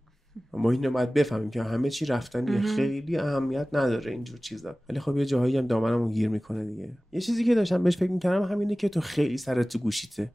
ما اینو باید بفهمیم که همه چی رفتنیه. خیلی اهمیت نداره اینجور چیزا. ولی خب یه جاهایی هم دامنمو گیر می‌کنه دیگه. یه چیزی که داشتم بهش فکر می‌کردم همینه که تو خیلی سرت تو گوشیته.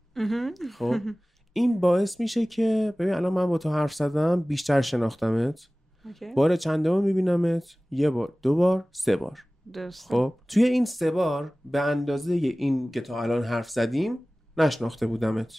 خب؟ این باعث میشه که ببین الان من با تو حرف زدم بیشتر شناختمت. اوکی. بار چندم میبینمت؟ یه بار دو بار سه بار. درسته. خب توی این سه بار به اندازه این که تا الان حرف زدیم نشناخته بودمت.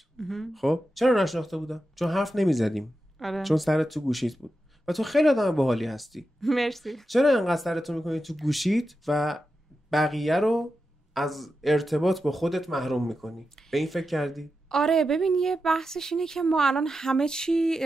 خب چرا نشناخته بودم؟ چون حرف نمی‌زدیم. آره. چون سرت تو گوشیت بود. و تو خیلی آدم باحالی هستی. مرسی. چرا انقدر سرتو می‌کنی تو گوشیت و بقیه رو از ارتباط با خودت محروم می‌کنی؟ به این فکر کردی؟ آره ببین یه بحثش اینه که ما الان همه چی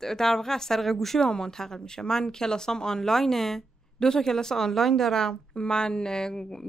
در واقع از طریق گوشی به ما منتقل میشه. من کلاسام آنلاینه دو تا کلاس آنلاین دارم. من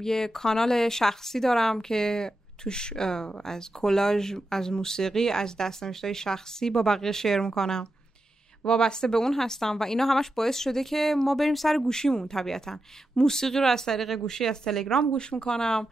یه کانال شخصی دارم که توش از کلاژ از موسیقی از دستنوشتهای شخصی با بقیه شیر می‌کنم. وابسته به اون هستم و اینا همش باعث شده که ما بریم سر گوشیمون طبیعتا. موسیقی رو از طریق گوشی از تلگرام گوش می‌کنم.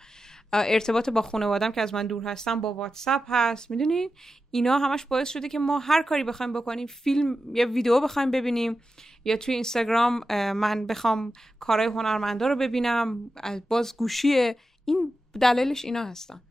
ارتباط با خانوادم که از من دور هستن با واتساپ هست می‌دونین اینا همش باعث شده که ما هر کاری بخوایم بکنیم فیلم یا ویدیو بخوایم ببینیم یا توی اینستاگرام من بخوام کارهای هنرمندا رو ببینم از باز گوشیه این دلیلش اینا هستن.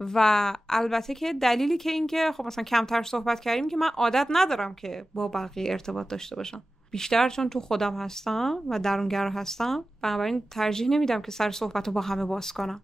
و البته که دلیلی که این که خب مثلا کمتر صحبت کردیم که من عادت ندارم که با بقیه ارتباط داشته باشم. بیشتر چون تو خودم هستم و درونگر هستم بنابراین ترجیح نمیدم که سر صحبت رو با همه باز کنم.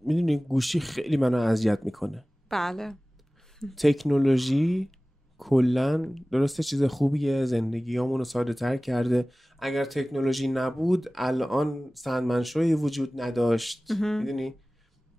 می‌دونی گوشی خیلی منو اذیت می‌کنه. بله. تکنولوژی کلا درسته چیز خوبیه زندگیامون رو ساده تر کرده. اگر تکنولوژی نبود الان سندمنشوی وجود نداشت. می‌دونی؟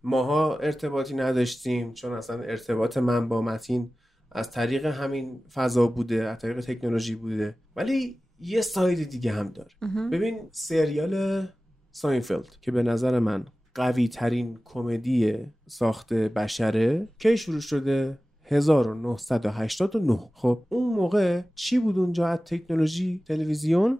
ماها ارتباطی نداشتیم چون اصلا ارتباط من با متین از طریق همین فضا بوده از طریق تکنولوژی بوده. ولی یه ساید دیگه هم داره. ببین سریال ساینفیلد که به نظر من قوی ترین کمدی ساخت بشره کی شروع شده؟ 1989 خب اون موقع چی بود اونجا از تکنولوژی تلویزیون؟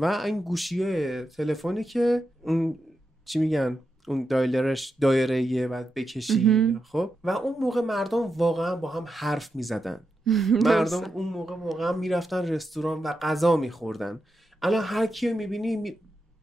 و این گوشی تلفنی که اون چی میگن؟ اون dialer ش دایره یه بعد بکشی. خب و اون موقع مردم واقعا با هم حرف می‌زدن. مردم اون موقع واقعا می‌رفتن رستوران و غذا میخوردن. الان هر کیو می‌بینی می...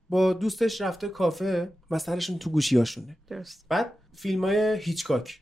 با دوستش رفته کافه و سرشون تو گوشیاشونه درست. بعد فیلم های هیچکاک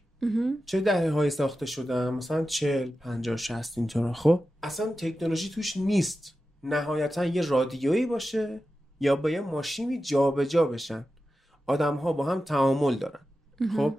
چه دهه های ساخته شدن؟ مثلا 40 50 60 اینطورا خب اصلا تکنولوژی توش نیست. نهایتا یه رادیویی باشه یا با یه ماشینی جابجا بشن. آدم ها با هم تعامل دارن. خب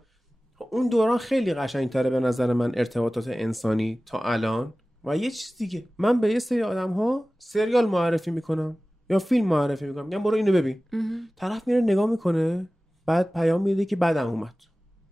اون دوران خیلی قشنگتره به نظر من ارتباطات انسانی تا الان. و یه چیز دیگه. من به یه سری آدم ها سریال معرفی می‌کنم. یا فیلم معرفی می‌کنم. میگم برو اینو ببین. طرف میره نگاه می‌کنه بعد پیام میده که بدم اومد.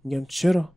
میگم چرا؟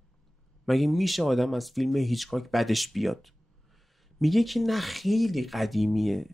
مگه میشه آدم از فیلم هیچکاک بدش بیاد؟ میگه که نه خیلی قدیمیه.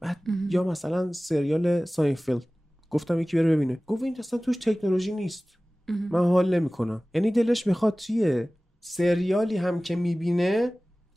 بعد یا مثلا سریال ساینفیلد. گفتم یکی بره ببینه. گفت این اصلا توش تکنولوژی نیست. من حال نمی‌کنم. یعنی دلش می‌خواد توی سریالی هم که می‌بینه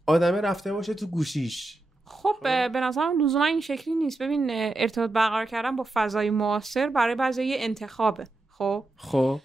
آدمه رفته باشه تو گوشیش. خب به به نظرم لزوما این شکلی نیست. ببین ارتباط برقرار کردن با فضای معاصر برای بعضی یه انتخابه. خب؟ خب.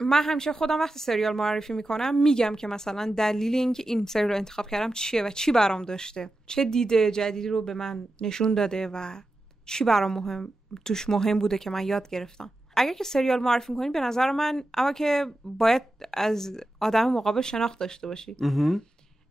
من همیشه خودم وقتی سریال معرفی می‌کنم میگم که مثلا دلیل اینکه این سریال رو انتخاب کردم چیه و چی برام داشته. چه دید جدیدی رو به من نشون داده و چی برام مهم توش مهم بوده که من یاد گرفتم. اگر که سریال معرفی می‌کنی به نظر من اما که باید از آدم مقابل شناخت داشته باشی.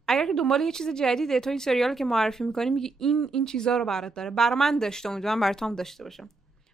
اگر که دنبال یه چیز جدیده تو این سریال که معرفی می‌کنی میگی این این چیزا رو برات داره. برا من داشته امیدوارم برای تو هم داشته باشم.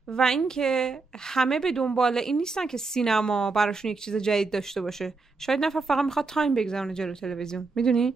و اینکه همه به دنبال این نیستن که سینما براشون یک چیز جدید داشته باشه. شاید نفر فقط می‌خواد time بگذرونه جلو تلویزیون. می‌دونی؟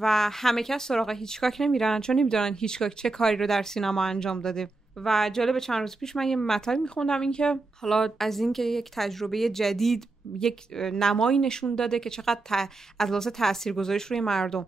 و همه کس سراغ هیچکاک نمیرن چون نمی‌دونن هیچکاک چه کاری رو در سینما انجام داده. و جالب چند روز پیش من یه مطلبی میخوندم اینکه حالا از اینکه یک تجربه جدید یک نمایی نشون داده که چقدر از لحاظ تاثیرگذاریش روی مردم.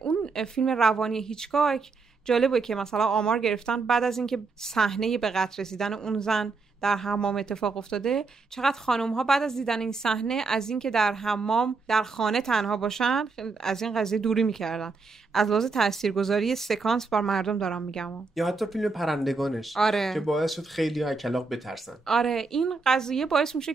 اون فیلم روانی هیچکاک جالبه که مثلا آمار گرفتن بعد از اینکه صحنه به قتل رسیدن اون زن در حمام اتفاق افتاده چقدر خانم ها بعد از دیدن این صحنه از اینکه در حمام در خانه تنها باشن از این قضیه دوری می‌کردن. از لحاظ تاثیرگذاری سکانس بر مردم دارم میگم. یا حتی فیلم پرندگانش آره. که باعث شد خیلی ها کلاغ بترسن. آره این قضیه باعث میشه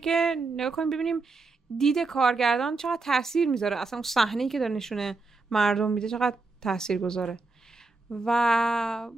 که نگاه کنیم ببینیم دید کارگردان چقدر تاثیر می‌ذاره. اصلا اون صحنه که داره نشونه مردم میده چقدر تاثیر گذاره و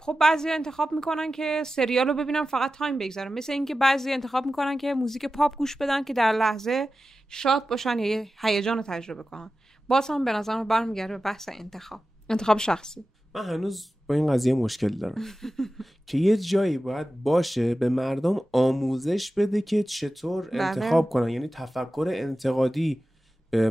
خب بعضی انتخاب می‌کنن که سریال رو ببینن فقط time بگذره مثل اینکه بعضی انتخاب می‌کنن که موزیک پاپ گوش بدن که در لحظه شاد باشن یا هیجان رو تجربه کنن. باز هم به نظرم برمیگرده به بحث انتخاب. انتخاب شخصی. من هنوز با این قضیه مشکل دارم. که یه جایی باید باشه به مردم آموزش بده که چطور بله. انتخاب کنن. یعنی تفکر انتقادی به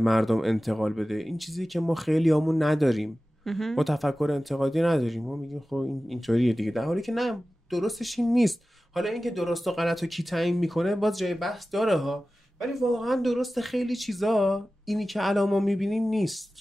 مردم انتقال بده. این چیزی که ما خیلی همون نداریم. ما تفکر انتقادی نداریم. ما میگیم خب این اینطوریه دیگه. در حالی که نه درستش این نیست. حالا اینکه درست و غلط رو کی تعیین می‌کنه باز جای بحث داره ها. ولی واقعا درست خیلی چیزا اینی که الان ما می‌بینیم نیست.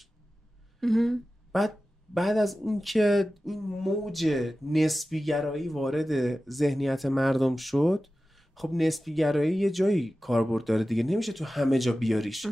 بعد بعد از اینکه این موج نسبی گرایی وارد ذهنیت مردم شد خب نسبی گرایی یه جایی کاربرد داره دیگه. نمیشه تو همه جا بیاریش.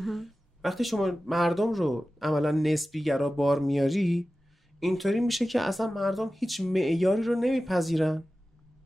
وقتی شما مردم رو عملا نسبی گرا بار میاری اینطوری میشه که اصلا مردم هیچ معیاری رو نمیپذیرن.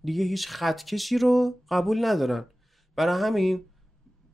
دیگه هیچ خطکشی رو قبول ندارن. برای همین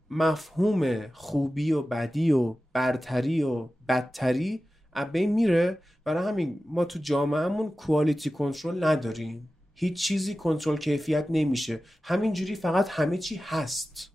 مفهوم خوبی و بدی و برتری و بدتری بین میره. برای همین ما تو جامعهمون کوالیتی کنترل نداریم. هیچ چیزی کنترل کیفیت نمیشه. همینجوری فقط همه چی هست.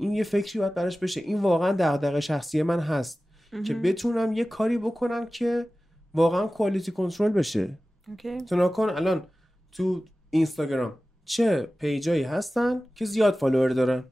این یه فکری باید براش بشه. این واقعا دغدغه شخصی من هست که بتونم یه کاری بکنم که واقعا quality control بشه. okay. تو نگا کن الان تو اینستاگرام چه page ایی هستن که زیاد follower دارن؟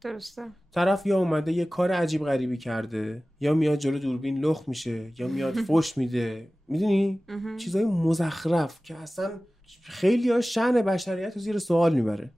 درسته. طرف یا اومده یه کار عجیب غریبی کرده یا میاد جلو دوربین لخت میشه یا میاد فوش میده. می‌دونی؟ چیزای مزخرف که اصلا خیلی ها شأن بشریت رو زیر سوال می‌بره.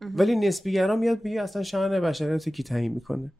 ولی نسبیگرا میاد میگه اصلا شأن بشریت کی تعیین می‌کنه.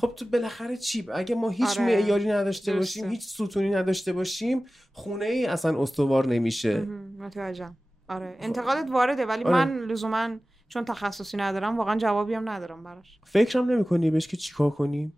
خب تو بالاخره چی؟ اگه ما هیچ آره. معیاری نداشته درسته. باشیم هیچ ستونی نداشته باشیم خونه ای اصلا استوار نمیشه. متوجهم. آره. انتقادت وارده ولی آره. من لزوما چون تخصصی ندارم واقعا جوابی هم ندارم براش. فکرم نمی‌کنی بهش که چیکار کنیم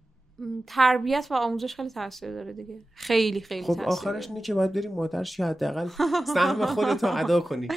تربیت و آموزش خیلی تاثیر داره دیگه. خیلی خیلی خب آخرش. اینه که باید بریم مادرش یا حداقل سهم خودت رو ادا کنی.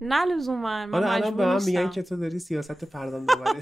نه لزوما. من حالا الان به من. میگن که تو داری سیاست ببری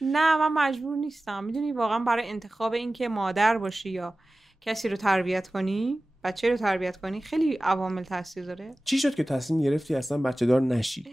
نه من مجبور نیستم. می‌دونی واقعا برای انتخاب اینکه مادر باشی یا کسی رو تربیت کنی بچه رو تربیت کنی خیلی عوامل تاثیر داره. چی شد که تصمیم گرفتی اصلا بچه دار نشی؟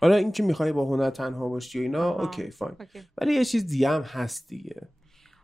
حالا اینکه می‌خوای با هنر تنها باشی و اینا. اوکی فاین. ولی یه چیز دیگه هم هست دیگه.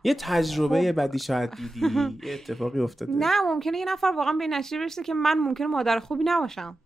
یه تجربه بدی شاید دیدی. یه اتفاقی افتاده. نه ممکنه یه نفر واقعا به نتیجه برسه که من ممکنه مادر خوبی نباشم.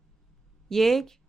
یک.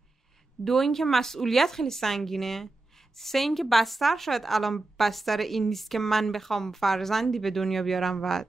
دو اینکه مسئولیت خیلی سنگینه. سه اینکه بستر شاید الان بستر این نیست که من بخوام فرزندی به دنیا بیارم و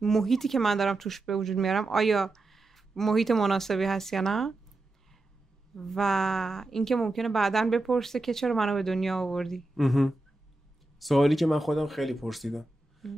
محیطی که من دارم توش به وجود میارم. آیا محیط مناسبی هست یا نه؟ و اینکه ممکنه بعدا بپرسه که چرا منو به دنیا آوردی. سوالی که من خودم خیلی پرسیدم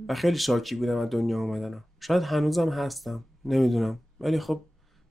و خیلی شاکی بودم از دنیا اومدنم. شاید هنوزم هستم نمی‌دونم. ولی خب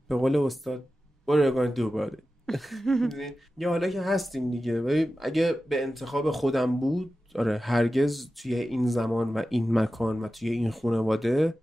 به قول استاد about it? می‌دونی؟ یا حالا که هستیم دیگه. ولی اگه به انتخاب خودم بود آره هرگز توی این زمان و این مکان و توی این خانواده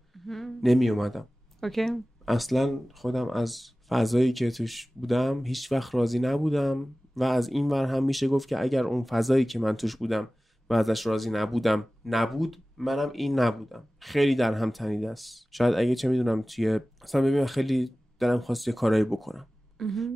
نمی اومدم اوکی. اصلا خودم از فضایی که توش بودم هیچ وقت راضی نبودم و از این ور هم میشه گفت که اگر اون فضایی که من توش بودم و ازش راضی نبودم. نبود منم این نبودم. خیلی در هم تنیده است. شاید اگه چه می‌دونم توی مثلا ببینم خیلی دلم خواست یه کارایی بکنم.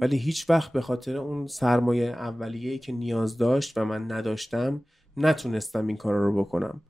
ولی هیچ وقت به خاطر اون سرمایه اولیه‌ای که نیاز داشت و من نداشتم نتونستم این کارا رو بکنم.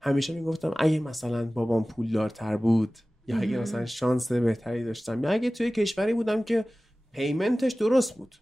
همیشه می‌گفتم اگه مثلا بابام پولدارتر بود یا اگه مثلا شانس بهتری داشتم یا اگه توی کشوری بودم که پیمنتش درست بود.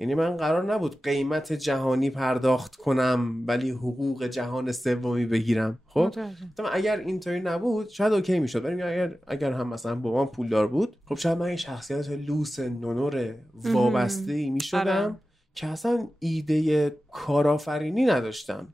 یعنی من قرار نبود قیمت جهانی پرداخت کنم ولی حقوق جهان سومی بگیرم. خب؟ اگر اینطوری نبود شاید اوکی می‌شد. ولی اگر اگر هم مثلا بابام پولدار بود خب شاید من یه شخصیت لوس نونور وابسته ای می‌شدم آره. که اصلا ایده کارآفرینی نداشتم.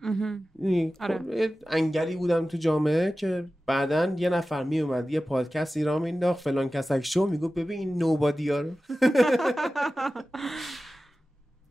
یعنی آره. خب یه انگلی بودم تو جامعه که بعدا یه نفر می اومد یه پادکست ایران مینداخت فلان کسک شو می‌گفت ببین این نوبادی ها رو.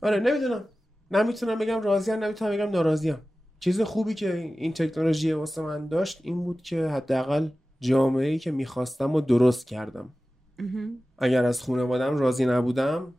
آره نمی‌دونم. نمی‌تونم بگم راضیم نمی‌تونم بگم ناراضیم چیز خوبی که این تکنولوژی واسه من داشت این بود که حداقل جامعه ای که می‌خواستم و درست کردم. اگر از خانوادم راضی نبودم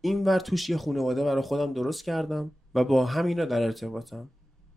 این ور توش یه خانواده برای خودم درست کردم و با همینا در ارتباطم.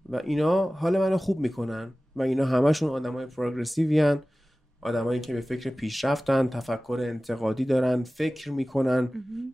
و اینا حال منو خوب می‌کنن و اینا همشون آدمای پروگرسیوین آدمایی که به فکر پیشرفتن تفکر انتقادی دارن فکر می‌کنن.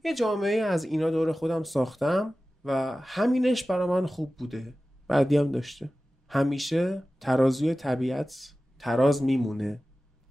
یه جامعه از اینا دور خودم ساختم و همینش برای من خوب بوده. بعدی هم داشته. همیشه ترازوی طبیعت تراز میمونه.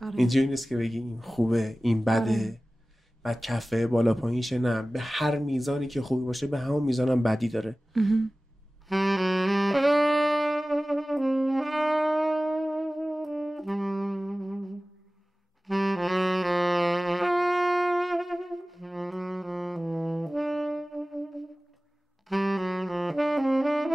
آره. اینجوری نیست که بگی این خوبه این بده. آره. و کفه بالا پایینشه نه. به هر میزانی که خوبی باشه به همون میزان هم بدی داره.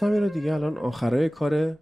سمیرا دیگه الان آخرای کاره.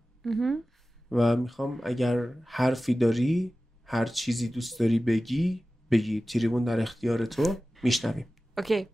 و می‌خوام اگر حرفی داری هر چیزی دوست داری بگی بگی. تریبون در اختیار تو. میشنویم. اوکی.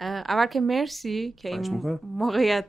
اول که مرسی که این. موقعیت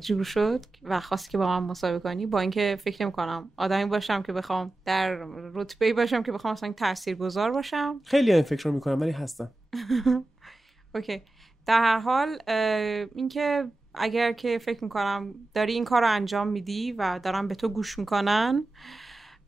جور شد و خواستی که با من مسابقه کنی. با اینکه فکر نمی کنم آدمی باشم که بخوام در رتبه باشم که بخوام مثلا تاثیرگذار باشم. خیلی این فکر رو می‌کنم ولی هستم. اوکی. در هر حال اینکه اگر که فکر می‌کنم داری این کار رو انجام میدی و دارم به تو گوش می‌کنن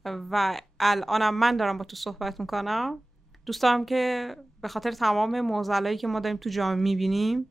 و الانم من دارم با تو صحبت می‌کنم دوست دارم که به خاطر تمام معضلایی که ما داریم تو جامعه می‌بینیم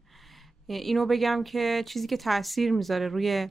اینو بگم که چیزی که تاثیر می‌ذاره روی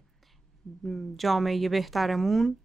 جامعه بهترمون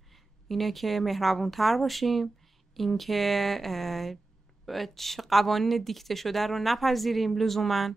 اینه که مهربونتر باشیم اینکه قوانین دیکته شده رو نپذیریم لزوما.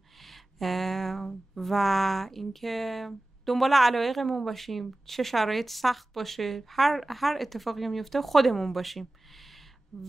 و اینکه دنبال علایقمون باشیم چه شرایط سخت باشه هر هر اتفاقی میفته خودمون باشیم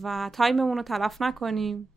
و تایممون رو تلف نکنیم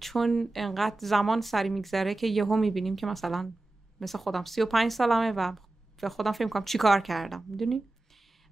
چون انقدر زمان سری میگذره که یهو می‌بینیم که مثلا مثل خودم 35 سالمه و به خودم فکر کنم چی کار کردم می‌دونی؟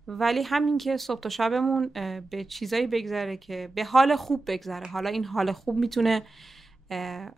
ولی همین که صبح تا شبمون به چیزایی بگذره که به حال خوب بگذره. حالا این حال خوب می‌تونه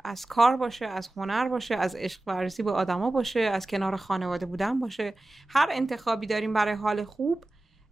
از کار باشه از هنر باشه از عشق ورزی به آدما باشه از کنار خانواده بودن باشه. هر انتخابی داریم برای حال خوب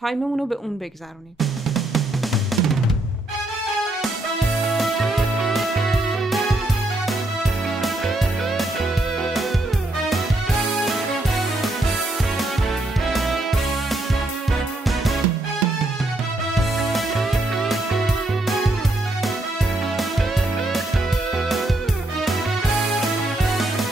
تایممون رو به اون بگذرونیم.